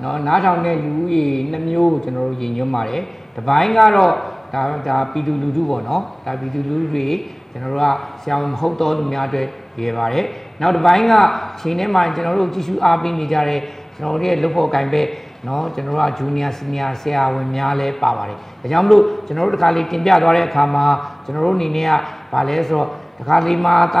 နော်နားထောင်တဲ့လူဦးရေနှမျိုးကိုကျွန်တော်တို့ယဉ်ညွှန်းပါတယ်ဒီပိုင်းကတော့ဒါဒါပီတူလူထုပေါ့နော်ဒါပီတူလူထုတွေကျွန်တော်တို့ကဆရာမဟုတ်တော့လူများအတွက်ရပါတယ်နောက်တစ်ပိုင်းကချိန်ထဲမှာကျွန်တော်တို့ကြည့်ရှုအားပေးနေကြတဲ့ကျွန်တော်တို့ရဲ့လုပ်ဖို့ကင်ပဲ เนาะကျွန်တော်တို့ကဂျူနီယာစီနီယာဆရာဝန်များလည်းပါပါတယ်ဒါကြောင့်မလို့ကျွန်တော်တို့တခါလေးတင်ပြသွားတဲ့အခါမှာကျွန်တော်တို့အနေနဲ့ကဗာလဲဆိုတော့တခါလေးမှာတာ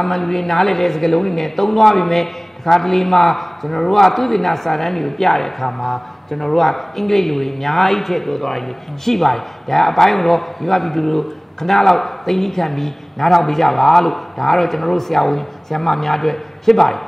မန်လူတွေနားလည်တဲ့စကားလုံးတွေနဲ့သုံးသွားပြီမဲ့တခါတလေမှာကျွန်တော်တို့ကသူသေနာစာတန်းတွေကိုပြတဲ့အခါမှာကျွန်တော်တို့ကအင်္ဂလိပ်လူတွေအများကြီးထည့်ပြောသွားတယ်ရှိပါတယ်ဒါအပိုင်းတော့မိဘပြည်သူတို့ခဏလောက်သိသိခံပြီးနားထောင်ပေးကြပါလို့ဒါကတော့ကျွန်တော်တို့ဆရာဝန်ဆရာမများအတွက်ဖြစ်ပါတယ်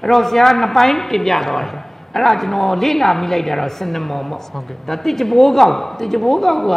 အဲ့တော့ဆရာနှစ်ပိုင်းတင်ပြသွားတယ် အဲ့ဒါကျွန်တော်လေ့လာမိလိုက်တာတော့စနမော်ပေါ့ဟုတ်ကဲ့ဒါတိကျဘိုးကောက်တိကျဘိုးကောက်က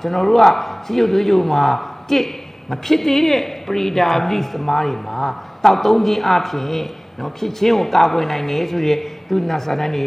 ကျွန်တော်တို့ကစီရုပ်သွေးကြိုမှာတစ်မဖြစ်သေးတဲ့ပရီဒါဘလိသမားတွေမှာတောက်သုံးခြင်းအပြင်နော်ဖြစ်ချင်းကိုကာကွယ်နိုင်တယ်ဆိုရဲသူနာဆာနန်တွေ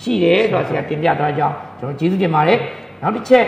ရှိတယ်ဆိုတော့ဆရာတင်ပြသွားကြအောင်ကျွန်တော်ကျေးဇူးတင်ပါတယ်နောက်တစ်ချက်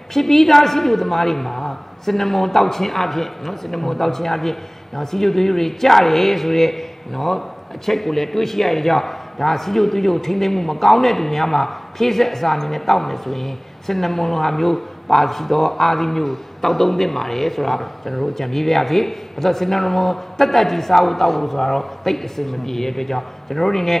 ဖြစ်ပြီးသားစီရုပ်သမားတွေမှာစနမွန်တောက်ခြင်းအပြင်နော်စနမွန်တောက်ခြင်းအပြင်နော်စီရုပ်သွေးတွေကြတယ်ဆိုရဲနော်အချက်ကိုလည်းတွေးရှိရတဲ့ကြောင့် ဒါစီးကျုပ်သွေးကျုပ်ထိမ့်သိမ့်မှုမကောင်းတဲ့သူများမှာဖြည့်ဆက်အစာအနေနဲ့တောက်မယ်ဆိုရင်စင်နမွန်လိုဟာမျိုးပါရှိသောအာသီမျိုးတောက်သုံးသင့်ပါတယ်ဆိုတော့ကျွန်တော်တို့ကြံပြီးပြရစီ။အဲ့တော့စင်နမွန်တက်တက်ကြီးစားဖို့တောက်ဖို့ဆိုတော့တိတ်အစင်မပြေတဲ့အတွက်ကြောင့်ကျွန်တော်တို့အနေနဲ့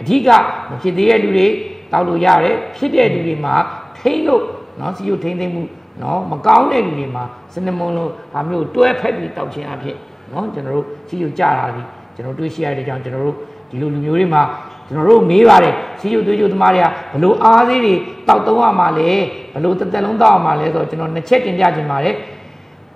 အဓိကမဖြစ်သေးတဲ့လူတွေတောက်လို့ရတယ်ဖြစ်တဲ့လူတွေမှာထိမ့်လို့နော်စီးကျုပ်ထိမ့်သိမ့်မှုနော်မကောင်းတဲ့လူတွေမှာစနမုံလိုဟာမျိုးတွဲဖက်ပြီးတောက်ခြင်းအဖြစ်နော်ကျွန်တော်တို့စီယူကြတာဒီကျွန်တော်တွေးရှိရတဲ့ကြောင့်ကျွန်တော်တို့ဒီလိုလူမျိုးတွေမှာ ကျွန်တော်တို့မေးပါတယ်စီယူသွေးကြိုသမားတွေကဘလို့အားသေးတွေတောက်သုံးရမှာလဲဘလို့တစ်သက်လုံးတောက်ရမှာလဲဆိုတော့ကျွန်တော်နှစ်ချက်တင်ပြခြင်းပါတယ်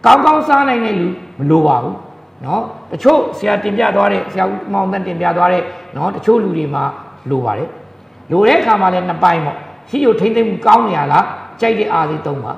ကောင်းကောင်းစားနိုင်တဲ့လူမလိုပါဘူးနော်တချို့ဆရာတင်ပြသွားတဲ့ဆရာဦးမောင်တန်းတင်ပြသွားတဲ့နော်တချို့လူတွေမှာလိုပါတယ်လိုတဲ့အခါမှာလည်းနှစ်ပိုင်းပေါ့ရှိယူထိမ့်သိမ့်မှုကောင်းနေရလားကြိုက်တဲ့အားသေးသုံးပါ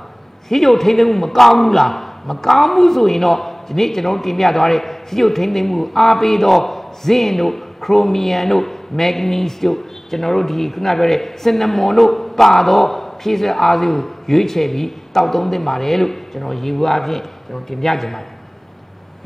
စီးကျုပ်ထိမ့်သိမ့်မှုမကောင်းဘူးလားမကောင်းဘူးဆိုရင်တော့ဒီနေ့ကျွန်တော်တင်ပြသွားတဲ့စီးကျုပ်ထိမ့်သိမ့်မှုအားပေးသောဇင်းတို့ ခရိုမီယမ်တို့မက်ဂနီစ်တို့ကျွန်တော်တို့ဒီခုနပြောတဲ့စင်နမွန်တို့ပါသောဖြည့်စွက်အားစုကိုရွေးချယ်ပြီးတောက်သုံးသင့်ပါတယ်လို့ကျွန်တော်ရေဘူးအဖြစ်ကျွန်တော်တင်ပြခြင်းပါတယ်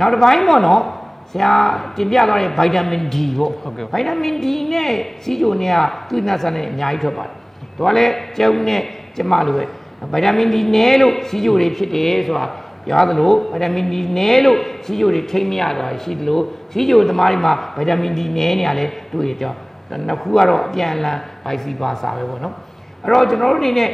နောက်တစ်ပိုင်းပေါ့နော်ဆရာတင်ပြသွားတဲ့ဗိုက်တာမင် D ပေါ့ဟုတ်ကဲ့ဗိုက်တာမင် D နဲ့စီးကျိုနဲ့ကသူ့နတ်ဆန်နဲ့အများကြီးထွက်ပါတယ်။ဒါကလည်းကျုံနဲ့ကျမလိုပဲဗိုက်တာမင် D နည်းလို့စီးကျိုတွေဖြစ်တယ်ဆိုတာ ပြောသလိုဗိုက်တာမင် D နည်းလို့စီးကျိုတွေထိမ့်မရတာရှိသလိုစီးကျိုသမားတွေမှာဗိုက်တာမင် D နည်းနေရလဲတွေ့ရကြောင်းနှစ်ခုကတော့အပြန်အလှန်ဗိုက်စီပါစာပဲပေါ့နော်။အဲ့တော့ကျွန်တော်တို့အနေနဲ့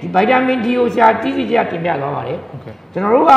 ဒီဗိုက်တာမင် D ကိုဆရာတိတိကျကျတင်ပြသွားပါတယ်ဟုတ်ကဲ့ကျွန်တော်တို့က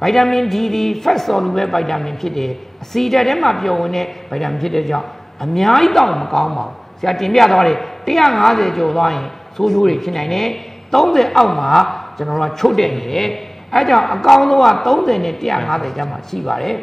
ဗိုက်တာမင် D ဒီ fat soluble ဗိုက်တာမင်ဖြစ်တယ်အဆီဓာတ်ထဲမှာပျော်ဝင်တဲ့ဗိုက်တာမင်ဖြစ်တဲ့ကြောင့်အများကြီးတောက်မကောင်းပါဘူးဆရာတင်ပြသွားတယ်150ကျော်သွားရင်ဆိုးကျိုးတွေဖြစ်နိုင်တယ်30အောက်မှာကျွန်တော်တို့ကချုပ်တဲ့နေတယ် အဲကြောင့်အကောင်းဆုံးက30နဲ့150ကျမှရှိပါတယ်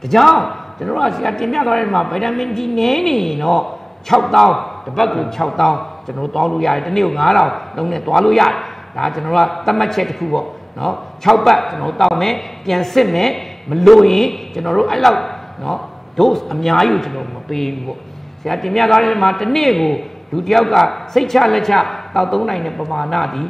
ဒါကြောင့်ကျွန်တော်တို့ကဆရာတင်ပြသွားတဲ့မှာဗိုက်တာမင် D နည်းနေရင်တော့6000တစ်ပတ်ကို6000ကျွန်တော်တို့သွားလို့ရတယ်တစ်နေ့ကို9000လုံးနဲ့သွားလို့ရတယ်ဒါကျွန်တော်တို့ကသတ်မှတ်ချက်တစ်ခုပေါ့နော်6ပတ်ကျွန်တော်တို့တောက်မယ်ပြန်စစ်မယ်မလို့ရင်ကျွန်တော်တို့အဲ့လောက်နော် dose အများကြီးကိုကျွန်တော်မပေးဘူးပေါ့ဆရာတင်ပြသွားတဲ့မှာတစ်နေ့ကိုလူတစ်ယောက်ကစိတ်ချလက်ချတောက်သုံးနိုင်တဲ့ပမာဏဒီ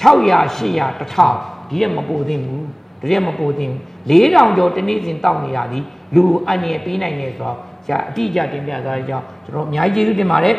600 800 1000ဒီရက်မပိုသင့်ဘူးတရက်မပိုသင့်ဘူး4000ကျော်တနေ့စဉ်တောက်နေရသည်လူအန်ရပေးနိုင်နေဆိုတော့ဆရာအတိအကျတင်ပြသွားတဲ့ကြောင့်ကျွန်တော်အများကြီးကျေးဇူးတင်ပါတယ်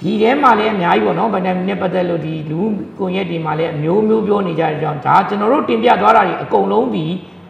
ဒီထဲမှာလည်းအများကြီးပေါ့နော်ဗန်ဒမ်နဲ့ပတ်သက်လို့ဒီလူကွန်ရက်တွေမှာလည်းအမျိုးမျိုးပြောနေကြတဲ့ကြောင့်ဒါကျွန်တော်တို့တင်ပြသွားတာတွေအကုန်လုံးဒီ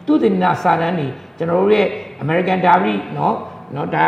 သူတင်နာစာတန်းတွေကျွန်တော်တို့ရဲ့ American Derby နော်နော်ဒါ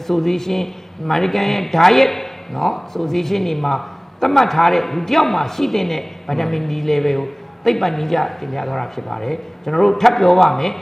Association American ရဲ့ diet နော် Association တွေမှာ သတ်မှတ်ထားတဲ့လူတယောက်မှာရှိတဲ့ဗီတာမင် D level ကိုသိပ္ပံနည်းကျတင်ပြသွားတာဖြစ်ပါတယ်ကျွန်တော်တို့ထပ်ပြောပါမယ်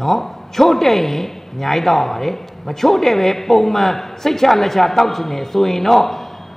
နော်ချို့တဲ့ရင်အများကြီးတောက်ရပါတယ်မချို့တဲ့ပဲပုံမှန်စိတ်ချလက်ချတောက်ချင်တယ်ဆိုရင်တော့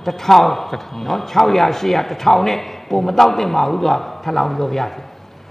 တထောင်နော်600 800တထောင်နဲ့ပုံမတောက်တင်ပါဘူးသူကထပ်လောင်းပြောပြတယ်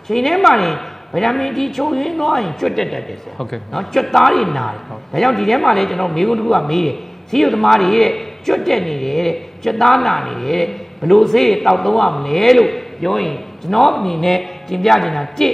ချိန်ထဲမှာရင်ဗီတာမင် D ချို့ရင်းတော့ရင်ကျွတ်တက်တတ်တယ်ဆရာဟုတ်ကဲ့နော်ကျွတ်သားတွေနာတယ်ဒါကြောင့်ဒီထဲမှာလည်းကျွန်တော်မေးခွန်းတစ်ခုကမေးတယ်စီးရုပ်သမားတွေရဲ့ ကျွတ်တက်နေတယ်တဲ့ကျွတ်သားလာနေတယ်တဲ့ဘလို့ဆေးတွေတောက်သုံးရမလဲလို့ပြောရင်ကျွန်တော်အနေနဲ့တင်ပြချင်တာတစ်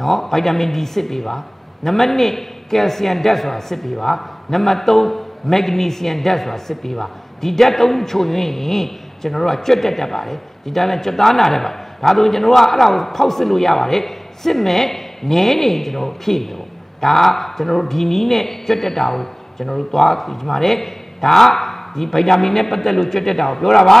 နော်ဗိုက်တာမင် D စစ်ပေးပါနံပါတ်1ကယ်လ်ဆီယမ်ဓာတ်ဆိုတာစစ်ပေးပါနံပါတ်3မက်ဂနီဆီယမ်ဓာတ်ဆိုတာစစ်ပေးပါဒီဓာတ်သုံးချိုရင်းရင်ကျွန်တော်တို့ကကြွတ်တက်တတ်ပါတယ်ဒီတိုင်းလည်းကြွတ်သားနာတတ်ပါဒါဆိုကျွန်တော်ကအဲ့ဒါကိုဖောက်စစ်လို့ရပါတယ်စစ်မဲ့နည်းနေကျွန်တော်ဖြည့်မယ်ပေါ့ဒါကျွန်တော်တို့ဒီနည်းနဲ့ကြွတ်တက်တာကိုကျွန်တော်တို့သွားကြည့်ကြပါတယ်ဒါက ဒီဗိုက်တာမင်နဲ့ပတ်သက်လို့ကြွက်တက်တာကိုပြောတာပါ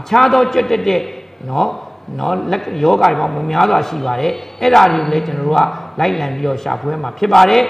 အခြားသောကြွက်တက်တဲ့နော်နော်လက်ယောဂါတွေပေါင်းများစွာရှိပါတယ်အဲ့ဒါတွေကိုလည်းကျွန်တော်တို့ကလိုက်လံပြီးတော့ရှာဖွေမှာဖြစ်ပါတယ်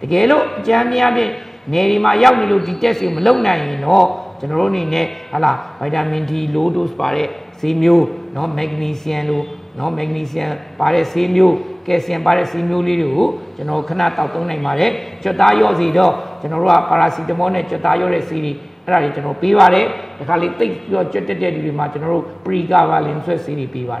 တကယ်လို့အကျမ်းများဖြင့်နေဒီမှာရောက်နေလို့ဒီ test ကိုမလုပ်နိုင်ရင်တော့ကျွန်တော်တို့အနေနဲ့ဟလာဗိုက်တာမင် D low dose ပါတဲ့ဈေးမျိုးနော်မက်ဂနီဆီယမ်လိုနော်မက်ဂနီဆီယမ်ပါတဲ့ဈေးမျိုးကယ်ဆီယမ်ပါတဲ့ဈေးမျိုးလေးတွေကိုကျွန်တော်ခဏတောက်သုံးနိုင်ပါတယ်ကြွက်သားရော့စီတော့ကျွန်တော်တို့ကပါရာစီတမောနဲ့ကြွက်သားရော့တဲ့ဈေးတွေ အဲ့ဒါတွေကျွန်တော်ပေးပါတယ်ဒီခါလေးတိတ်ပြီးတော့ကြွက်တက်တဲ့လူတွေမှာကျွန်တော်တို့ pregabalin ဆွဲဆေးတွေပေးပါတ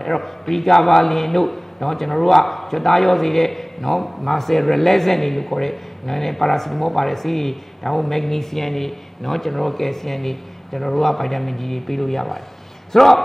ယ်အဲ့တော့ pregabalin တို့เนาะကျွန်တော်တို့ကကြွက်သားရော့စီတဲ့เนาะ muscle relaxant တွေလို့ခေါ်တဲ့နည်းနည်းပါရာစီတမောပါတဲ့ဆေးတွေဒါမှမဟုတ် magnesium တွေเนาะကျွန်တော်တို့ calcium တွေကျွန်တော်တို့က vitamin D တွေပေးလို့ရပါတယ်ဆိုတော့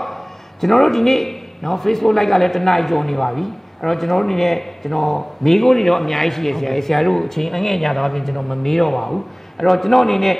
ကျွန်တော်တို့ဒီနေ့เนาะ Facebook live ကလည်းတစ်နိုင်ကြော်နေပါပြီအဲ့တော့ကျွန်တော်တို့အနေနဲ့ကျွန်တော်မေးခွန်းတွေတော့အများကြီးရှိရဆရာကြီးဆရာတို့အချိန်အငဲ့ညတော့အပြင်ကျွန်တော်မမေးတော့ပါဘူးအဲ့တော့ကျွန်တော်အနေနဲ့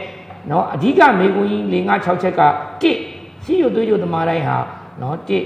နော်အဓိကမေကွန်းကြီး၄၅6ချက်ကတစ်စီယိုသွေးကြိုတမားတိုင်းဟာနော်တစ်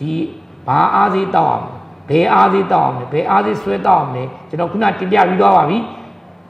ဒီဘာအားသေးတောက်အောင်ဘယ်အားသေးတောက်အောင်လဲဘယ်အားသေးဆွဲတောက်အောင်လဲကျွန်တော်ခုနတင်ပြပြီးသွားပါပြီ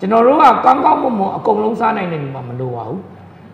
ကျွန်တော်တို့ကကောင်းကောင်းမွန်မွန်အကုန်လုံးစားနိုင်တဲ့လူမှမလိုပါဘူး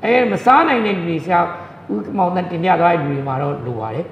အဲမစားနိုင်တဲ့လူတွေဆရာဦးမောင်တန်တင်ပြသွားတဲ့လူတွေမှာတော့လိုပါတယ်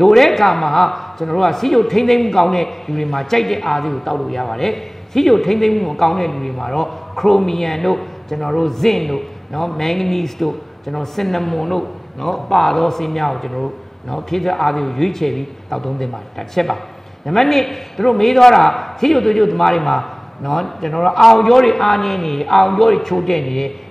လိုတဲ့အခါမှာကျွန်တော်တို့ကစီယိုထိမ့်သိမ့်ကောင်းတဲ့လူတွေမှာကြိုက်တဲ့အားသေးကိုတောက်လို့ရပါတယ်စီယိုထိမ့်သိမ့်မကောင်းတဲ့လူတွေမှာတော့ခရိုမီယမ်တို့ကျွန်တော်တို့ဇင့်တို့ နော်မန်ဂနီစ်တို့ကျွန်တော်ဆင်နမွန်တို့နော်ပါသောဆေးများကိုကျွန်တော်တို့နော်ဖြည့်စွက်အားသေးကိုရွေးချယ်ပြီးတောက်သုံးသင့်ပါတယ်ဒါချက်ပါနံပါတ်1သူတို့မေးသွားတာစီးကျိုသွေးကျိုသမားတွေမှာနော်ကျွန်တော်တို့အောင်ကျော်တွေအားငင်းနေတယ်အောင်ကျော်တွေချိုးတက်နေတယ်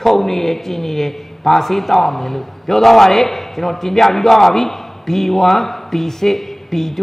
ထုံနေတယ်ကျင်နေတယ်ဘာဆေးတောက်အောင်လဲလို့ပြောသွားပါတယ်ကျွန်တော်တင်ပြပြီးသွားပါပြီ B1 B6 B12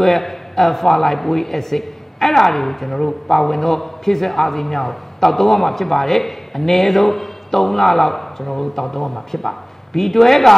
alpha lipoic acid အဲ့ဒါတွေကိုကျွန်တော်တို့ပါဝင်တော့ဖြစ်စေအားသေးများကိုတောက်သုံးရမှာဖြစ်ပါတယ်အနည်းဆုံး 3လလောက်ကျွန်တော်တို့တောက်သုံးရမှာဖြစ်ပါတယ် B12 က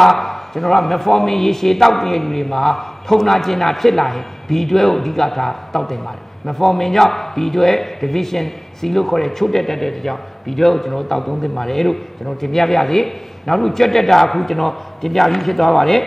ကျွန်တော်က metformin ရေရှည်တောက်တဲ့လူတွေမှာထုံနာကျင်နာဖြစ်လာရင် B12 ကိုအဓိကထားတောက်တင်ပါတယ် metformin ကြောင့် B12 division C လို့ခေါ်တဲ့ချို့တက်တက်တဲ့ကြောင့် B12 ကိုကျွန်တော်တောက်သုံးတင်ပါတယ်လို့ကျွန်တော်တင်ပြပြစေနောက်တစ်ခုကြွက်တက်တာအခုကျွန်တော်တင်ပြပြီးဖြစ်သွားပါတယ်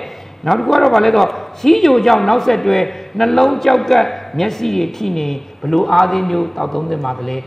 နောက်တစ်ခုကတော့ဗာလဲတော့စီးကြိုကြောင့်နောက်ဆက်တွဲနှလုံးကြောက်ကပ်မျက်စိတွေထိနေဘလို့အားသေးမျိုးတောက်သုံးတင်ပါကလေး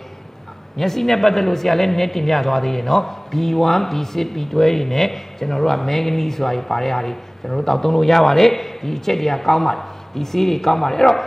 မျက်စိနဲ့ပတ်သက်လို့ဆရာလည်းနည်းတင်ပြသွားသေးတယ်နော် B1 B6 B12 တွေနဲ့ကျွန်တော်တို့က manganese ဆိုတာပါတဲ့ဟာတွေကျွန်တော်တို့တောက်သုံးလို့ရပါတယ်ဒီအချက်တွေကကောင်းပါတယ်ဒီဆေးတွေကောင်းပါတယ်အဲ့တော့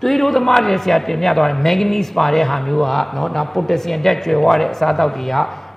သွေးတိုးသမားတွေဆရာတင်ပြသွားတယ် manganese ပါတဲ့ဟာမျိုးကနော်ဒါ potassium ဓာတ်ကျွယ်ဝတဲ့အစားအသောက်တွေက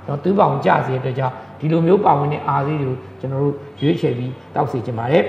နော်သွေးပေါင်ကျစေတဲ့အတွက်ကြောင့်ဒီလိုမျိုးပါဝင်တဲ့အားသေးတွေကိုကျွန်တော်တို့ရွေးချယ်ပြီးတောက်စေချင်ပါတယ်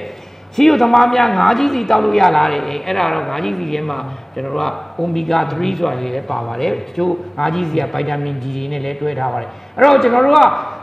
ရှိရသမားများငါးကြီးစီတောက်လို့ရလာတယ်အဲ့ဒါတော့ငါးကြီးစီထဲမှာကျွန်တော်တို့က omega 3ဆိုတာလေးလည်းပါပါတယ်တချို့ငါးကြီးစီကဗိုက်တာမင် D တွေနဲ့လည်းတွဲထားပါတယ်အဲ့တော့ကျွန်တော်တို့က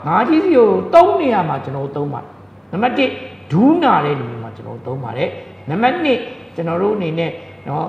ငါးကြီးစီကိုသုံးနေရမှာကျွန်တော်တို့သုံးပါတယ်နံပါတ်1ဒူးနာတဲ့လူတွေမှာကျွန်တော်တို့သုံးပါတယ်နံပါတ်2ကျွန်တော်တို့အနေနဲ့နော်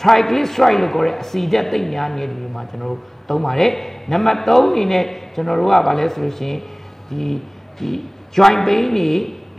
triglyceride လို့ခေါ်တဲ့အဆီဓာတ်သိပ်များနေတဲ့လူတွေမှာကျွန်တော်တို့သုံးပါတယ်နံပါတ်3အနေနဲ့ကျွန်တော်တို့ကဗာလဲဆိုလို့ရှိရင်ဒီဒီ joint pain တွေ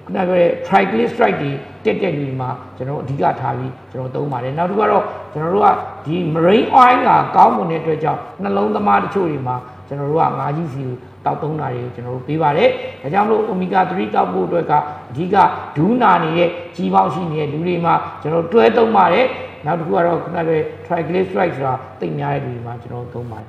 ခုနပြောတဲ့ triglyceride တွေတက်တဲ့လူတွေမှာကျွန်တော်တို့အဓိကထားပြီးကျွန်တော်သုံးပါတယ်နောက်တစ်ခုကတော့ကျွန်တော်တို့ကဒီ marine oil ကကောင်းမွန်တဲ့အတွက်ကြောင့်နှလုံးသမားတချို့တွေမှာကျွန်တော်တို့ကငါးကြီးစီကိုတောက်သုံးတာတွေကိုကျွန်တော်တို့ပေးပါတယ်ဒါကြောင့်မလို့ omega 3တောက်ဖို့အတွက်ကအဓိကဒူးနာနေတဲ့ကြီးပေါင်းရှိနေတဲ့လူတွေမှာကျွန်တော်တွဲသုံးပါတယ်နောက်တစ်ခုကတော့ခုနက triglyceride ဆိုတာသိများတဲ့လူတွေမှာကျွန်တော်သုံးပါတယ်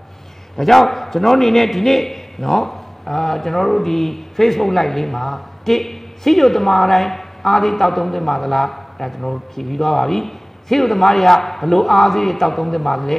ဒါကြောင့်ကျွန်တော်အနေနဲ့ဒီနေ့เนาะအာကျွန်တော်တို့ဒီ Facebook live လေးမှာတစ် စီးကျိုတမာတိုင်းအားသေးတောက်သုံးသင့်ပါသလားဒါကျွန်တော်တို့ဖြေပြီးသွားပါပြီစီးကျိုတမာတွေကဘလို့အားသေးတွေတောက်သုံးသင့်ပါသလဲ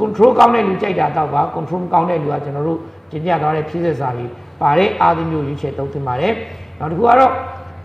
control ကောင်းတဲ့လူကြိုက်တာတော့ပါ control မကောင်းတဲ့လူကကျွန်တော်တို့ကျင်းပြသွားတဲ့ဖြည့်ဆက်စာတွေပါတဲ့အားသေးမျိုးရွေးချယ်သုံးသင့်ပါတယ်နောက်တစ်ခုကတော့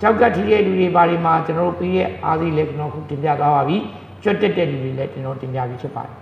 ကြောက်ကတ်ထီတဲ့လူတွေဘာတွေမှာကျွန်တော်တို့ပြီးတဲ့အားသေးလည်းကျွန်တော်ခုတင်ပြသွားပါပြီကြွတ်တက်တဲ့လူတွေလည်းကျွန်တော်တင်ပြပြီးဖြစ်ပါတယ်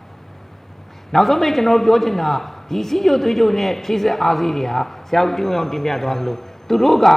နောက်ဆုံးပဲကျွန်တော်ပြောချင်တာဒီစီဂျိုသွေးကြိုနဲ့ဖြည့်ဆက်အားသေးတွေဟာဆရာပြုံးအောင်တင်ပြသွားသလိုသူတို့က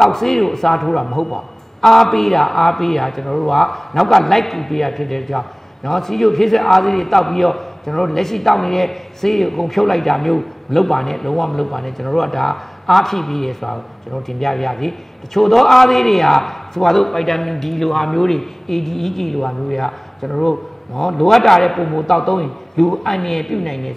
တောက်ဆေးတွေကိုအစားထိုးတာမဟုတ်ပါဘူးအားပေးတာအားပေးတာကျွန်တော်တို့ကနောက်က like ကူပေးတာဖြစ်တဲ့ကြောင့်နော်စီဂျိုဖြည့်ဆက်အားသေးတွေတောက်ပြီးတော့ကျွန်တော်တို့လက်ရှိတောက်နေတဲ့ဆေးတွေအကုန်ဖြုတ်လိုက်တာမျိုးမလုပ်ပါနဲ့လုံးဝမလုပ်ပါနဲ့ကျွန်တော်တို့ကဒါအားဖြည့်ပြီးရဆိုတာကိုကျွန်တော်တင်ပြပြစီတချို့သောအားသေးတွေဟာဆိုပါတော့ဗိုက်တာမင် D လိုဟာမျိုးတွေ ADEG လိုဟာမျိုးတွေကကျွန်တော်တို့နော်လိုအပ်တာတဲ့ပုံပုံတောက်သုံးရင်လူအန္တရာယ်ပြုနိုင်တယ်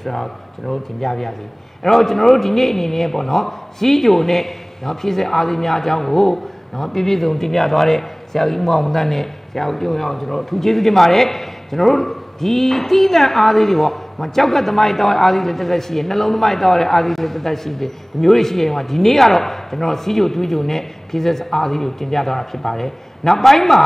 ဆိုတာကျွန်တော်တို့တင်ပြပြစီအဲ့တော့ကျွန်တော်တို့ဒီနေ့အနေနဲ့ပေါ့နော်စီးကြိုနဲ့ နော်ဖြည့်စက်အားသေးများအကြောင်းကိုနော်ပြည့်ပြည့်စုံတင်ပြသွားတဲ့ဆရာကြီးမောင်တန်းနဲ့ဆရာဦးပြုံးအောင်ကျွန်တော်တို့အထူးကျေးဇူးတင်ပါတယ်ကျွန်တော်တို့ဒီတိတန်အားသေးတွေပေါ့မကြောက်ကသမိုင်းတောင်းအားသေးတွေတက်တက်ရှိရနှလုံးသမိုင်းတောင်းတဲ့အားသေးတွေတက်တက်ရှိတယ်ဒီမျိုးတွေရှိရင်ကဒီနေ့ကတော့ကျွန်တော်စီးကြိုတွေးကြိုနဲ့ဖြည့်စက်အားသေးကိုတင်ပြသွားတာဖြစ်ပါတယ်နောက်ပိုင်းမှာ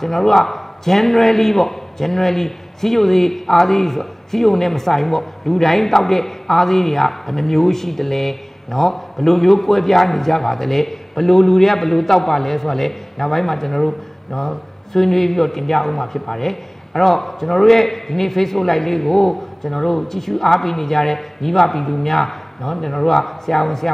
ကျွန်တော်တို့က generally ပေါ့ generally စီးကြိုသေးအားသေးဆိုစီးကြိုနဲ့မဆိုင်ဘူးပေါ့လူတိုင်းတောက်တဲ့အားသေးတွေကဘယ်နှမျိုးရှိတယ်လဲ နော်ဘယ်လိုမျိုးကွဲပြားနေကြပါသလဲဘယ်လိုလူတွေကဘယ်လိုတောက်ပါလဲဆိုတာလဲနောက်ပိုင်းမှာကျွန်တော်တို့နော်ဆွေးနွေးပြီးတော့တင်ပြအောင်မှာဖြစ်ပါတယ်အဲ့တော့ကျွန်တော်တို့ရဲ့ဒီနေ့ Facebook live လေးကိုကျွန်တော်တို့ကြည့်ရှုအားပေးနေကြတဲ့ညီမပြည်သူများเนาะကျွန်တော်တို့ကဆရာဝန်ဆရာ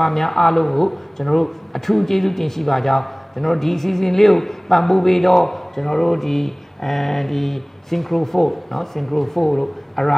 မများအားလုံးကိုကျွန်တော်တို့အထူးကျေးဇူးတင်ရှိပါကြောင်းကျွန်တော်တို့ဒီ season လေးကိုပံ့ပိုးပေးတော့ကျွန်တော်တို့ဒီအဲဒီ synchro 4เนาะ synchro 4တို့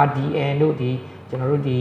RDN တို့ဒီကျွန်တော်တို့ဒီ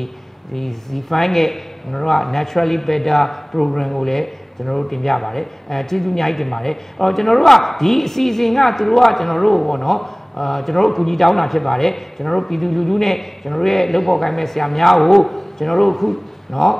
ဒီ Z5 ရဲ့ ကျွန်တော်တို့က naturally better program ကိုလည်းကျွန်တော်တို့တင်ပြပါတယ်အဲကျေးဇူးအများကြီးတင်ပါတယ်အော်ကျွန်တော်တို့ကဒီအစီအစဉ်ကသူတို့ကကျွန်တော်တို့ပေါ့နော်အာကျွန်တော်တို့အကူအညီတောင်းတာဖြစ်ပါတယ်ကျွန်တော်တို့ပြည်သူလူထုနဲ့ကျွန်တော်တို့ရဲ့လုပ်ဖို့ကိုင်းမဲ့ဆရာများကိုကျွန်တော်တို့အခုเนาะ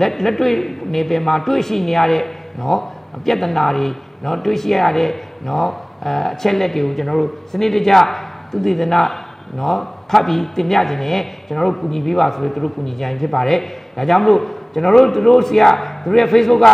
လက်လက်တွေ့နေပင်မှာတွေ့ရှိနေရတဲ့เนาะပြဿနာတွေเนาะတွေ့ရှိရတဲ့เนาะအအချက်လက်တွေကိုကျွန်တော်တို့စနစ်တကျသူတည်တနာเนาะ ဖတ်ပြီးတင်ပြခြင်းနဲ့ကျွန်တော်တို့ကူညီပေးပါဆိုလို့သူတို့ကူညီကြရင်ဖြစ်ပါတယ်ဒါကြောင့်မလို့ကျွန်တော်တို့သူတို့စီကသူတို့ရဲ့ Facebook က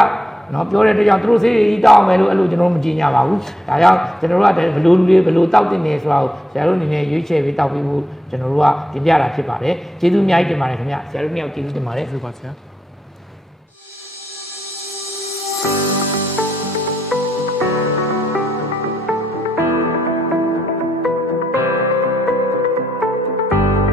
နော်ပြောတဲ့အတွက်ကြောင့်သူတို့ဆေးတွေကြီးတောင်းမယ်လို့အဲ့လိုကျွန်တော်မကြင်ညာပါဘူးဒါကြောင့်ကျွန်တော်တို့ကဘလို့လူတွေဘလို့တောက်တင်နေဆိုတာကိုဆရာတို့အနေနဲ့ရွေးချယ်ပြီးတောက်ပြီးဖို့ကျွန်တော်တို့ကတင်ပြတာဖြစ်ပါတယ်ကျေးဇူးအများကြီးတင်ပါတယ်ခင်ဗျဆရာတို့မြောက်ကျေးဇူးတင်ပါတယ်ဟုတ်ပါဆရာ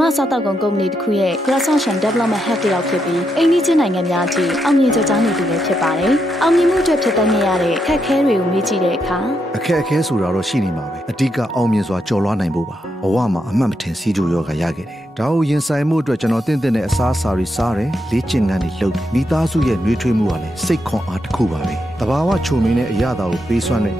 အောင်ဟာမြမစောက်တောက်ကုန်ကုမ္ပဏီတစ်ခုရဲ့ Croissant Development Head တယောက်ဖြစ်ပြီးအိန္ဒိချင်းနိုင်ငံများအထိအောင်မြင်ကြိုးစားနေသူလည်းဖြစ်ပါတယ်။အောင်မြင်မှုအတွက်ဖြစ်တဲ့နေရတဲ့အခက်အခဲတွေကိုမေးကြည့်တဲ့အခါအခက်အခဲဆိုတာတော့ရှိနေမှာပဲအဓိကအောင်မြင်စွာကြော်လွှားနိုင်ဖို့ပါဘဝမှာအမှတ်မထင်စီးကြိုရောဂါရခဲ့တယ်ဒါကိုရင်ဆိုင်မှုအတွက်ကျွန်တော်တင့်တဲ့တဲ့အစားအစာတွေစားတယ်လေ့ကျင့်ခန်းတွေလုပ်တယ်မိသားစုရဲ့နှွေးထွေးမှုကလည်းစိတ်ခွန်အားတစ်ခုပါပဲတဘာဝချုံမင်းတဲ့အရာတာကိုပေးစွမ်းတဲ့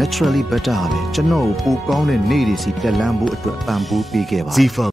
naturally better ဟာလေကျွန်တော်ကိုပိုကောင်းတဲ့နေ့တွေစီတက်လန်းဖို့အတွက်ပံ့ပိုးပေးခဲ့ပါ Zifa